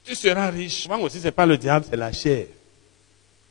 Tu seras riche. Souvent aussi, ce n'est pas le diable, c'est la chair.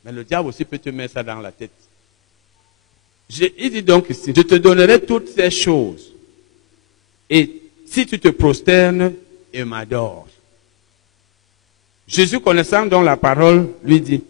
Mais le diable aussi peut te mettre ça dans la tête. Il dit donc ici, je te donnerai toutes ces choses. Et si tu te prosternes et m'adores. Jésus, connaissant donc la parole, lui dit,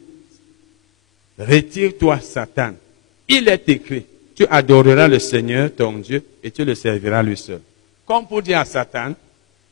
retire-toi, Satan. Il est écrit, tu adoreras le Seigneur, ton Dieu, et tu le serviras lui seul. Comme pour dire à Satan,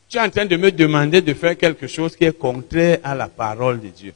tu es en train de me demander de faire quelque chose qui est contraire à la parole de Dieu.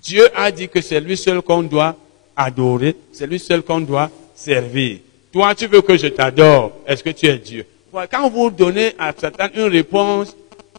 Dieu a dit que c'est lui seul qu'on doit adorer, c'est lui seul qu'on doit servir. Toi, tu veux que je t'adore. Est-ce que tu es Dieu? Quand vous donnez à Satan une réponse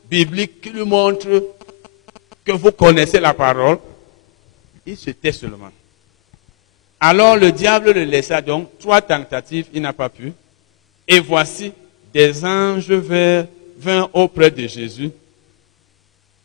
biblique qui lui montre que vous connaissez la parole, il se tait seulement. Alors le diable le laissa donc trois tentatives, il n'a pas pu. Et voici, des anges vint auprès de Jésus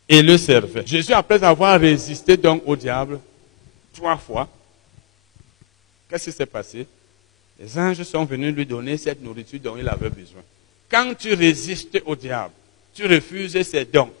et le servait. Jésus, après avoir résisté donc au diable trois fois, qu'est-ce qui s'est passé? Les anges sont venus lui donner cette nourriture dont il avait besoin. Quand tu résistes au diable, tu refuses ses dons,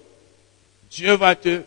Dieu va te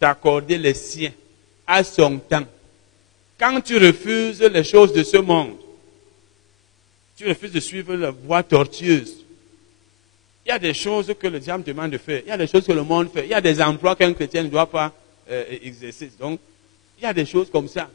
t'accorder les siens à son temps. Quand tu refuses les choses de ce monde, tu refuses de suivre la voie tortueuse, il y a des choses que le diable demande de faire. Il y a des choses que le monde fait. Il y a des emplois qu'un chrétien ne doit pas euh, exercer. Donc, il y a des choses comme ça.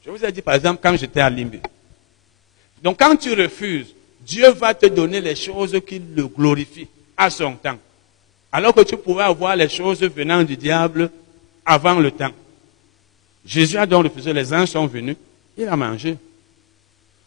Je vous ai dit, par exemple, quand j'étais à Limbe. Donc, quand tu refuses, Dieu va te donner les choses qui le glorifient à son temps. Alors que tu pouvais avoir les choses venant du diable avant le temps. Jésus a donc refusé, les anges sont venus, il a mangé.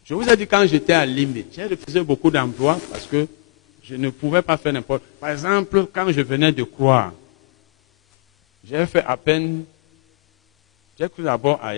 Je vous ai dit, quand j'étais à Limbe, j'ai refusé beaucoup d'emplois parce que je ne pouvais pas faire n'importe. Par exemple, quand je venais de croire, j'ai fait à peine, j'ai cru d'abord à,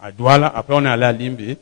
à, Douala, après on est allé à Limbe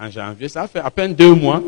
en janvier. Ça fait à peine deux mois.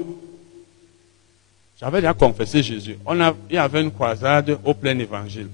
J'avais déjà confessé Jésus. On a, il y avait une croisade au plein évangile.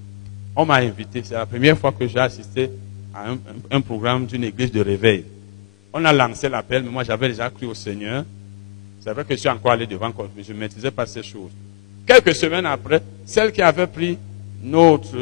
On m'a invité. C'est la première fois que j'ai assisté à un, programme d'une église de réveil. On a lancé l'appel, mais moi j'avais déjà cru au Seigneur. C'est vrai que je suis encore allé devant, je ne maîtrisais pas ces choses. Quelques semaines après, celle qui avait pris notre,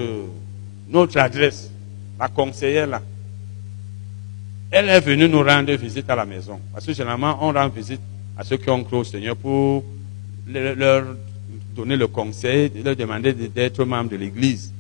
notre adresse, la conseillère là, elle est venue nous rendre visite à la maison. Parce que généralement, on rend visite à ceux qui ont cru au Seigneur pour leur donner le conseil, leur demander d'être membre de l'Église.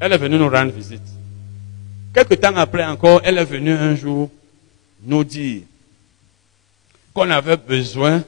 Elle est venue nous rendre visite. Quelque temps après encore, elle est venue un jour nous dire qu'on avait besoin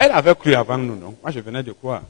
elle avait cru avant nous, non? Moi, je venais de quoi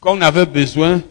Qu'on avait besoin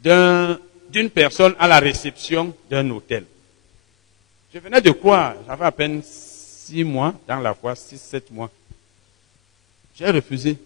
d'une personne à la réception d'un hôtel. Je venais de quoi J'avais à peine six mois dans la foi, six, sept mois. J'ai refusé.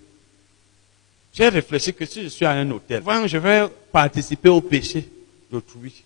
J'ai réfléchi que si je suis à un hôtel, je vais participer au péché d'autrui.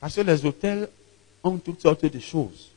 Parce que les hôtels ont toutes sortes de choses.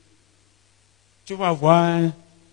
Tu vas voir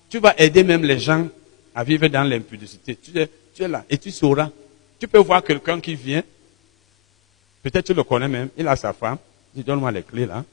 tu vas aider même les gens à vivre dans l'impudicité. Tu es, là et tu sauras. Tu peux voir quelqu'un qui vient. Peut-être tu le connais même. Il a sa femme. Dis, donne-moi les clés là.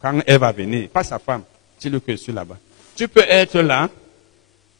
Quand elle va venir, pas sa femme. Dis-le que je suis là-bas. Tu peux être là.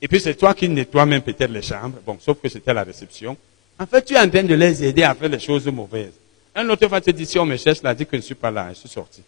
Et puis c'est toi qui nettoies même peut-être les chambres. Bon, sauf que c'était la réception. En fait, tu es en train de les aider à faire les choses mauvaises. Un autre va te dire, si on me cherche, là, dit que je ne suis pas là, je suis sorti.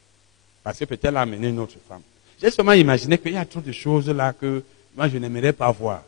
Parce que peut-être elle a amené une autre femme. J'ai seulement imaginé qu'il y a trop de choses là que moi je n'aimerais pas voir.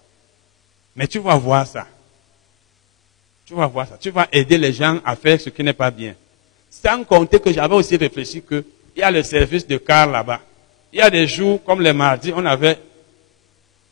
Mais tu vas voir ça. Tu vas voir ça. Tu vas aider les gens à faire ce qui n'est pas bien. Sans compter que j'avais aussi réfléchi qu'il y a le service de car là-bas. Il y a des jours, comme les mardis, on avait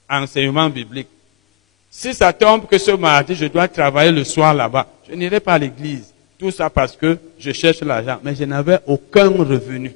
enseignement biblique. Si ça tombe que ce mardi, je dois travailler le soir là-bas, je n'irai pas à l'église. Tout ça parce que je cherche l'argent. Mais je n'avais aucun revenu.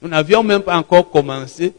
Nous n'avions même pas encore commencé,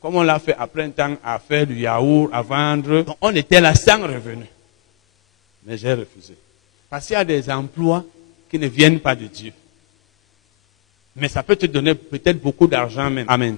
comme on l'a fait après un temps, à faire du yaourt, à vendre. On était là sans revenu. Mais j'ai refusé. Parce qu'il y a des emplois qui ne viennent pas de Dieu. Mais ça peut te donner peut-être beaucoup d'argent même. Amen.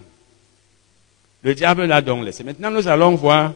Le diable l'a donc laissé. Maintenant, nous allons voir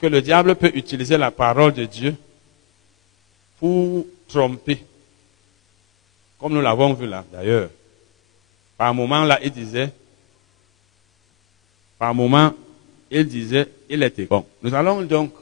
que le diable peut utiliser la parole de Dieu pour tromper. Comme nous l'avons vu là, d'ailleurs. Par moment, là, il disait, par moment, il disait, il était bon. Nous allons donc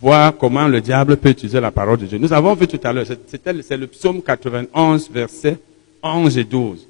voir comment le diable peut utiliser la parole de Dieu. Nous avons vu tout à l'heure, c'est le psaume 91, versets 11 et 12.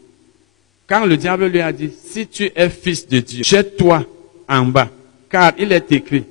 Quand le diable lui a dit, si tu es fils de Dieu, jette-toi en bas, car il est écrit,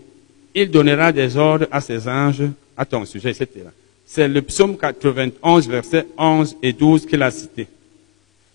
il donnera des ordres à ses anges à ton sujet, etc. C'est le psaume 91, versets 11 et 12 qu'il a cité.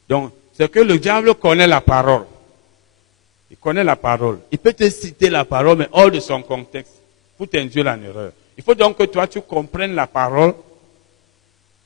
Donc, c'est que le diable connaît la parole. Il connaît la parole. Il peut te citer la parole, mais hors de son contexte, pour t'induire en erreur. Il faut donc que toi, tu comprennes la parole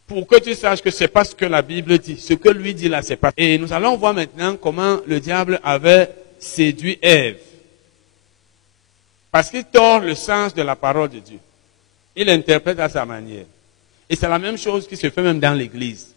pour que tu saches que c'est pas ce que la Bible dit. Ce que lui dit là, c'est pas. Et nous allons voir maintenant comment le diable avait séduit Ève. Parce qu'il tord le sens de la parole de Dieu. Il l'interprète à sa manière. Et c'est la même chose qui se fait même dans l'Église.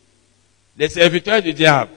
Les serviteurs du diable,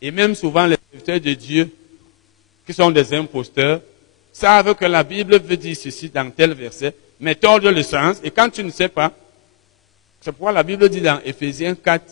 et même souvent les serviteurs de Dieu, qui sont des imposteurs, savent que la Bible veut dire ceci dans tel verset, mais tordent le sens, et quand tu ne sais pas, c'est pourquoi la Bible dit dans Ephésiens 4,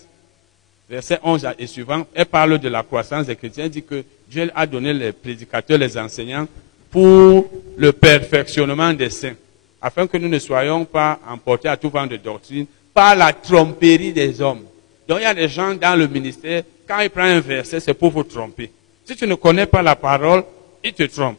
verset 11 et suivant, elle parle de la croissance des chrétiens, elle dit que Dieu a donné les prédicateurs, les enseignants, pour le perfectionnement des saints, afin que nous ne soyons pas emportés à tout vent de doctrine par la tromperie des hommes. Donc il y a des gens dans le ministère, quand ils prennent un verset, c'est pour vous tromper. Si tu ne connais pas la parole, il te trompe.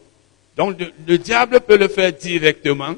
Donc le, diable peut le faire directement,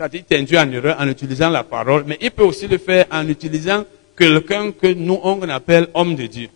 c'est-à-dire t'induit en erreur en utilisant la parole, mais il peut aussi le faire en utilisant quelqu'un que nous on appelle homme de Dieu.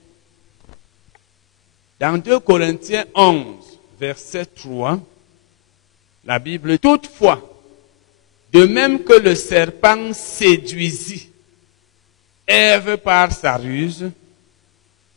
Dans 2 Corinthiens 11, verset 3, la Bible, toutefois, de même que le serpent séduisit Ève par sa ruse,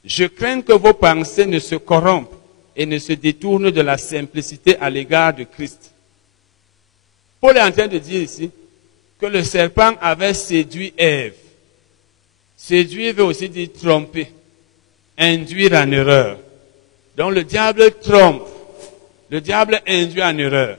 je crains que vos pensées ne se corrompent et ne se détournent de la simplicité à l'égard de Christ. Paul est en train de dire ici que le serpent avait séduit Ève. Séduire veut aussi dire tromper, induire en erreur. Donc le diable trompe, le diable induit en erreur.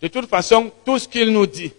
De toute façon, tout ce qu'il nous dit,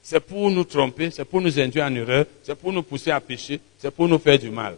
c'est pour nous tromper, c'est pour nous induire en erreur, c'est pour nous pousser à pécher, c'est pour nous faire du mal.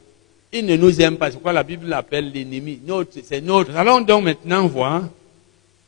Il ne nous aime pas, c'est pourquoi la Bible l'appelle l'ennemi. C'est notre. Allons donc maintenant voir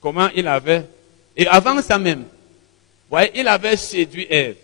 comment il avait, et avant ça même, il avait séduit Ève,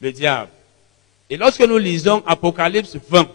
le diable. Et lorsque nous lisons Apocalypse 20,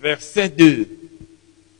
verset 2,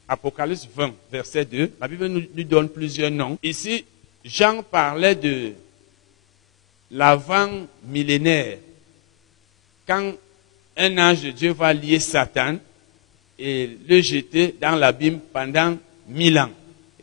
Apocalypse 20, verset 2, la Bible nous donne plusieurs noms. Ici, Jean parlait de l'avant millénaire, quand un ange de Dieu va lier Satan et le jeter dans l'abîme pendant mille ans.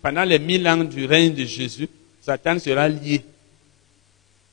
Pendant les mille ans du règne de Jésus, Satan sera lié.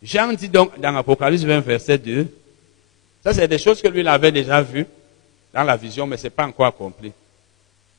Jean dit donc dans Apocalypse 20, verset 2, ça c'est des choses que lui avait déjà vues dans la vision, mais ce n'est pas encore accompli.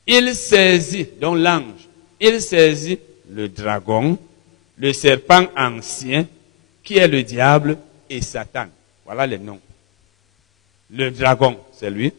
Il saisit, donc l'ange, il saisit le dragon, le serpent ancien, qui est le diable et Satan. Voilà les noms. Le dragon, c'est lui.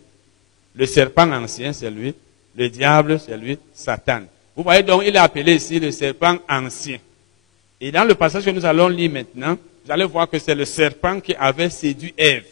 Le serpent ancien, c'est lui. Le diable, c'est lui. Satan. Vous voyez donc, il est appelé ici le serpent ancien. Et dans le passage que nous allons lire maintenant, vous allez voir que c'est le serpent qui avait séduit Ève.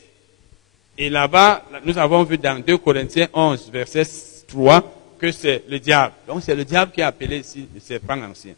Et là-bas, nous avons vu dans 2 Corinthiens 11, verset 3, que c'est le diable. Donc c'est le diable qui est appelé ici le serpent ancien.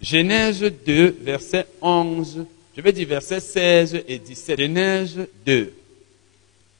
Genèse 2, verset 11 je vais dire versets 16 et 17. Genèse 2,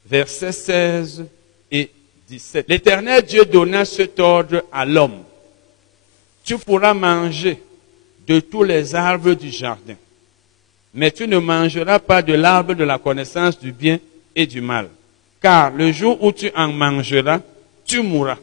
versets 16 et 17. L'Éternel Dieu donna cet ordre à l'homme. Tu pourras manger de tous les arbres du jardin, mais tu ne mangeras pas de l'arbre de la connaissance du bien et du mal, car le jour où tu en mangeras, tu mourras.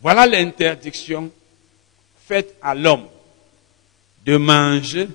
Voilà l'interdiction faite à l'homme de manger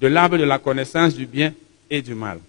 de l'arbre de la connaissance du bien et du mal.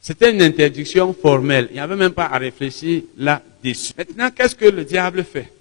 C'était une interdiction formelle. Il n'y avait même pas à réfléchir là-dessus. Maintenant, qu'est-ce que le diable fait?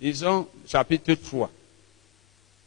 Disons chapitre 3.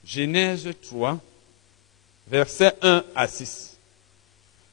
Genèse 3, versets 1 à 6.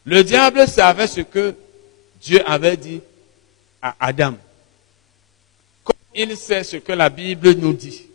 Le diable savait ce que Dieu avait dit à Adam. Il sait ce que la Bible nous dit.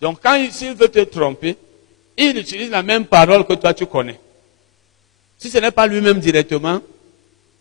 Donc quand il veut te tromper, il utilise la même parole que toi tu connais. Si ce n'est pas lui-même directement,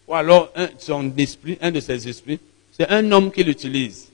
ou alors un, son esprit, un de ses esprits, c'est un homme qui l'utilise.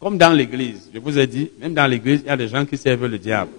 Comme dans l'église, je vous ai dit, même dans l'église, il y a des gens qui servent le diable.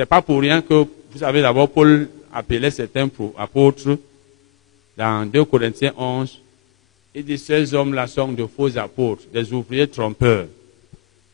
C'est pas pour rien que, vous savez d'abord, Paul appelait certains apôtres, dans 2 Corinthiens 11, il dit, ces hommes-là sont de faux apôtres, des ouvriers trompeurs.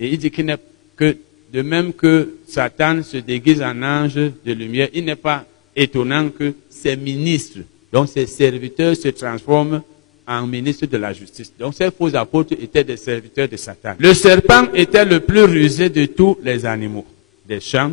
Et il dit qu'il n'est que, de même que Satan se déguise en ange de lumière, il n'est pas étonnant que ses ministres, donc ses serviteurs, se transforment en ministres de la justice. Donc ces faux apôtres étaient des serviteurs de Satan. Le serpent était le plus rusé de tous les animaux des champs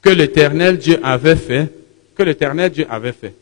que l'éternel Dieu avait fait, que l'éternel Dieu avait fait.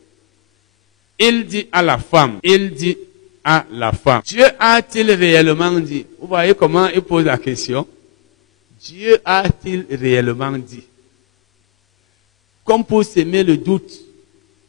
Il dit à la femme, il dit à la femme, Dieu a-t-il réellement dit? Vous voyez comment il pose la question Dieu a-t-il réellement dit? Comme pour s'aimer le doute,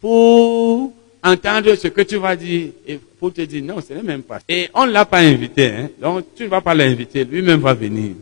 pour entendre ce que tu vas dire et pour te dire non, ce n'est même pas. Et on ne l'a pas invité, hein? donc tu ne vas pas l'inviter, lui-même va venir.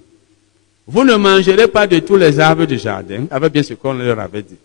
Vous ne mangerez pas de tous les arbres du jardin, avec bien ce qu'on leur avait dit.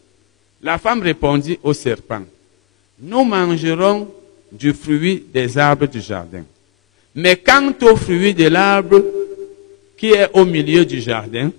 La femme répondit au serpent, nous mangerons du fruit des arbres du jardin. Mais quant au fruit de l'arbre qui est au milieu du jardin,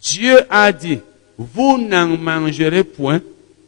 Dieu a dit, vous n'en mangerez point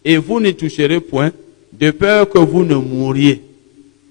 et vous ne toucherez point de peur que vous ne mouriez.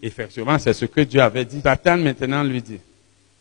Effectivement, c'est ce que Dieu avait dit. Satan maintenant lui dit.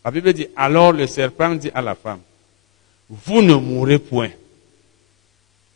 La Bible dit, alors le serpent dit à la femme, vous ne mourrez point.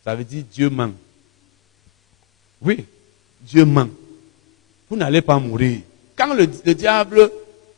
Ça veut dire Dieu ment. Oui, Dieu ment. Vous n'allez pas mourir. Quand le, diable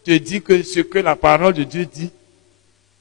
te dit que ce que la parole de Dieu dit,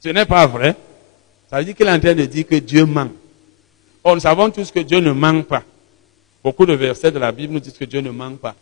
ce n'est pas vrai, ça veut dire qu'il est en train de dire que Dieu ment. Or, nous savons tous que Dieu ne ment pas. Beaucoup de versets de la Bible nous disent que Dieu ne ment pas.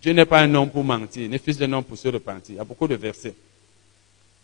Dieu n'est pas un homme pour mentir, ni fils d'un homme pour se repentir. Il y a beaucoup de versets.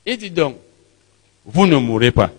Il dit donc, vous ne mourrez pas.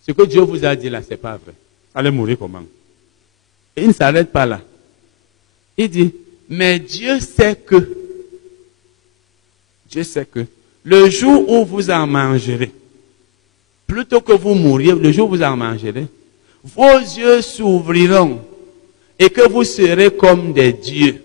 Ce que Dieu vous a dit là, ce n'est pas vrai. Allez mourir comment? Et il ne s'arrête pas là. Il dit, mais Dieu sait que, Dieu sait que, le jour où vous en mangerez, plutôt que vous mouriez, le jour où vous en mangerez, vos yeux s'ouvriront et que vous serez comme des dieux.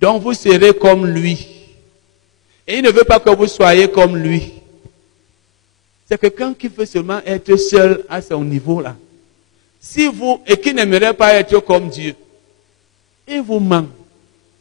Donc vous serez comme lui. Et il ne veut pas que vous soyez comme lui. C'est quelqu'un qui veut seulement être seul à son niveau là. Si vous, et qui n'aimerait pas être comme Dieu, il vous ment.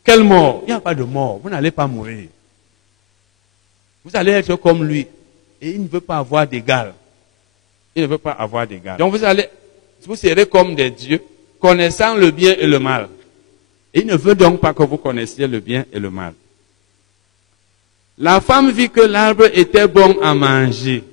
Quelle mort? Il n'y a pas de mort. Vous n'allez pas mourir. Vous allez être comme lui. Et il ne veut pas avoir d'égal. Il ne veut pas avoir d'égal. Donc vous allez, vous serez comme des dieux, connaissant le bien et le mal. Il ne veut donc pas que vous connaissiez le bien et le mal. La femme vit que l'arbre était bon à manger.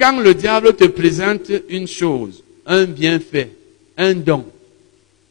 Quand le diable te présente une chose, un bienfait, un don,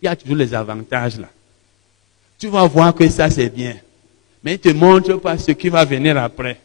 il y a toujours les avantages là. Tu vas voir que ça c'est bien. Mais il ne te montre pas ce qui va venir après.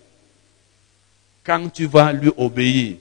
Quand tu vas lui obéir.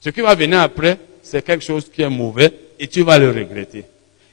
Ce qui va venir après, c'est quelque chose qui est mauvais et tu vas le regretter.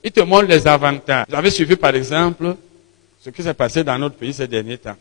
Il te montre les avantages. Avez suivi par exemple ce qui s'est passé dans notre pays ces derniers temps.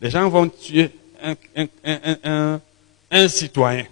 Les gens vont tuer un, citoyen.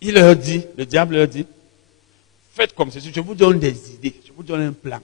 Il leur dit, le diable leur dit, faites comme ceci, je vous donne des idées, je vous donne un plan.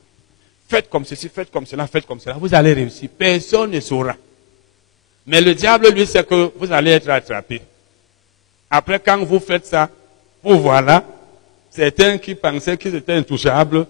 Faites comme ceci, faites comme cela, faites comme cela, vous allez réussir. Personne ne saura. Mais le diable, lui, sait que vous allez être attrapé. Après, quand vous faites ça, vous voilà, certains qui pensaient qu'ils étaient intouchables,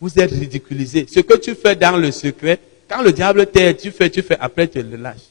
vous êtes ridiculisés. Ce que tu fais dans le secret, quand le diable t'aide, tu fais, tu fais, après tu le lâches.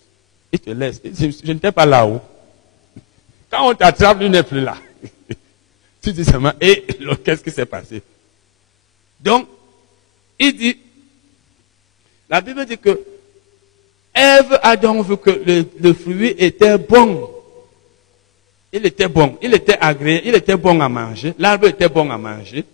Il te laisse. Je, n'étais pas là-haut. Quand on t'attrape, lui n'est plus là. tu dis seulement, et qu'est-ce qui s'est passé? Donc, il dit, la Bible dit que Ève a donc vu que le, le, fruit était bon. Il était bon, il était agréable, il était bon à manger, l'arbre était bon à manger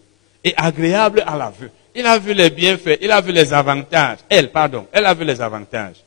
et agréable à la vue. Il a vu les bienfaits, il a vu les avantages. Elle, pardon, elle a vu les avantages.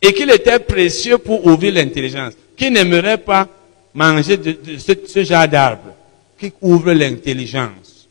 Et qu'il était précieux pour ouvrir l'intelligence. Qui n'aimerait pas manger de, ce, genre d'arbre qui ouvre l'intelligence.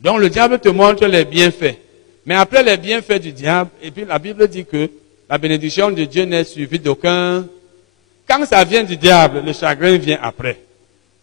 Donc le diable te montre les bienfaits. Mais après les bienfaits du diable, et puis la Bible dit que la bénédiction de Dieu n'est suivie d'aucun. Quand ça vient du diable, le chagrin vient après.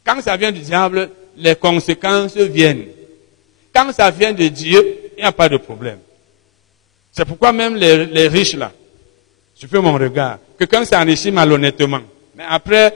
Quand ça vient du diable, les conséquences viennent. Quand ça vient de Dieu, il n'y a pas de problème. C'est pourquoi même les, les riches là, je fais mon regard, quelqu'un s'enrichit malhonnêtement, mais après,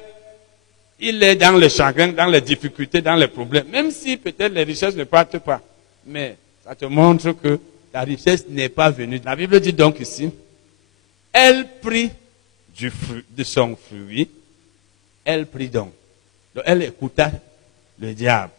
il est dans le chagrin, dans les difficultés, dans les problèmes, même si peut-être les richesses ne partent pas. Mais ça te montre que la richesse n'est pas venue. La Bible dit donc ici, elle prit du fruit, de son fruit, elle prit donc. donc elle écouta le diable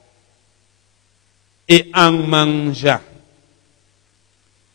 et en mangea.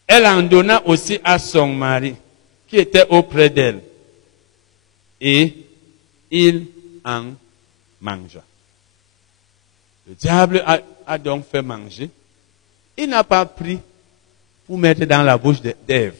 Elle en donna aussi à son mari qui était auprès d'elle. Et il en mangea. Le diable a, donc fait manger. Il n'a pas pris pour mettre dans la bouche d'Ève.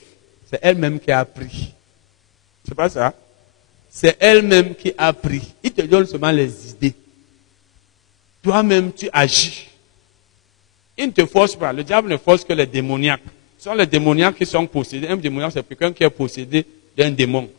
C'est elle-même qui a pris. C'est pas ça? C'est elle-même qui a pris. Il te donne seulement les idées. Toi-même, tu agis. Il ne te force pas. Le diable ne force que les démoniaques. Ce sont les démoniaques qui sont possédés. Un démoniaque, c'est quelqu'un qui est possédé d'un démon.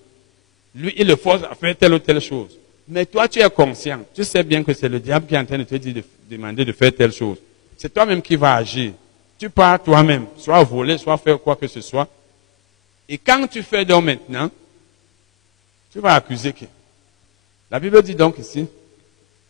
Lui, il le force à faire telle ou telle chose. Mais toi, tu es conscient. Tu sais bien que c'est le diable qui est en train de te dire de, demander de faire telle chose. C'est toi-même qui vas agir. Tu pars toi-même, soit voler, soit faire quoi que ce soit. Et quand tu fais donc maintenant, tu vas accuser qui? La Bible dit donc ici,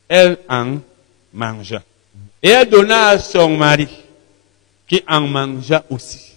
elle en mangea. Et elle donna à son mari, qui en mangea aussi.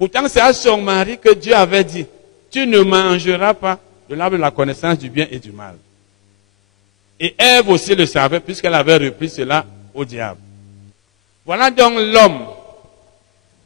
Pourtant, c'est à son mari que Dieu avait dit, tu ne mangeras pas de l'arbre de la connaissance du bien et du mal. Et Ève aussi le savait, puisqu'elle avait repris cela au diable. Voilà donc l'homme,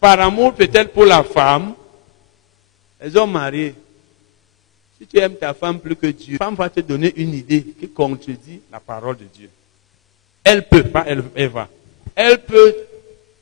par amour peut-être pour la femme, elles ont marié. Si tu aimes ta femme plus que Dieu, la femme va te donner une idée qui contredit la parole de Dieu. Elle peut, pas elle, elle va. Elle peut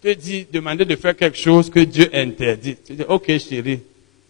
te dire, demander de faire quelque chose que Dieu interdit. Tu dis, ok chérie,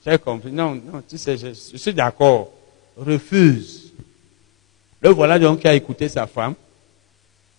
j'ai compris. Non, non, tu sais, je, je suis d'accord. Refuse. Le voilà donc qui a écouté sa femme.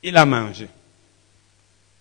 Il a mangé.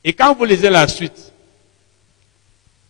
Et quand vous lisez la suite,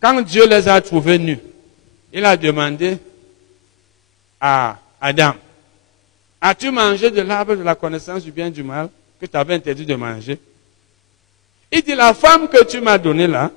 quand Dieu les a trouvés nus, il a demandé à Adam, as-tu mangé de l'arbre de la connaissance du bien et du mal que tu avais interdit de manger? Il dit, la femme que tu m'as donnée là,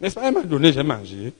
n'est-ce pas, elle m'a donné, j'ai mangé.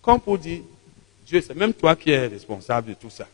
Comme pour dire, Dieu, c'est même toi qui es responsable de tout ça.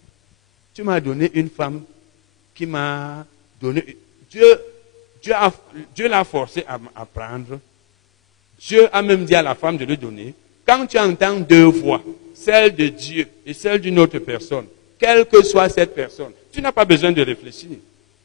Tu m'as donné une femme qui m'a donné... Dieu, Dieu, l'a forcé à, à prendre. Dieu a même dit à la femme de le donner. Quand tu entends deux voix, celle de Dieu et celle d'une autre personne, quelle que soit cette personne, tu n'as pas besoin de réfléchir.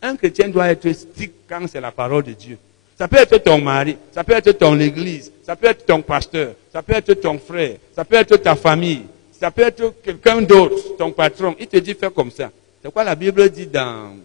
Un chrétien doit être strict quand c'est la parole de Dieu. Ça peut être ton mari, ça peut être ton église, ça peut être ton pasteur, ça peut être ton frère, ça peut être ta famille, ça peut être quelqu'un d'autre, ton patron. Il te dit fais comme ça. C'est quoi la Bible dit dans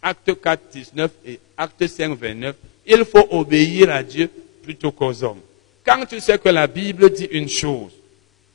Acte 4, 19 et Acte 5, 29 Il faut obéir à Dieu plutôt qu'aux hommes. Quand tu sais que la Bible dit une chose,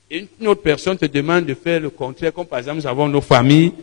et une autre personne te demande de faire le contraire, comme par exemple nous avons nos familles,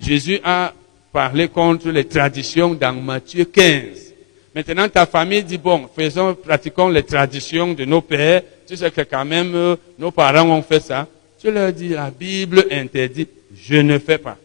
Jésus a parlé contre les traditions dans Matthieu 15. Maintenant, ta famille dit, bon, faisons, pratiquons les traditions de nos pères. Tu sais que quand même, euh, nos parents ont fait ça. Tu leur dis, la Bible interdit, je ne fais pas.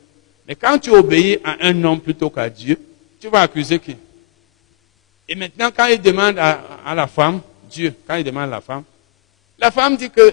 Mais quand tu obéis à un homme plutôt qu'à Dieu, tu vas accuser qui? Et maintenant, quand il demande à, la femme, Dieu, quand il demande à la femme, la femme dit que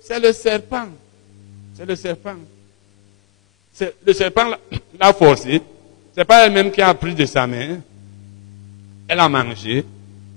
c'est le serpent. C'est le serpent. Le serpent l'a forcé. C'est pas elle-même qui a pris de sa main. Elle a mangé.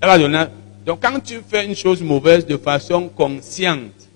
Elle a donné. Donc quand tu fais une chose mauvaise de façon consciente,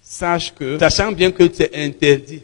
sache que, sachant bien que c'est interdit,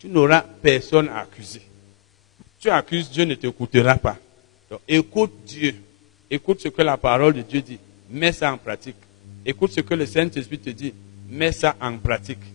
tu n'auras personne à accuser. Tu accuses, Dieu ne t'écoutera pas. Donc, écoute Dieu. Écoute ce que la parole de Dieu dit. Mets ça en pratique. Écoute ce que le Saint-Esprit te dit. Mets ça en pratique.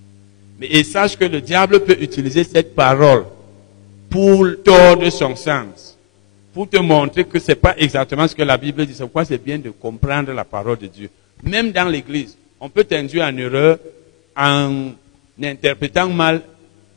Mais et sache que le diable peut utiliser cette parole pour tordre son sens. Pour te montrer que ce n'est pas exactement ce que la Bible dit. C'est pourquoi c'est bien de comprendre la parole de Dieu. Même dans l'église, on peut t'induire en erreur en interprétant mal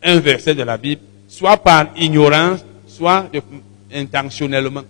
un verset de la Bible, soit par ignorance, soit intentionnellement.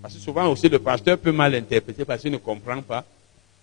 Parce que souvent aussi le pasteur peut mal interpréter parce qu'il ne comprend pas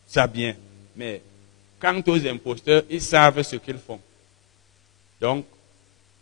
ça bien. Mais quant aux imposteurs, ils savent ce qu'ils font. Donc,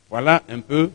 voilà un peu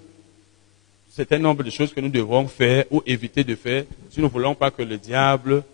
certain nombre de choses que nous devons faire ou éviter de faire si nous ne voulons pas que le diable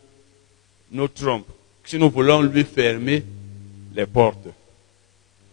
nous trompe. Si nous voulons lui fermer les portes.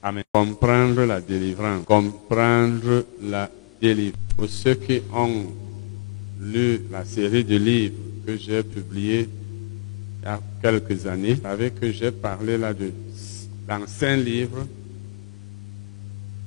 Amen. Comprendre la délivrance. Comprendre la délivrance. Pour ceux qui ont lu la série de livres que j'ai publié il y a quelques années, vous savez que j'ai parlé là de, dans cinq livres,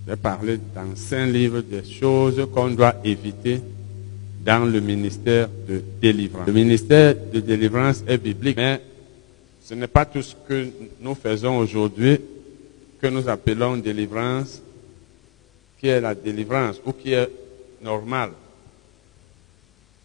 j'ai parlé dans cinq livres des choses qu'on doit éviter dans le ministère de délivrance. Le ministère de délivrance est biblique, mais ce n'est pas tout ce que nous faisons aujourd'hui que nous appelons délivrance, qui est la délivrance ou qui est normale.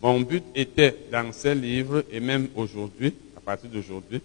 Mon but était dans ces livres et même aujourd'hui, à partir d'aujourd'hui,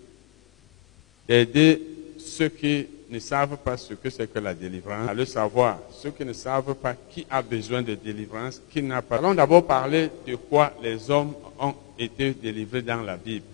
d'aider ceux qui ne savent pas ce que c'est que la délivrance, à le savoir. Ceux qui ne savent pas qui a besoin de délivrance, qui n'a pas. Allons d'abord parler de quoi les hommes ont été délivrés dans la Bible.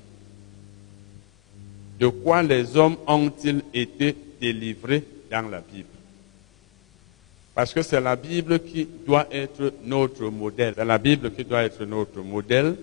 De quoi les hommes ont-ils été délivrés dans la Bible? Parce que c'est la Bible qui doit être notre modèle. C'est la Bible qui doit être notre modèle.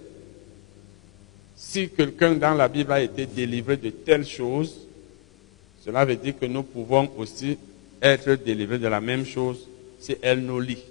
Si quelqu'un dans la Bible a été délivré de telles choses, cela veut dire que nous pouvons aussi être délivrés de la même chose si elle nous lit.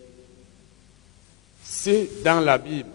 Si dans la Bible,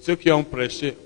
ceux qui ont prêché,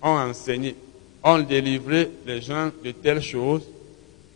ont enseigné, ont délivré les gens de telles choses,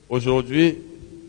aujourd'hui,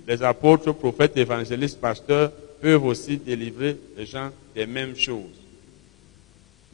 les apôtres, prophètes, évangélistes, pasteurs peuvent aussi délivrer les gens des mêmes choses.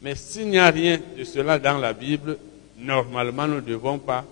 Mais s'il n'y a rien de cela dans la Bible, normalement, nous ne devons pas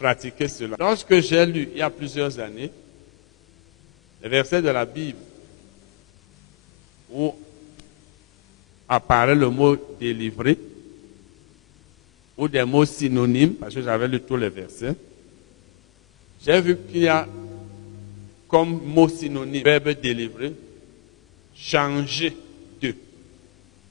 pratiquer cela. Lorsque j'ai lu, il y a plusieurs années, les versets de la Bible où apparaît le mot délivré, ou des mots synonymes, parce que j'avais lu tous les versets, j'ai vu qu'il y a comme mot synonyme, verbe délivrer, changer de.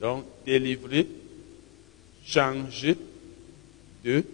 Donc, délivrer, changer de,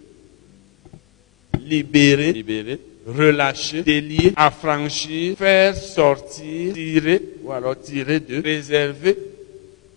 libérer, libérer, relâcher, délier, affranchir, faire sortir, tirer, ou alors tirer de, préserver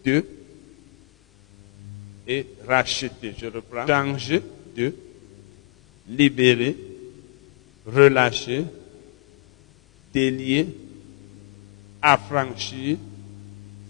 de, et racheter. Je reprends. Changer de, libérer, relâcher, délier, affranchir,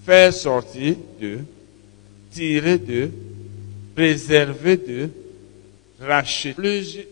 faire sortir de, tirer de, préserver de, racheter.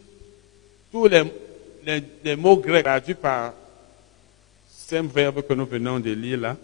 Tous les, mots grecs traduits par ces verbes que nous venons de lire là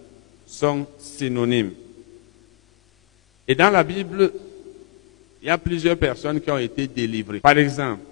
sont synonymes. Et dans la Bible, il y a plusieurs personnes qui ont été délivrées. Par exemple,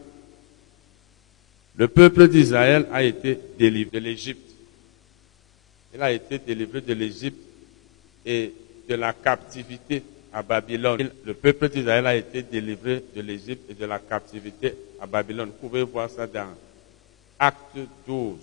le peuple d'Israël a été délivré de l'Égypte. Il a été délivré de l'Égypte et de la captivité à Babylone. Le peuple d'Israël a été délivré de l'Égypte et de la captivité Babylone. Vous pouvez voir ça dans Acte 12.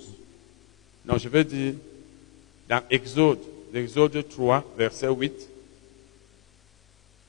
Non, je veux dire dans Exode, Exode 3, verset 8.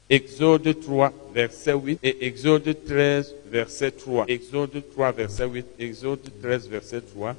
Exode 3, verset 8 et Exode 13, verset 3. Exode 3, verset 8, Exode 13, verset 3.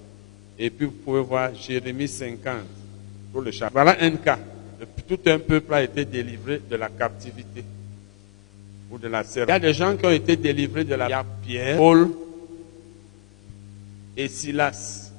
Et puis vous pouvez voir Jérémie 50 pour le chapitre. Voilà un cas. Tout un peuple a été délivré de la captivité ou de la. Il y a des gens qui ont été délivrés de la Il Pierre, Paul et Silas.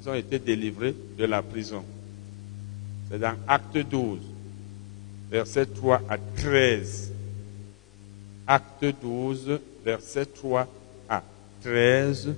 Ils ont été délivrés de la prison. C'est dans Acte 12 verset 3 à 13. Acte 12, verset 3 à 13.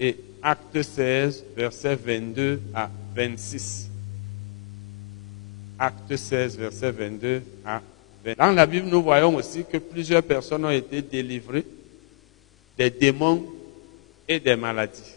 Et acte 16, verset 22 à 26. Acte 16, verset 22 à 26. Dans la Bible, nous voyons aussi que plusieurs personnes ont été délivrées des démons et des maladies.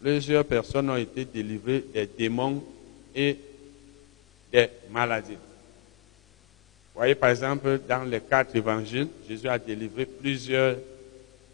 Plusieurs personnes ont été délivrées des démons et des maladies. Vous voyez, par exemple, dans les quatre évangiles, Jésus a délivré plusieurs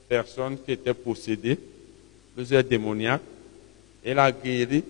personnes qui étaient possédées, plusieurs démoniaques. Il a guéri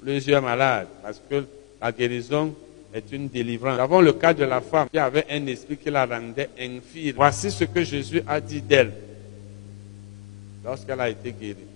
plusieurs malades, parce que la guérison est une délivrance. Nous avons le cas de la femme qui avait un esprit qui la rendait infirme. Voici ce que Jésus a dit d'elle lorsqu'elle a été guérie.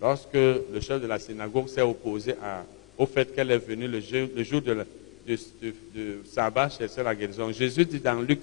Lorsque le chef de la synagogue s'est opposé au fait qu'elle est venue le jour, le jour de, de, sabbat chercher la guérison. Jésus dit dans Luc,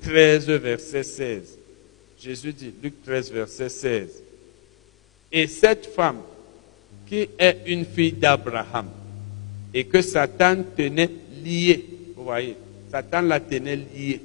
13, verset 16, Jésus dit, Luc 13, verset 16, et cette femme qui est une fille d'Abraham et que Satan tenait liée, vous voyez, Satan la tenait liée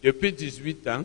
depuis 18 ans,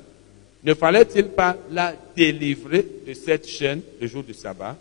ne fallait-il pas la délivrer de cette chaîne le jour du sabbat?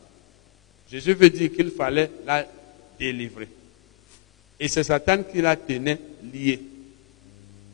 Jésus veut dire qu'il fallait la délivrer. Et c'est Satan qui la tenait liée.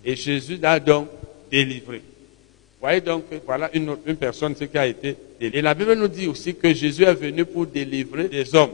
Et Jésus l'a donc délivré. Vous voyez donc, voilà une, personne qui a été délivrée. Et la Bible nous dit aussi que Jésus est venu pour délivrer des hommes.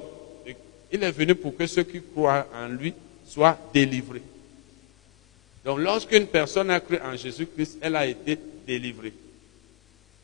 Il est venu pour que ceux qui croient en lui soient délivrés. Donc lorsqu'une personne a cru en Jésus-Christ, elle a été délivrée.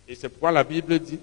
Et c'est pourquoi la Bible dit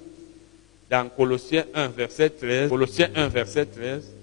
dans Colossiens 1, verset 13, Colossiens 1, verset 13,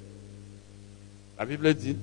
la Bible dit,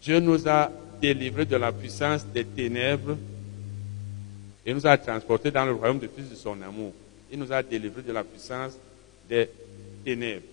Dieu nous a délivrés de la puissance des ténèbres et nous a transportés dans le royaume du Fils de son amour. Il nous a délivrés de la puissance des ténèbres.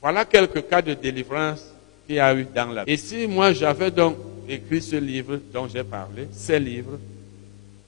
Voilà quelques cas de délivrance qu'il y a eu dans la Bible. Et si moi j'avais donc écrit ce livre dont j'ai parlé, ces livres,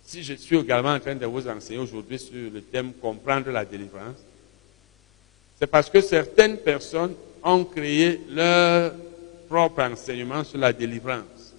si je suis également en train de vous enseigner aujourd'hui sur le thème comprendre la délivrance, c'est parce que certaines personnes ont créé leur propre enseignement sur la délivrance.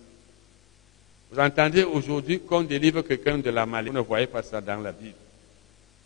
Vous entendez aujourd'hui qu'on délivre quelqu'un de la maladie. Vous ne voyez pas ça dans la Bible.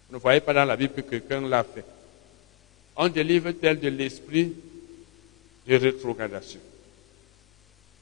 Vous ne voyez pas dans la Bible que quelqu'un l'a fait. On délivre tel de l'esprit de rétrogradation.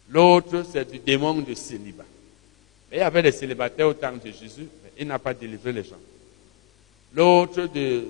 L'autre, c'est du démon de célibat. Il y avait des célibataires au temps de Jésus, mais il n'a pas délivré les gens. L'autre de,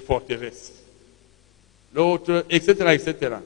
forteresses. L'autre, etc., etc.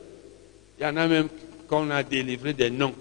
Il y en a même qu'on a délivré des noms.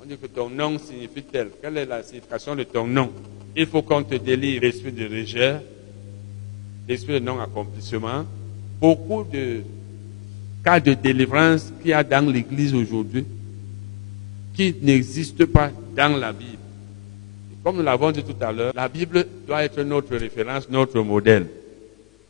On dit que ton nom signifie tel. Quelle est la signification de ton nom? Il faut qu'on te délivre l'esprit de régère, l'esprit de non-accomplissement. Beaucoup de cas de délivrance qu'il y a dans l'Église aujourd'hui qui n'existent pas dans la Bible. Comme nous l'avons dit tout à l'heure, la Bible doit être notre référence, notre modèle.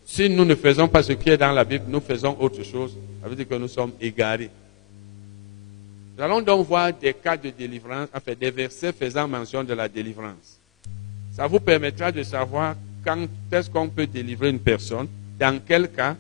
Si nous ne faisons pas ce qui est dans la Bible, nous faisons autre chose. Ça veut dire que nous sommes égarés. Nous allons donc voir des cas de délivrance, enfin des versets faisant mention de la délivrance. Ça vous permettra de savoir quand est-ce qu'on peut délivrer une personne, dans quel cas,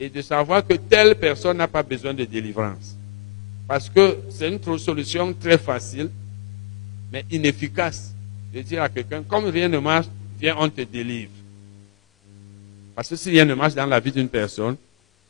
et de savoir que telle personne n'a pas besoin de délivrance. Parce que c'est une solution très facile, mais inefficace, de dire à quelqu'un, comme rien ne marche, viens, on te délivre. Parce que si rien ne marche dans la vie d'une personne,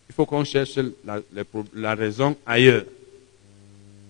il faut qu'on cherche la, la, raison ailleurs.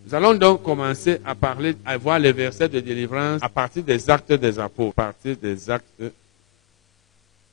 Nous allons donc commencer à parler, à voir les versets de délivrance à partir des actes des apôtres, à partir des actes,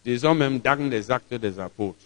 disons même dans les actes des apôtres.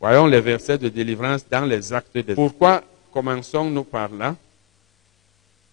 Voyons les versets de délivrance dans les actes des apôtres. Pourquoi commençons-nous par là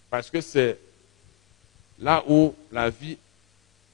Parce que c'est là où la vie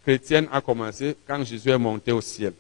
chrétienne a commencé quand Jésus est monté au ciel.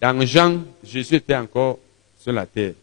Dans Jean, Jésus était encore sur la terre.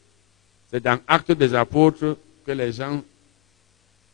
C'est dans Actes des Apôtres que les gens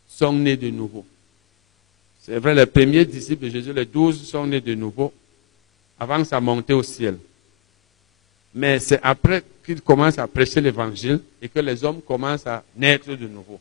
sont nés de nouveau. C'est vrai, les premiers disciples de Jésus, les douze, sont nés de nouveau avant sa montée au ciel. Mais c'est après qu'il commence à prêcher l'évangile et que les hommes commencent à naître de nouveau.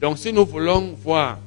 Donc si nous voulons voir,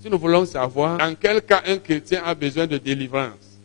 si nous voulons savoir dans quel cas un chrétien a besoin de délivrance,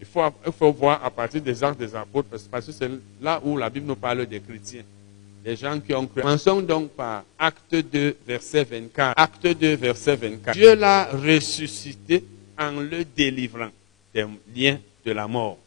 il faut, il faut voir à partir des actes des apôtres, parce que c'est là où la Bible nous parle des chrétiens, des gens qui ont cru. Commençons donc par Acte 2, verset 24. Acte 2, verset 24. Dieu l'a ressuscité en le délivrant des liens de la mort.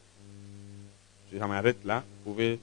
Je m'arrête là, vous pouvez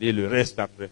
lire le reste après.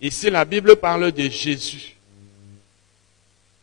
Ici, la Bible parle de Jésus.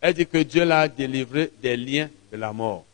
Elle dit que Dieu l'a délivré des liens de la mort.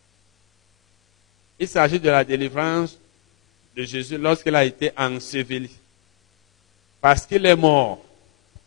Il s'agit de la délivrance de Jésus lorsqu'il a été enseveli. Parce qu'il est mort,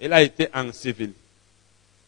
il a été enseveli.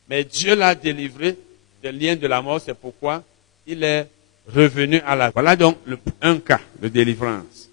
Mais Dieu l'a délivré des liens de la mort, c'est pourquoi il est revenu à la... Voilà donc un cas de délivrance.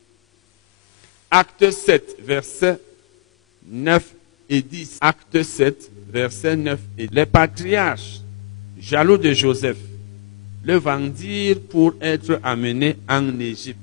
Acte 7, versets 9 et 10. Acte 7, versets 9 et 10. Les patriarches, jaloux de Joseph, le vendirent pour être amené en Égypte.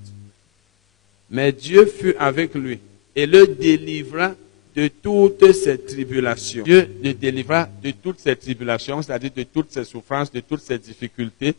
Mais Dieu fut avec lui et le délivra de toutes ces tribulations. Dieu le délivra de toutes ces tribulations, c'est-à-dire de toutes ces souffrances, de toutes ces difficultés,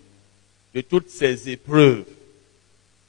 de toutes ces épreuves.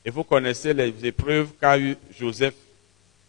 Et vous connaissez les épreuves qu'a eu Joseph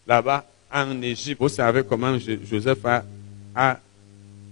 là-bas en Égypte. Vous savez comment Joseph a,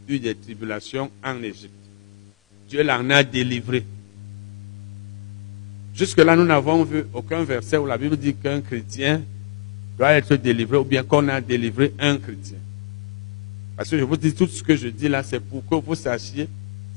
eu des tribulations en Égypte. Dieu l'en a délivré. Jusque-là, nous n'avons vu aucun verset où la Bible dit qu'un chrétien doit être délivré ou bien qu'on a délivré un chrétien. Parce que je vous dis tout ce que je dis là, c'est pour que vous sachiez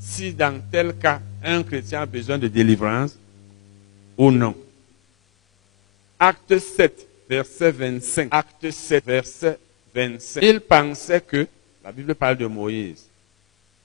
si dans tel cas un chrétien a besoin de délivrance ou non. Acte 7, verset 25. Acte 7, verset 25. Il pensait que, la Bible parle de Moïse,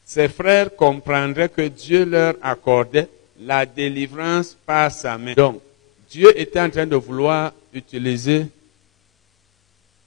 ses frères comprendraient que Dieu leur accordait la délivrance par sa main. Donc, Dieu était en train de vouloir utiliser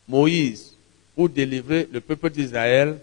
Moïse pour délivrer le peuple d'Israël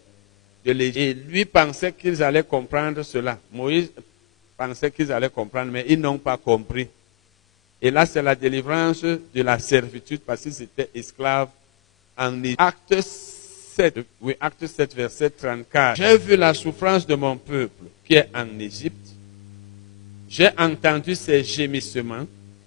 Et lui pensait qu'ils allaient comprendre cela. Moïse pensait qu'ils allaient comprendre, mais ils n'ont pas compris. Et là, c'est la délivrance de la servitude parce qu'ils étaient esclaves en Égypte. Acte 7, oui, acte 7, verset 34. J'ai vu la souffrance de mon peuple qui est en Égypte. J'ai entendu ses gémissements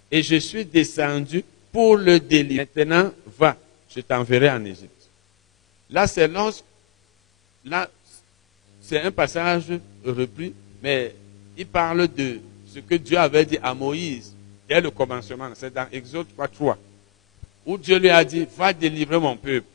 et je suis descendu pour le délivrer. Maintenant, va, je t'enverrai en Égypte. Là, c'est là, c'est un passage repris, mais il parle de ce que Dieu avait dit à Moïse dès le commencement. C'est dans Exode 3, 3, où Dieu lui a dit, va délivrer mon peuple.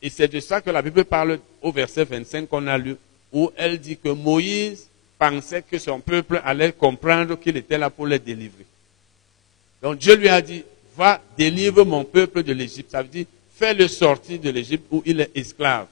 Et c'est de ça que la Bible parle au verset 25 qu'on a lu, où elle dit que Moïse pensait que son peuple allait comprendre qu'il était là pour les délivrer. Donc Dieu lui a dit, va délivre mon peuple de l'Égypte. Ça veut dire, fais-le sortir de l'Égypte où il est esclave.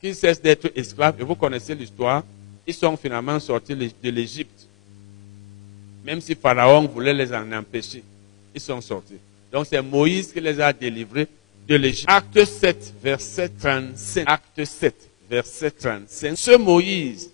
Qu'il cesse d'être esclave. Et vous connaissez l'histoire. Ils sont finalement sortis de l'Égypte. Même si Pharaon voulait les en empêcher, ils sont sortis. Donc c'est Moïse qui les a délivrés de l'Égypte. Acte 7, verset 35. Acte 7, verset 35. Ce Moïse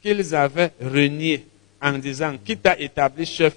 qu'ils avaient renié en disant qui t'a établi chef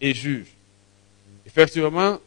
et juge? Effectivement,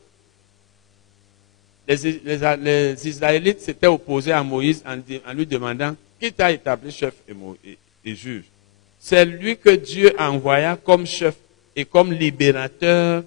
les, Israélites s'étaient opposés à Moïse en, lui demandant qui t'a établi chef et, juge? C'est lui que Dieu envoya comme chef et comme libérateur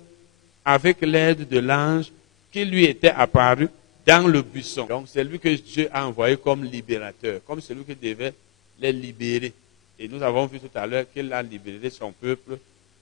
avec l'aide de l'ange qui lui était apparu dans le buisson. Donc c'est lui que Dieu a envoyé comme libérateur, comme celui qui devait les libérer. Et nous avons vu tout à l'heure qu'il a libéré son peuple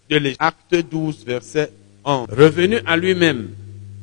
de l'Égypte. Acte 12, verset 11. Revenu à lui-même,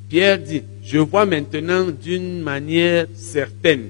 Pierre dit, je vois maintenant d'une manière certaine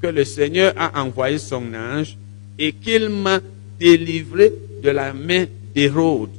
que le Seigneur a envoyé son ange et qu'il m'a délivré de la main d'Hérode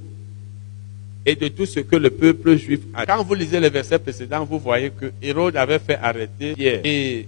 et de tout ce que le peuple juif a. Quand vous lisez le verset précédent, vous voyez que Hérode avait fait arrêter Pierre et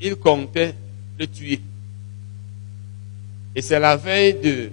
il comptait le tuer. Et c'est la veille de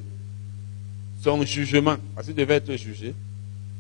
son jugement, parce qu'il devait être jugé.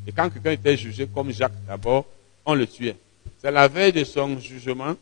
Et quand quelqu'un était jugé, comme Jacques d'abord, on le tuait. C'est la veille de son jugement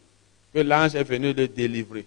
que l'ange est venu le délivrer.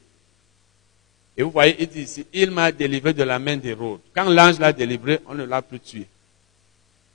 Et vous voyez, il dit ici, il m'a délivré de la main d'Hérode. Quand l'ange l'a délivré, on ne l'a plus tué.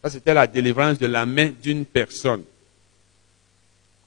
Ça, c'était la délivrance de la main d'une personne.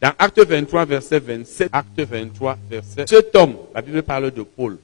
Dans Acte 23, verset 27, Acte 23, verset, cet homme, la Bible parle de Paul,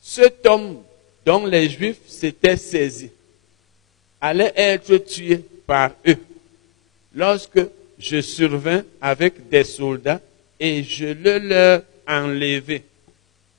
cet homme dont les Juifs s'étaient saisis allait être tué par eux lorsque je survins avec des soldats et je le leur enlevé.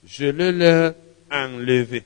Je le leur enlevé.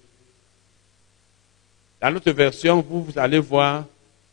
Dans notre version, vous, vous allez voir,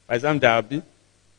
par exemple, Darby,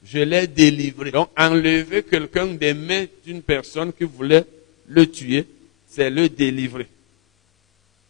je l'ai délivré. Donc, enlever quelqu'un des mains d'une personne qui voulait le tuer, c'est le délivrer.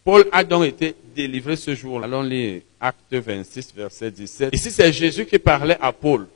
Paul a donc été délivré ce jour-là. Allons lire Acte 26, verset 17. Ici, c'est Jésus qui parlait à Paul.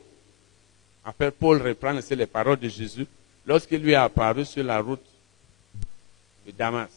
Après, Paul reprend ici les paroles de Jésus lorsqu'il lui est apparu sur la route de Damas.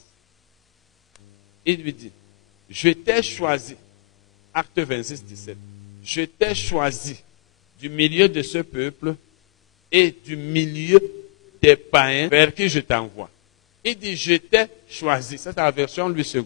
Il lui dit, je t'ai choisi, acte 26, 17, je t'ai choisi du milieu de ce peuple et du milieu des païens vers qui je t'envoie. Il dit, je t'ai choisi. C'est la version Louis II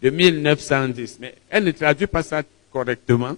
de 1910. Mais elle ne traduit pas ça correctement.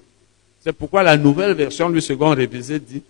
C'est pourquoi la nouvelle version Louis II révisée dit,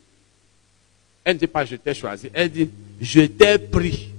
elle ne dit pas je t'ai choisi, elle dit je t'ai pris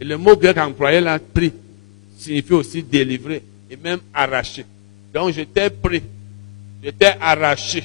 Et le mot grec employé là, pris, signifie aussi délivrer et même arracher. Donc j'étais pris, j'étais arraché.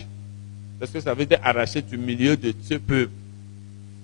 Parce que ça veut dire arraché du milieu de ce peuple.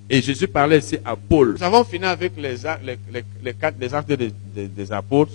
Et Jésus parlait ici à Paul. Nous avons fini avec les, quatre, actes des, des, apôtres.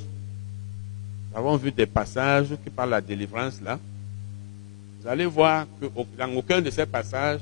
Nous avons vu des passages qui parlent de la délivrance là. Vous allez voir que dans aucun de ces passages,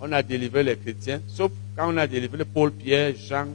on a délivré les chrétiens, sauf quand on a délivré Paul, Pierre, Jean,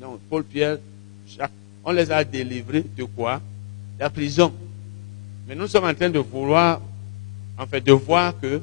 non, Paul, Pierre, Jacques. On les a délivrés de quoi? De la prison. Mais nous sommes en train de vouloir, en fait, de voir que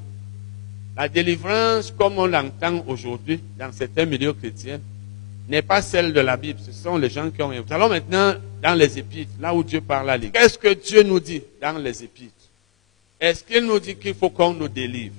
la délivrance, comme on l'entend aujourd'hui dans certains milieux chrétiens, n'est pas celle de la Bible. Ce sont les gens qui ont... Nous allons maintenant dans les épîtres, là où Dieu parle à l'Église. Qu'est-ce que Dieu nous dit dans les épîtres? Est-ce qu'il nous dit qu'il faut qu'on nous délivre?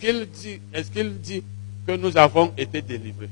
Est-ce qu'il dit que nous avons été délivrés?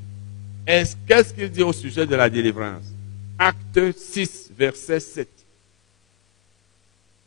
Qu'est-ce qu'il dit au sujet de la délivrance? Acte 6, verset 7.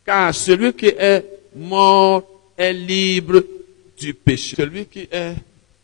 Car celui qui est mort est libre du péché. Celui qui est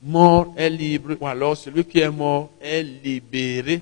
mort est libre, ou alors celui qui est mort est libéré.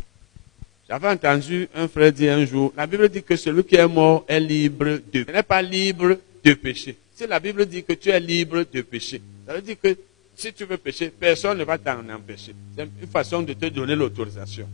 J'avais entendu un frère dire un jour, la Bible dit que celui qui est mort est libre de. Ce n'est pas libre de péché. Si la Bible dit que tu es libre de péché, ça veut dire que si tu veux pécher, personne ne va t'en empêcher. C'est une façon de te donner l'autorisation.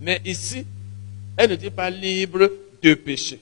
Mais ici, elle ne dit pas libre de péché.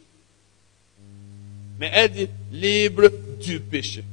Mais elle dit libre du péché.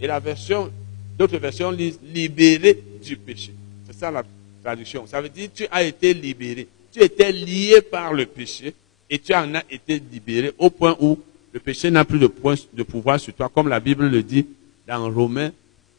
Et la version, d'autres versions lisent libéré du péché. C'est ça la traduction. Ça veut dire tu as été libéré. Tu étais lié par le péché et tu en as été libéré au point où le péché n'a plus de, de pouvoir sur toi, comme la Bible le dit dans Romains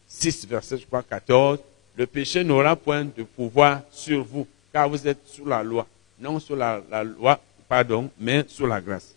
6, verset je crois 14. Le péché n'aura point de pouvoir sur vous, car vous êtes sous la loi. Non sous la, loi, pardon, mais sous la grâce.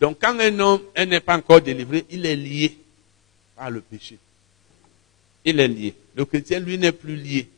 Donc quand un homme n'est pas encore délivré, il est lié par le péché. Il est lié. Le chrétien, lui, n'est plus lié.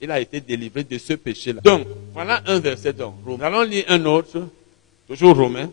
Il a été délivré de ce péché-là. Donc, voilà un verset. Nous allons lire un autre, toujours Romain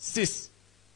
6,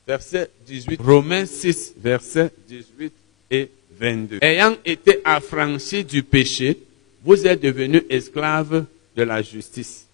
verset 18. Romains 6, verset 18 et 22. Ayant été affranchis du péché, vous êtes devenus esclaves de la justice.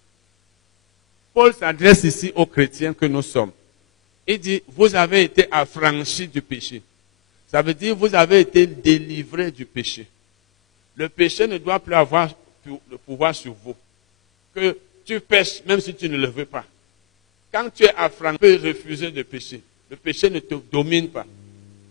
Paul s'adresse ici aux chrétiens que nous sommes. Il dit, vous avez été affranchis du péché. Ça veut dire, vous avez été délivrés du péché. Le péché ne doit plus avoir le pouvoir sur vous. Que tu pêches même si tu ne le veux pas. Quand tu es affranchi, tu peux refuser de pécher. Le péché ne te domine pas.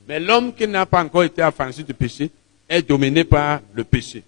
Mais l'homme qui n'a pas encore été affranchi du péché est dominé par le péché.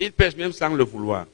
Il pêche même sans le vouloir.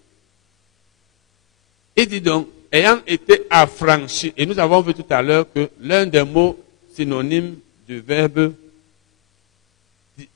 Il dit donc, ayant été affranchi, et nous avons vu tout à l'heure que l'un des mots synonymes du verbe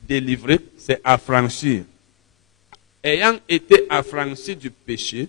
délivrer, c'est affranchir. Ayant été affranchi du péché,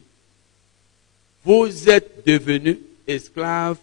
vous êtes devenus esclaves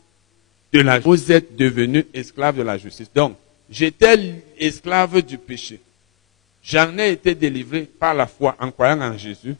de la Vous êtes devenus esclaves de la justice. Donc, j'étais esclave du péché. J'en ai été délivré par la foi en croyant en Jésus.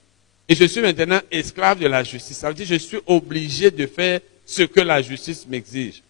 Et je suis maintenant esclave de la justice. Ça veut dire que je suis obligé de faire ce que la justice m'exige.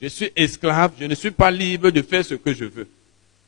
Je suis esclave, je ne suis pas libre de faire ce que je veux.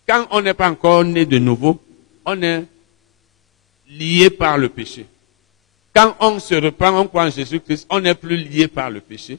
Quand on n'est pas encore né de nouveau, on est lié par le péché. Quand on se reprend, on croit en Jésus-Christ, on n'est plus lié par le péché.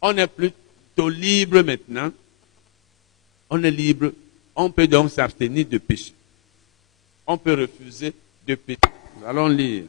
On est plutôt libre maintenant. On est libre. On peut donc s'abstenir de péché. On peut refuser de péché. Nous allons lire.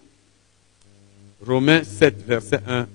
Romains 7, verset 1,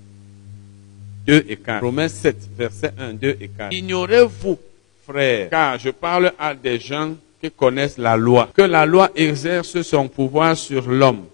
2 et 4. Romains 7, verset 1, 2 et 4. Ignorez-vous, frères, car je parle à des gens qui connaissent la loi, que la loi exerce son pouvoir sur l'homme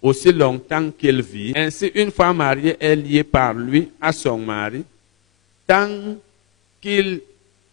aussi longtemps qu'il vit. Ainsi, une femme mariée est liée par lui à son mari tant qu'il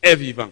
est vivant.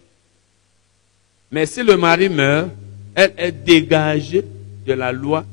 Mais si le mari meurt, elle est dégagée de la loi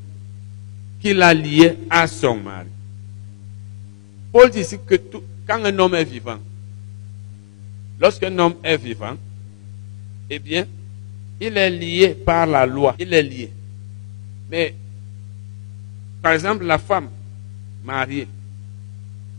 qui l'a lié à son mari. Paul dit ici que quand un homme est vivant, lorsqu'un homme est vivant, eh bien, il est lié par la loi, il est lié. Mais, par exemple, la femme mariée,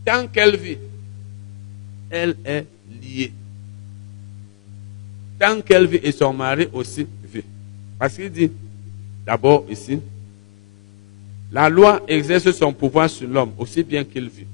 tant qu'elle vit, elle est liée. Tant qu'elle vit et son mari aussi vit. Parce qu'il dit, d'abord ici, La loi exerce son pouvoir sur l'homme aussi bien qu'il vit.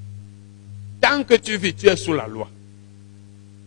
Tant que tu vis, tu es sous la loi.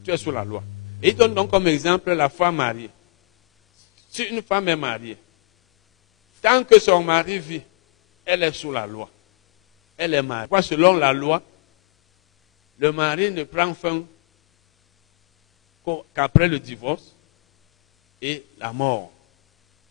Tu es sous la loi. Et il donne donc comme exemple la femme mariée. Si une femme est mariée, tant que son mari vit, elle est sous la loi. Elle est mariée. Selon la loi, le mari ne prend fin qu'après le divorce et la mort.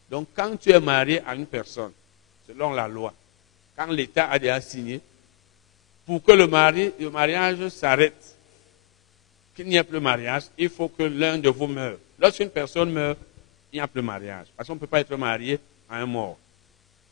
Donc quand tu es marié à une personne, selon la loi, quand l'État a déjà signé, pour que le, le mariage s'arrête, qu'il n'y ait plus de mariage, il faut que l'un de vous meure. Lorsqu'une personne meurt, il n'y a plus de mariage. Parce qu'on ne peut pas être marié à un mort.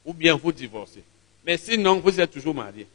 Ou bien vous divorcez. Mais sinon, vous êtes toujours marié.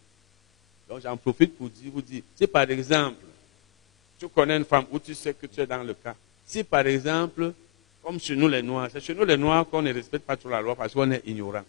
Donc j'en profite pour vous dire, si par exemple, tu connais une femme où tu sais que tu es dans le cas, si par exemple, comme chez nous les Noirs, c'est chez nous les Noirs qu'on ne respecte pas trop la loi parce qu'on est ignorant.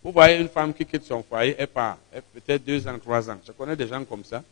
Vous voyez une femme qui quitte son foyer, elle part, peut-être deux ans, trois ans. Je connais des gens comme ça.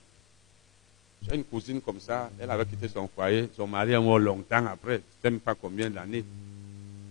J'ai une cousine comme ça, elle avait quitté son foyer, son mari est mort longtemps après, je ne sais même pas combien d'années.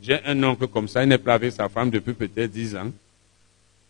J'ai un oncle comme ça, il n'est pas avec sa femme depuis peut-être dix ans.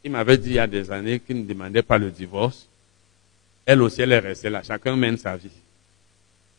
Il m'avait dit il y a des années qu'il ne demandait pas le divorce. Elle aussi, elle est restée là. Chacun mène sa vie.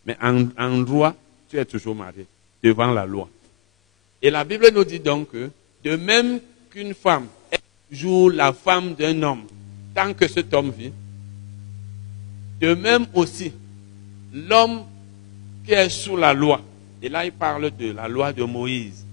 Mais en, droit, tu es toujours marié devant la loi. Et la Bible nous dit donc que, de même qu'une femme joue la femme d'un homme tant que cet homme vit, de même aussi, l'homme qui est sous la loi, et là il parle de la loi de Moïse,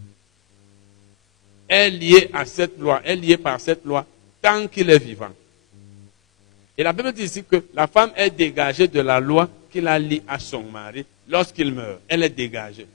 est lié à cette loi, est lié par cette loi tant qu'il est vivant. Et la Bible dit ici que la femme est dégagée de la loi qu'il a liée à son mari lorsqu'il meurt. Elle est dégagée.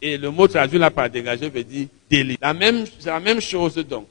Et le mot traduit là par dégagé veut dire délit. La la même chose donc.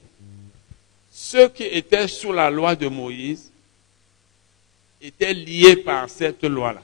Ceux qui étaient sous la loi de Moïse étaient liés par cette loi-là.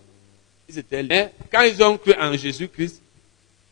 Ils étaient liés. Quand ils ont cru en Jésus-Christ,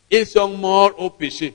ils sont morts au péché.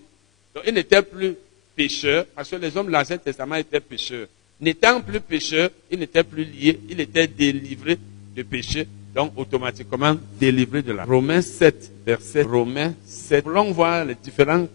Donc ils n'étaient plus pécheurs, parce que les hommes de l'Ancien Testament étaient pécheurs. N'étant plus pécheurs, ils n'étaient plus liés, ils étaient délivrés de péché, donc automatiquement délivrés de la. Romains 7, verset Romains 7. L'on voit les différents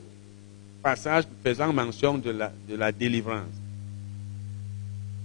passages faisant mention de la, de la délivrance.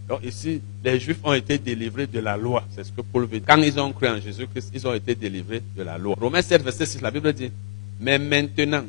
Donc ici, les Juifs ont été délivrés de la loi. C'est ce que Paul veut dire. Quand ils ont cru en Jésus-Christ, ils ont été délivrés de la loi. Romains 7, verset 6, la Bible dit, mais maintenant,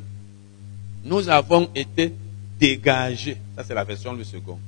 nous avons été dégagés, ça c'est la version du second,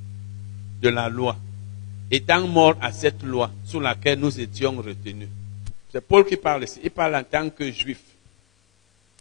de la loi, étant morts à cette loi sous laquelle nous étions retenus. C'est Paul qui parle ici. Il parle en tant que juif.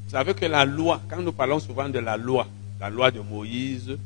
Vous savez que la loi, quand nous parlons souvent de la loi, la loi de Moïse,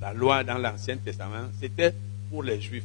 la loi dans l'Ancien Testament, c'était pour les Juifs,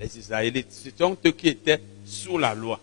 les Israélites. Sont eux qui étaient sous la loi.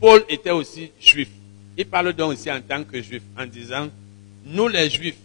Paul était aussi juif. Il parle donc ici en tant que juif, en disant, nous les Juifs,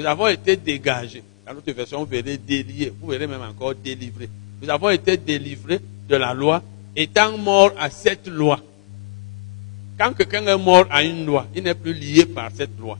nous avons été dégagés. Dans notre version, vous verrez déliés, vous verrez même encore délivrés. Nous avons été délivrés de la loi, étant morts à cette loi. Quand quelqu'un est mort à une loi, il n'est plus lié par cette loi.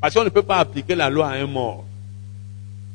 Parce qu'on ne peut pas appliquer la loi à un mort.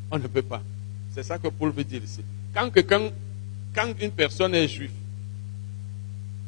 On ne peut pas. C'est ça que Paul veut dire ici. Quand quand une personne est juive,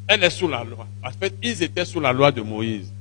elle est sous la loi. En fait, ils étaient sous la loi de Moïse.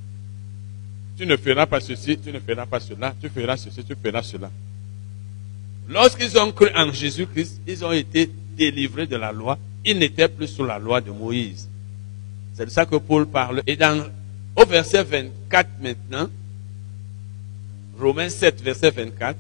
Tu ne feras pas ceci, tu ne feras pas cela, tu feras ceci, tu feras cela. Lorsqu'ils ont cru en Jésus-Christ, ils ont été délivrés de la loi. Ils n'étaient plus sous la loi de Moïse. C'est de ça que Paul parle. Et dans, au verset 24 maintenant, Romains 7, verset 24,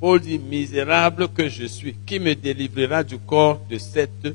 Paul dit, misérable que je suis, qui me délivrera du corps de cette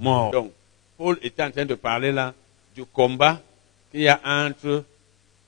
mort? Donc, Paul est en train de parler là du combat qu'il y a entre,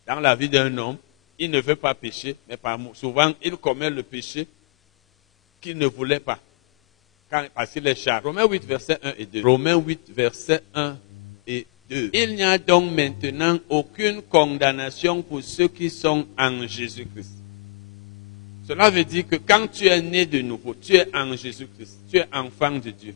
dans la vie d'un homme, il ne veut pas pécher, mais par, souvent il commet le péché qu'il ne voulait pas. Quand, parce qu'il est chargé. Romains 8, verset 1 et 2. Romains 8, verset 1 et 2. Il n'y a donc maintenant aucune condamnation pour ceux qui sont en Jésus-Christ. Cela veut dire que quand tu es né de nouveau, tu es en Jésus-Christ, tu es enfant de Dieu.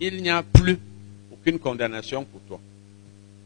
Il n'y a plus aucune condamnation pour toi.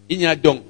Il n'y a donc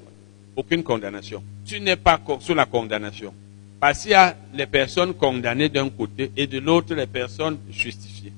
aucune condamnation. Tu n'es pas sous la condamnation. Parce qu'il y a les personnes condamnées d'un côté et de l'autre les personnes justifiées.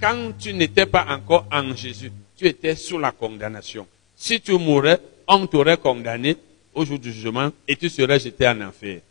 Quand tu n'étais pas encore en Jésus, tu étais sous la condamnation. Si tu mourais, on t'aurait condamné au jour du jugement et tu serais jeté en enfer.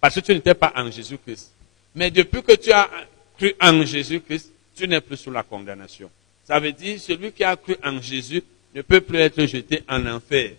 Parce que tu n'étais pas en Jésus-Christ. Mais depuis que tu as cru en Jésus-Christ, tu n'es plus sous la condamnation. Ça veut dire, celui qui a cru en Jésus ne peut plus être jeté en enfer.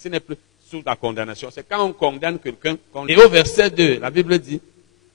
Qu'il n'est plus sous la condamnation. C'est quand on condamne quelqu'un. Et au verset 2, la Bible dit,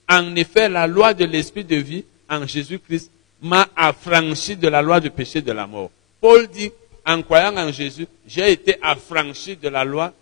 en effet, la loi de l'esprit de vie en Jésus-Christ m'a affranchi de la loi du péché de la mort. Paul dit, en croyant en Jésus, j'ai été affranchi de la loi,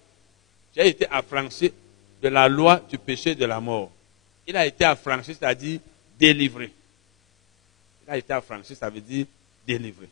j'ai été affranchi de la loi du péché de la mort. Il a été affranchi, c'est-à-dire délivré. Il a été affranchi, ça veut dire délivré.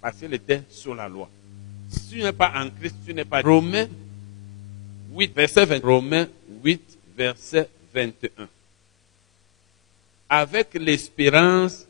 Parce qu'il était sous la loi. Si tu n'es pas en Christ, tu n'es pas. Romains 8, verset 20. Romains 8, verset 21. Avec l'espérance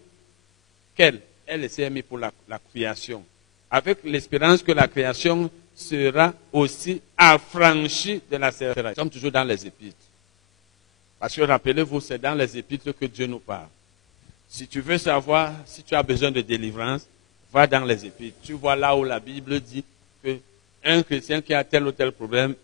qu'elle, elle s'est mise pour la, création. Avec l'espérance que la création sera aussi affranchie de la sécheresse. Nous sommes toujours dans les épîtres. Parce que rappelez-vous, c'est dans les épîtres que Dieu nous parle. Si tu veux savoir si tu as besoin de délivrance, va dans les épîtres. Tu vois là où la Bible dit que un chrétien qui a tel ou tel problème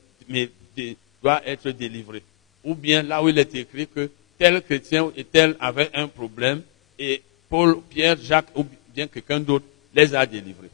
doit être délivré. Ou bien là où il est écrit que tel chrétien et tel avait un problème et Paul, Pierre, Jacques ou bien quelqu'un d'autre les a délivrés.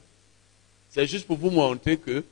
C'est juste pour vous montrer que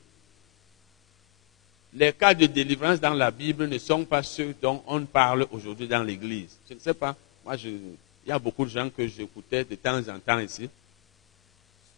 les cas de délivrance dans la Bible ne sont pas ceux dont on parle aujourd'hui dans l'Église. Je ne sais pas, moi, je, il y a beaucoup de gens que j'écoutais de temps en temps ici.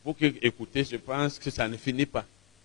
Vous qui écoutez, je pense que ça ne finit pas.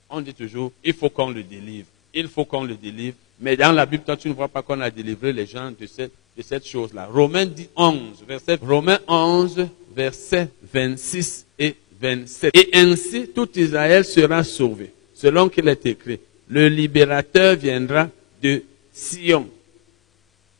On dit toujours, il faut qu'on le délivre. Il faut qu'on le délivre. Mais dans la Bible, toi, tu ne vois pas qu'on a délivré les gens de cette, de cette chose-là. Romains 11, verset, Romains 11, verset 26 et 27. Et ainsi, tout Israël sera sauvé, selon qu'il est écrit. Le libérateur viendra de Sion.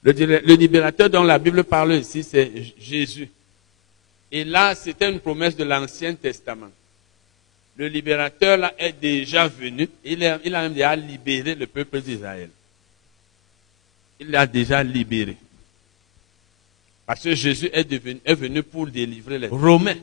Le, le libérateur dont la Bible parle ici, c'est Jésus. Et là, c'était une promesse de l'Ancien Testament. Le libérateur là est déjà venu. Il, a, déjà libéré le peuple d'Israël. Il l'a déjà libéré. Parce que Jésus est, devenu, venu pour délivrer les Romains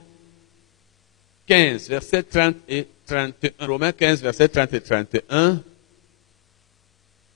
15, verset 30 et 31. Romains 15, verset 30 et 31.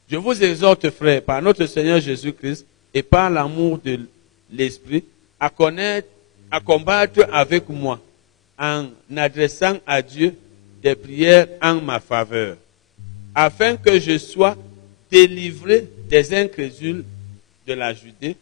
Je vous exhorte, frères, par notre Seigneur Jésus-Christ et par l'amour de l'Esprit, à connaître combattre avec moi en adressant à Dieu des prières en ma faveur, afin que je sois délivré des incrédules de la Judée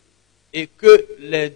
et que les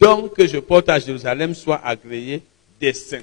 dons que je porte à Jérusalem soient agréés des saints.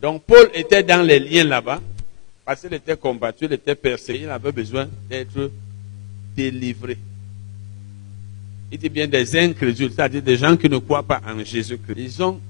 Donc Paul était dans les liens là-bas, parce qu'il était combattu, il était persécuté, il avait besoin d'être délivré. Il dit bien des incrédules, c'est-à-dire des gens qui ne croient pas en Jésus-Christ. Ils ont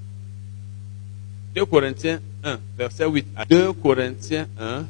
2 Corinthiens 1, verset 8 à 2 Corinthiens 1,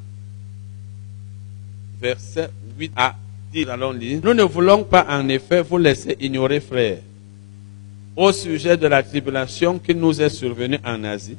verset 8 à 10. Allons lire. Nous ne voulons pas en effet vous laisser ignorer, frères, au sujet de la tribulation qui nous est survenue en Asie,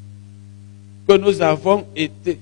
que nous avons été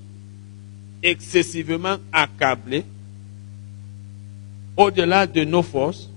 excessivement accablés au-delà de nos forces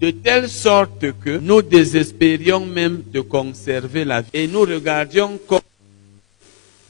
de telle sorte que nous désespérions même de conserver la vie. Et nous regardions comme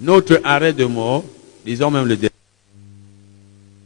notre arrêt de mort, disons même le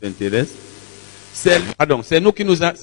intéresse, c'est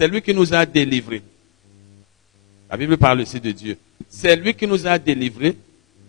lui qui nous a délivrés. La Bible parle aussi de Dieu. C'est lui qui nous a délivrés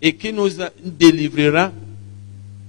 et qui nous délivrera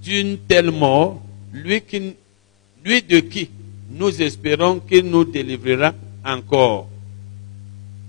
d'une telle mort, lui de qui nous espérons qu'il nous délivrera encore.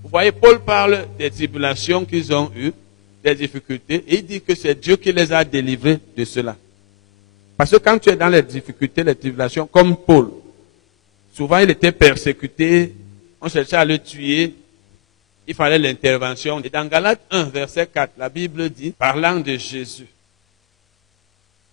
Vous voyez, Paul parle des tribulations qu'ils ont eues, des difficultés, et il dit que c'est Dieu qui les a délivrés de cela. Parce que quand tu es dans les difficultés, les tribulations, comme Paul, souvent il était persécuté, on cherchait à le tuer, il fallait l'intervention. Et dans Galates 1, verset 4, la Bible dit, parlant de Jésus,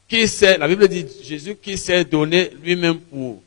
qui s'est, la Bible dit Jésus qui s'est donné lui-même pour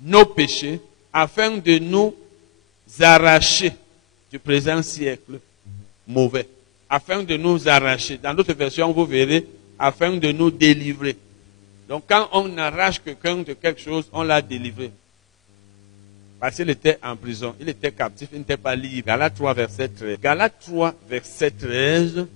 nos péchés, afin de nous arracher du présent siècle mauvais, afin de nous arracher. Dans d'autres versions, vous verrez, afin de nous délivrer. Donc quand on arrache quelqu'un de quelque chose, on l'a délivré. Parce qu'il était en prison, il était captif, il n'était pas libre. Galates 3, verset 13. Galates 3, verset 13.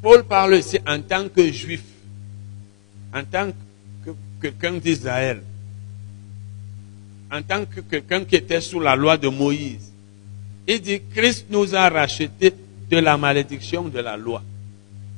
Paul parle ici en tant que juif, en tant que quelqu'un d'Israël, en tant que quelqu'un qui était sous la loi de Moïse. Il dit, Christ nous a rachetés de la malédiction de la loi.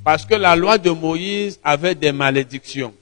Parce que la loi de Moïse avait des malédictions.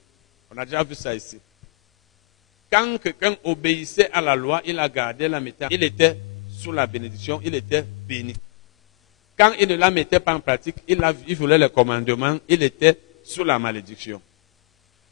On a déjà vu ça ici. Quand quelqu'un obéissait à la loi, il a gardé la méthode, il était sous la bénédiction, il était béni. Quand il ne la mettait pas en pratique, il, a, il voulait les commandements, il était sous la malédiction.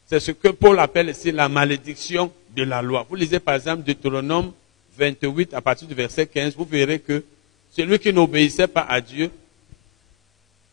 C'est ce que Paul appelle ici la malédiction de la loi. Vous lisez par exemple Deutéronome 28 à partir du verset 15, vous verrez que celui qui n'obéissait pas à Dieu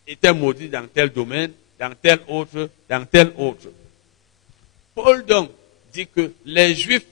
était maudit dans tel domaine, dans tel autre, dans tel autre. Paul donc dit que les Juifs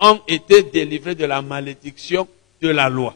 ont été délivrés de la malédiction de la loi.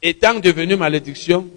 Étant devenus malédiction,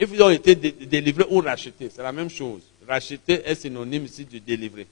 ils ont été délivrés ou rachetés. C'est la même chose. Racheter est synonyme ici de délivrer.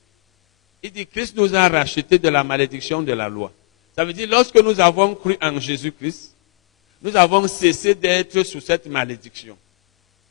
Il dit Christ nous a rachetés de la malédiction de la loi. Ça veut dire lorsque nous avons cru en Jésus-Christ, nous avons cessé d'être sous cette malédiction.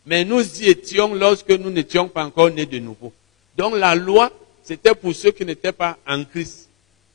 Mais nous y étions lorsque nous n'étions pas encore nés de nouveau. Donc la loi, c'était pour ceux qui n'étaient pas en Christ.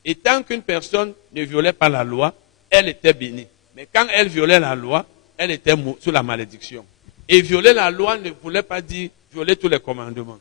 Et tant qu'une personne ne violait pas la loi, elle était bénie. Mais quand elle violait la loi, elle était sous la malédiction. Et violer la loi ne voulait pas dire violer tous les commandements.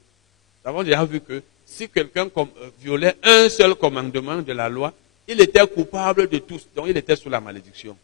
Nous avons déjà vu que si quelqu'un euh, violait un seul commandement de la loi, il était coupable de tous, donc il était sous la malédiction.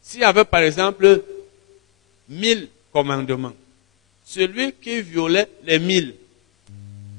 S'il y avait par exemple mille commandements, celui qui violait les mille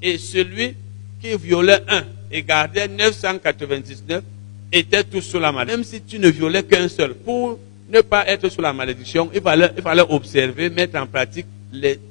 et celui qui violait un et gardait 999 étaient tous sous la malédiction. Même si tu ne violais qu'un seul, pour ne pas être sous la malédiction, il fallait, observer, mettre en pratique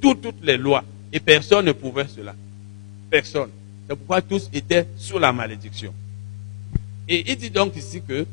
toutes les lois. Et personne ne pouvait cela. Personne. C'est pourquoi tous étaient sous la malédiction. Et il dit donc ici que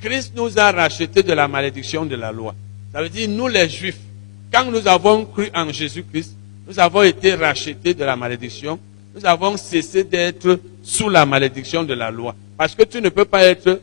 Christ nous a rachetés de la malédiction de la loi. Ça veut dire, nous les Juifs, quand nous avons cru en Jésus-Christ, nous avons été rachetés de la malédiction. Nous avons cessé d'être sous la malédiction de la loi. Parce que tu ne peux pas être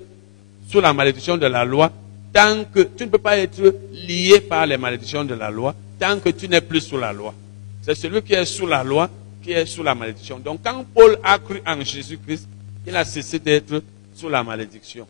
sous la malédiction de la loi tant que tu ne peux pas être lié par les malédictions de la loi tant que tu n'es plus sous la loi. C'est celui qui est sous la loi qui est sous la malédiction. Donc quand Paul a cru en Jésus-Christ, il a cessé d'être sous la malédiction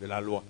de la loi.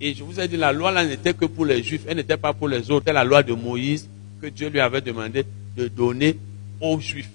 Et je vous ai dit, la loi là n'était que pour les juifs, elle n'était pas pour les autres. C'était la loi de Moïse que Dieu lui avait demandé de donner aux juifs,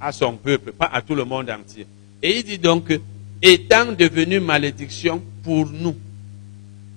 à son peuple, pas à tout le monde entier. Et il dit donc, étant devenu malédiction pour nous.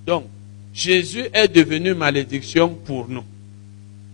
Donc, Jésus est devenu malédiction pour nous.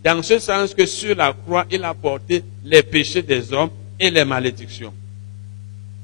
Dans ce sens que sur la croix, il a porté les péchés des hommes et les malédictions.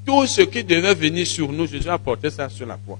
Tout ce qui devait venir sur nous, Jésus a porté ça sur la croix.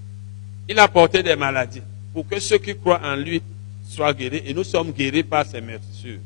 Il a porté des maladies pour que ceux qui croient en lui soient guéris. Et nous sommes guéris par ses mercures.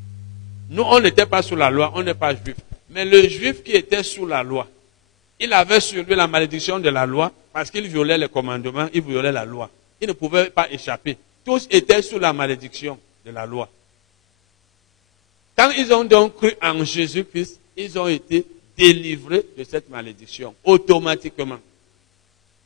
Nous, on n'était pas sous la loi, on n'est pas juif. Mais le juif qui était sous la loi, il avait sur lui la malédiction de la loi parce qu'il violait les commandements, il violait la loi. Il ne pouvait pas échapper. Tous étaient sous la malédiction de la loi. Quand ils ont donc cru en Jésus-Christ, ils ont été délivrés de cette malédiction automatiquement.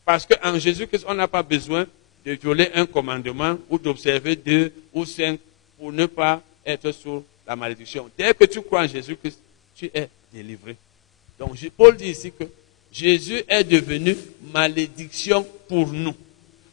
Parce qu'en Jésus-Christ, on n'a pas besoin de violer un commandement ou d'observer deux ou cinq pour ne pas être sous la malédiction. Dès que tu crois en Jésus-Christ, tu es délivré. Donc Paul dit ici que Jésus est devenu malédiction pour nous.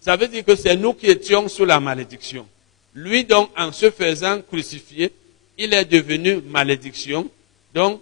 Ça veut dire que c'est nous qui étions sous la malédiction. Lui donc, en se faisant crucifier, il est devenu malédiction. Donc,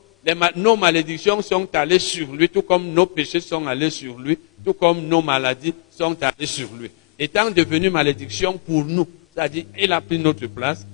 nos malédictions sont allées sur lui, tout comme nos péchés sont allés sur lui tout comme nos maladies sont allées sur lui. Étant devenu malédiction pour nous, c'est-à-dire il a pris notre place,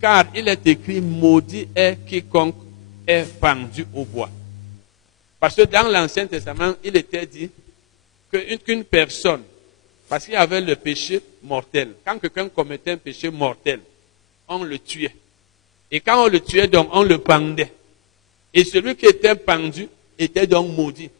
car il est écrit maudit est quiconque est pendu au bois. Parce que dans l'Ancien Testament, il était dit qu'une personne, parce qu'il y avait le péché mortel, quand quelqu'un commettait un péché mortel, on le tuait. Et quand on le tuait, donc on le pendait. Et celui qui était pendu était donc maudit.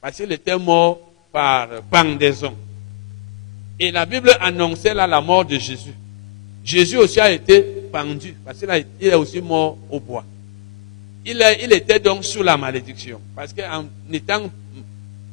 Parce qu'il était mort par pendaison. Et la Bible annonçait là la mort de Jésus. Jésus aussi a été pendu, parce qu'il est aussi mort au bois. Il, était donc sous la malédiction, parce qu'en étant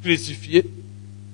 crucifié,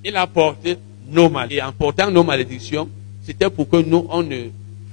il a porté nos malédictions. Et en portant nos malédictions, c'était pour que nous, on ne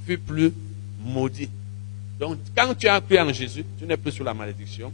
fût plus maudits. Donc, quand tu as cru en Jésus, tu n'es plus sous la malédiction.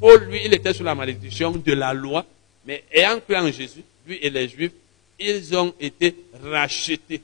Paul, lui, il était sous la malédiction de la loi, mais ayant cru en Jésus, lui et les Juifs, ils ont été rachetés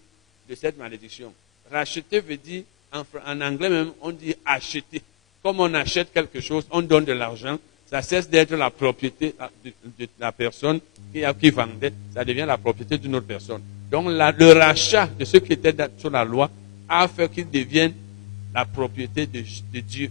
de cette malédiction. Racheter veut dire, en, anglais même, on dit acheter. Comme on achète quelque chose, on donne de l'argent, ça cesse d'être la propriété de, de la personne qui, qui, vendait, ça devient la propriété d'une autre personne. Donc le rachat de ceux qui étaient sur la loi a fait qu'ils deviennent la propriété de, de Dieu.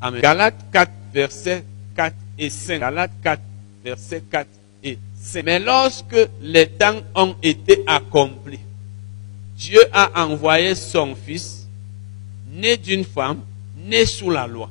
Amen. Galates 4, versets 4 et 5. Galates 4, versets 4 et 5. Mais lorsque les temps ont été accomplis, Dieu a envoyé son Fils, né d'une femme, né sous la loi.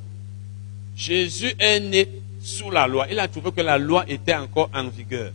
Jésus est né sous la loi. Il a trouvé que la loi était encore en vigueur.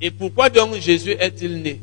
Et pourquoi donc Jésus est-il né?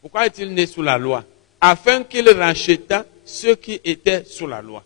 Pourquoi est-il né sous la loi? Afin qu'il racheta ceux qui étaient sous la loi.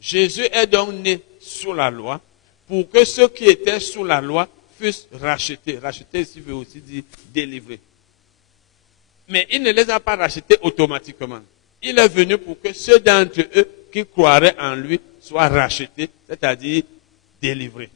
Jésus est donc né sous la loi pour que ceux qui étaient sous la loi fussent rachetés. Rachetés ici veut aussi dire délivrés. Mais il ne les a pas rachetés automatiquement. Il est venu pour que ceux d'entre eux qui croiraient en lui soient rachetés, c'est-à-dire délivrés.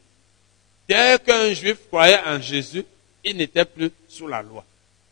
Dès qu'un juif croyait en Jésus, il n'était plus sous la loi.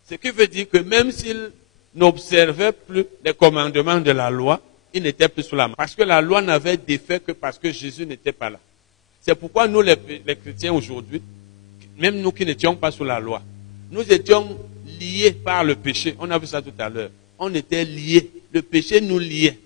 Ce qui veut dire que même s'il n'observait plus les commandements de la loi, il n'était plus sous la loi. Parce que la loi n'avait d'effet que parce que Jésus n'était pas là. C'est pourquoi nous, les, chrétiens aujourd'hui, même nous qui n'étions pas sous la loi, nous étions liés par le péché. On a vu ça tout à l'heure. On était liés. Le péché nous liait.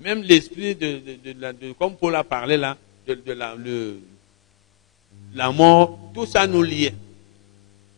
Même l'esprit de, comme Paul a parlé là, de, la mort, tout ça nous liait.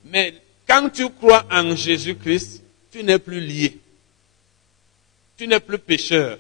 Mais quand tu crois en Jésus-Christ, tu n'es plus lié. Tu n'es plus pécheur.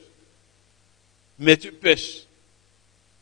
Mais tu pêches.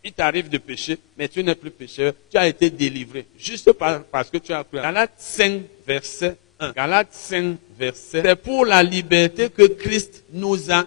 Il t'arrive de pécher, mais tu n'es plus pécheur. Tu as été délivré. Juste parce que tu as cru. Galates 5, verset 1. Galates 5, verset. C'est pour la liberté que Christ nous a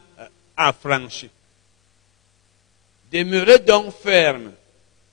affranchis. Demeurez donc ferme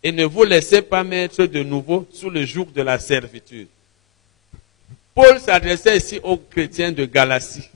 et ne vous laissez pas mettre de nouveau sous le joug de la servitude. Paul s'adressait ici aux chrétiens de Galatie.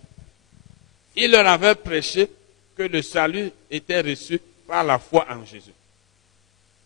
Il leur avait prêché que le salut était reçu par la foi en Jésus.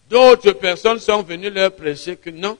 D'autres personnes sont venues leur prêcher que non,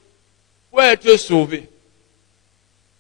pour être sauvé,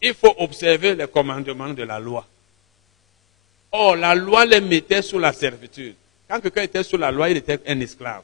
il faut observer les commandements de la loi. Or, la loi les mettait sous la servitude. Quand quelqu'un était sous la loi, il était un esclave.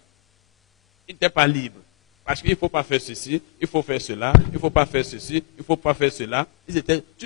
Il n'était pas libre. Parce qu'il ne faut pas faire ceci, il faut faire cela, il ne faut pas faire ceci, il ne faut pas faire cela.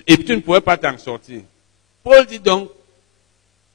Et tu ne pouvais pas t'en sortir. Paul dit donc,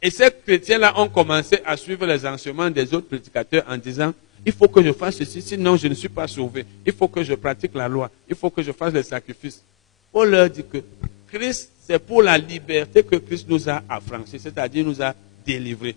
et ces chrétiens-là ont commencé à suivre les enseignements des autres prédicateurs en disant, il faut que je fasse ceci, sinon je ne suis pas sauvé. Il faut que je pratique la loi. Il faut que je fasse les sacrifices. Paul leur dit que Christ, c'est pour la liberté que Christ nous a affranchis, c'est-à-dire nous a délivrés.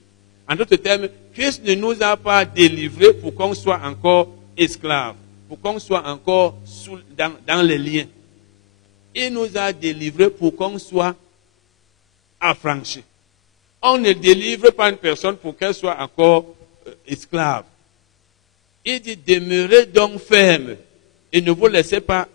En d'autres termes, Christ ne nous a pas délivrés pour qu'on soit encore esclaves, pour qu'on soit encore sous, dans, dans, les liens. Il nous a délivrés pour qu'on soit affranchis. On ne délivre pas une personne pour qu'elle soit encore euh, esclave. Il dit, demeurez donc ferme et ne vous laissez pas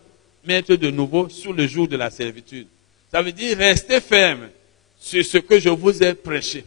mettre de nouveau sous le jour de la servitude. Ça veut dire restez ferme sur ce que je vous ai prêché.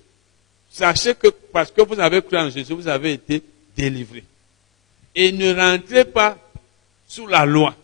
Sachez que parce que vous avez cru en Jésus, vous avez été délivré. Et ne rentrez pas sous la loi.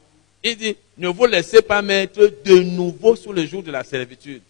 Il dit, ne vous laissez pas mettre de nouveau sous le jour de la servitude.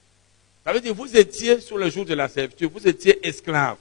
Ça veut dire, vous étiez sous le jour de la servitude, vous étiez esclave.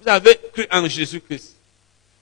Vous avez cru en Jésus-Christ.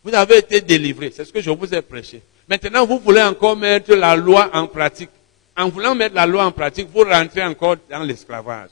Vous avez été délivré. C'est ce que je vous ai prêché. Maintenant, vous voulez encore mettre la loi en pratique. En voulant mettre la loi en pratique, vous rentrez encore dans l'esclavage.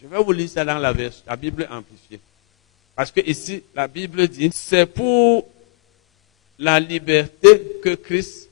Je vais vous lire ça dans la, verse, la Bible amplifiée. Parce que ici, la Bible dit, c'est pour la liberté que Christ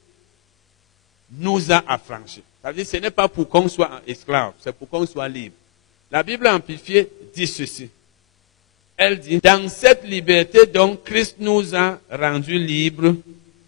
nous a affranchis. Ça veut dire, ce n'est pas pour qu'on soit esclave, c'est pour qu'on soit libre. La Bible amplifiée dit ceci. Elle dit, dans cette liberté, donc, Christ nous a rendus libres,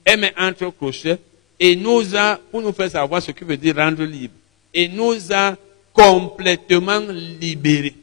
et met entre crochets, et nous a, pour nous faire savoir ce qui veut dire rendre libre, et nous a complètement libérés.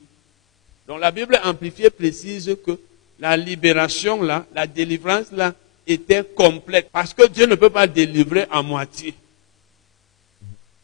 Donc la Bible amplifiée précise que la libération là, la délivrance là, était complète. Parce que Dieu ne peut pas délivrer à moitié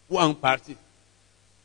ou en partie.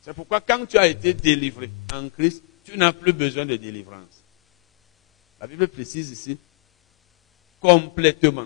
C'est pourquoi quand tu as été délivré en Christ, tu n'as plus besoin de délivrance. La Bible précise ici complètement.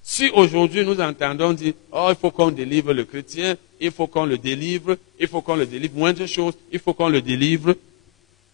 Si aujourd'hui nous entendons dire, oh, il faut qu'on délivre le chrétien, il faut qu'on le délivre, il faut qu'on le délivre, moins de choses, il faut qu'on le délivre,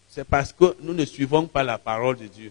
c'est parce que nous ne suivons pas la parole de Dieu.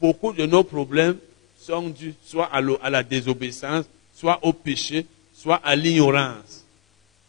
Beaucoup de nos problèmes sont dus soit à la désobéissance, soit au péché, soit à l'ignorance.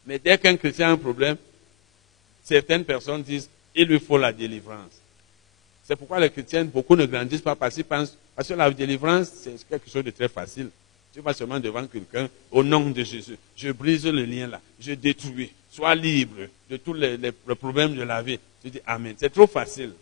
Mais dès qu'un chrétien a un problème, certaines personnes disent, il lui faut la délivrance. C'est pourquoi les chrétiens, beaucoup ne grandissent pas parce qu'ils pensent, parce que la délivrance, c'est quelque chose de très facile. Tu vas seulement devant quelqu'un, au nom de Jésus, je brise le lien là, je détruis, sois libre de tous les, problèmes de la vie. Tu dis Amen. C'est trop facile.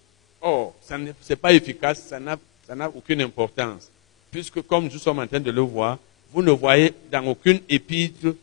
Oh, ce n'est pas efficace, ça n'a aucune importance. Puisque comme nous sommes en train de le voir, vous ne voyez dans aucune épître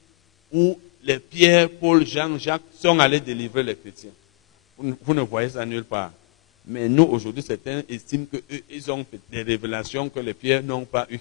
où les Pierre, Paul, Jean, Jacques sont allés délivrer les chrétiens. Vous, ne voyez ça nulle part. Mais nous, aujourd'hui, certains estiment qu'ils ont fait des révélations que les pierres n'ont pas eues.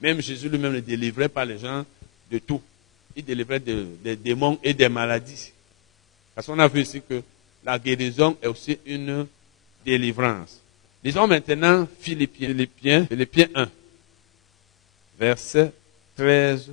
Même Jésus lui-même ne délivrait pas les gens de tout. Il délivrait des démons et des maladies. Parce qu'on a vu ici que la guérison est aussi une délivrance. Disons maintenant Philippiens, Philippiens, Philippiens 1, verset 13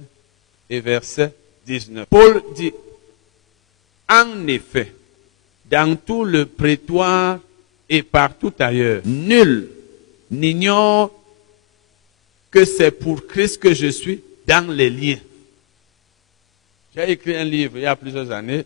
et verset 19. Paul dit, en effet, dans tout le prétoire et partout ailleurs, nul n'ignore que c'est pour Christ que je suis dans les liens. J'ai écrit un livre il y a plusieurs années,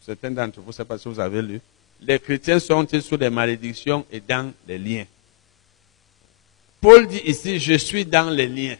certains d'entre vous, ne sais pas si vous avez lu. Les chrétiens sont-ils sous des malédictions et dans les liens? Paul dit ici, je suis dans les liens.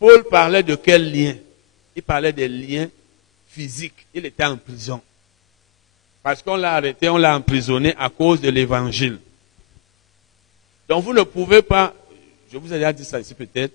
Paul parlait de quel lien? Il parlait des liens physiques. Il était en prison. Parce qu'on l'a arrêté, on l'a emprisonné à cause de l'évangile. Donc vous ne pouvez pas, je vous ai déjà dit ça ici peut-être,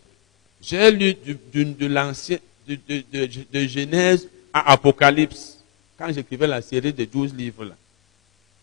j'ai lu de, l'ancien, de, Genèse à Apocalypse, quand j'écrivais la série de douze livres là.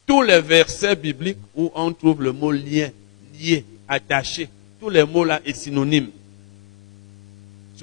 Tous les versets bibliques où on trouve le mot lien, lié, attaché, tous les mots là sont synonymes.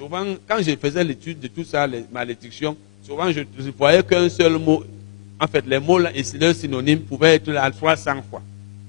Souvent, quand je faisais l'étude de tout ça, les malédictions, souvent je voyais qu'un seul mot. En fait, les mots et leurs synonymes pouvaient être là 300 fois,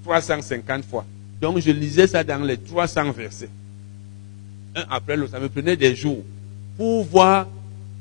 350 fois. Donc je lisais ça dans les 300 versets. Un après l'autre, ça me prenait des jours pour voir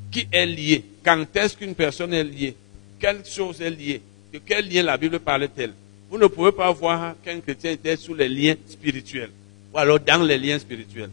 qui est lié, quand est-ce qu'une personne est liée, quelle chose est liée, de quel lien la Bible parlait-elle. Vous ne pouvez pas voir qu'un chrétien était sous les liens spirituels, ou alors dans les liens spirituels.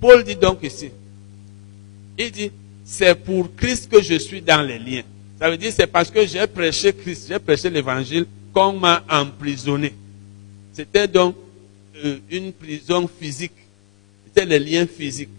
Paul dit donc ici, il dit, c'est pour Christ que je suis dans les liens. Ça veut dire, c'est parce que j'ai prêché Christ, j'ai prêché l'évangile qu'on m'a emprisonné. C'était donc euh, une prison physique. C'était les liens physiques.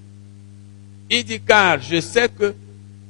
Il dit, car je sais que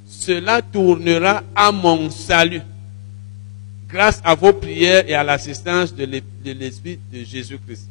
cela tournera à mon salut, grâce à vos prières et à l'assistance de l'Esprit de Jésus-Christ.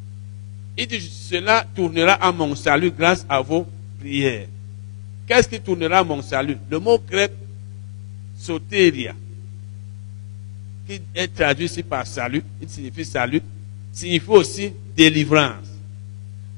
Il dit, cela tournera à mon salut grâce à vos prières. Qu'est-ce qui tournera mon salut? Le mot grec soteria, qui est traduit ici par salut, il signifie salut, signifie aussi délivrance.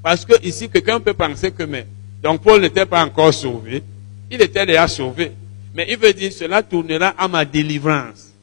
Parce que ici, quelqu'un peut penser que, mais, donc Paul n'était pas encore sauvé, il était déjà sauvé. Mais il veut dire, cela tournera à ma délivrance.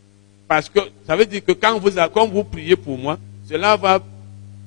Parce que ça veut dire que quand vous, quand vous priez pour moi, cela va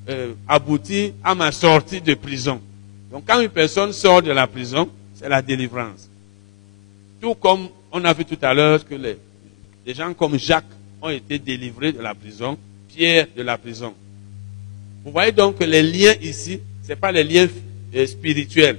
euh, aboutir à ma sortie de prison. Donc quand une personne sort de la prison, c'est la délivrance. Tout comme on a vu tout à l'heure que les, gens comme Jacques ont été délivrés de la prison, Pierre de la prison. Vous voyez donc que les liens ici, ce n'est pas les liens euh, spirituels,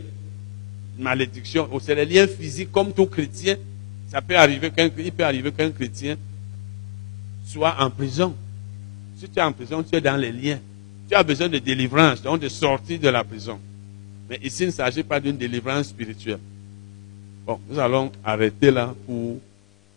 malédiction, c'est les liens physiques comme tout chrétien. Ça peut arriver il peut arriver qu'un chrétien soit en prison. Si tu es en prison, tu es dans les liens. Tu as besoin de délivrance, donc de sortir de la prison. Mais ici, il ne s'agit pas d'une délivrance spirituelle. Bon, nous allons arrêter là pour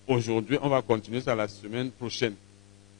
aujourd'hui. On va continuer ça la semaine prochaine.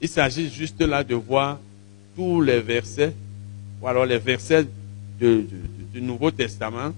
Il s'agit juste là de voir tous les versets, ou alors les versets du Nouveau Testament,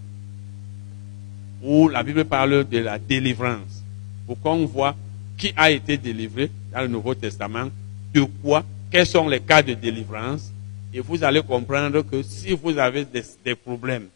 où la Bible parle de la délivrance. Pour qu'on voit qui a été délivré dans le Nouveau Testament, de quoi, quels sont les cas de délivrance, et vous allez comprendre que si vous avez des problèmes,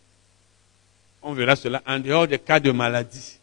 on verra cela en dehors des cas de maladie.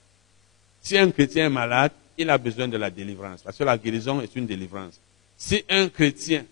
Si un chrétien est malade, il a besoin de la délivrance, parce que la guérison est une délivrance. Si un chrétien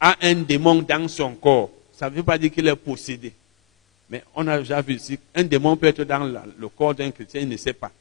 a un démon dans son corps, ça ne veut pas dire qu'il est possédé. Mais on a déjà vu ici, un démon peut être dans le corps d'un chrétien, il ne sait pas.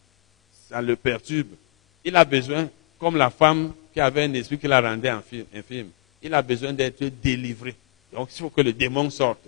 Ça le perturbe. Il a besoin, comme la femme qui avait un esprit qui la rendait infi- infime, il a besoin d'être délivré. Donc il faut que le démon sorte.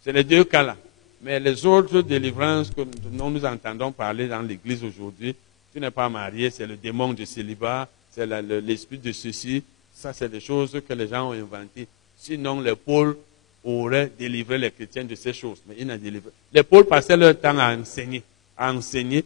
C'est les deux cas-là. Mais les autres délivrances que dont nous entendons parler dans l'Église aujourd'hui, tu n'es pas marié, c'est le démon du célibat, c'est l'esprit de ceci. Ça, c'est des choses que les gens ont inventées. Sinon, les pôles auraient délivré les chrétiens de ces choses. Mais ils n'ont délivré. Les pôles passaient leur temps à enseigner, à enseigner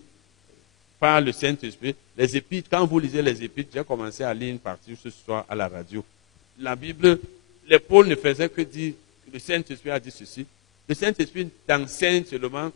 par le Saint-Esprit. Les épîtres, quand vous lisez les épîtres, j'ai commencé à lire une partie ce soir à la radio. La Bible, les pôles ne faisaient que dire, le Saint-Esprit a dit ceci. Le Saint-Esprit t'enseigne seulement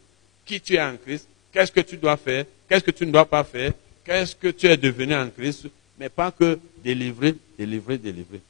qui tu es en Christ, qu'est-ce que tu dois faire, qu'est-ce que tu ne dois pas faire, qu'est-ce que tu es devenu en Christ, mais pas que délivrer, délivrer, délivrer.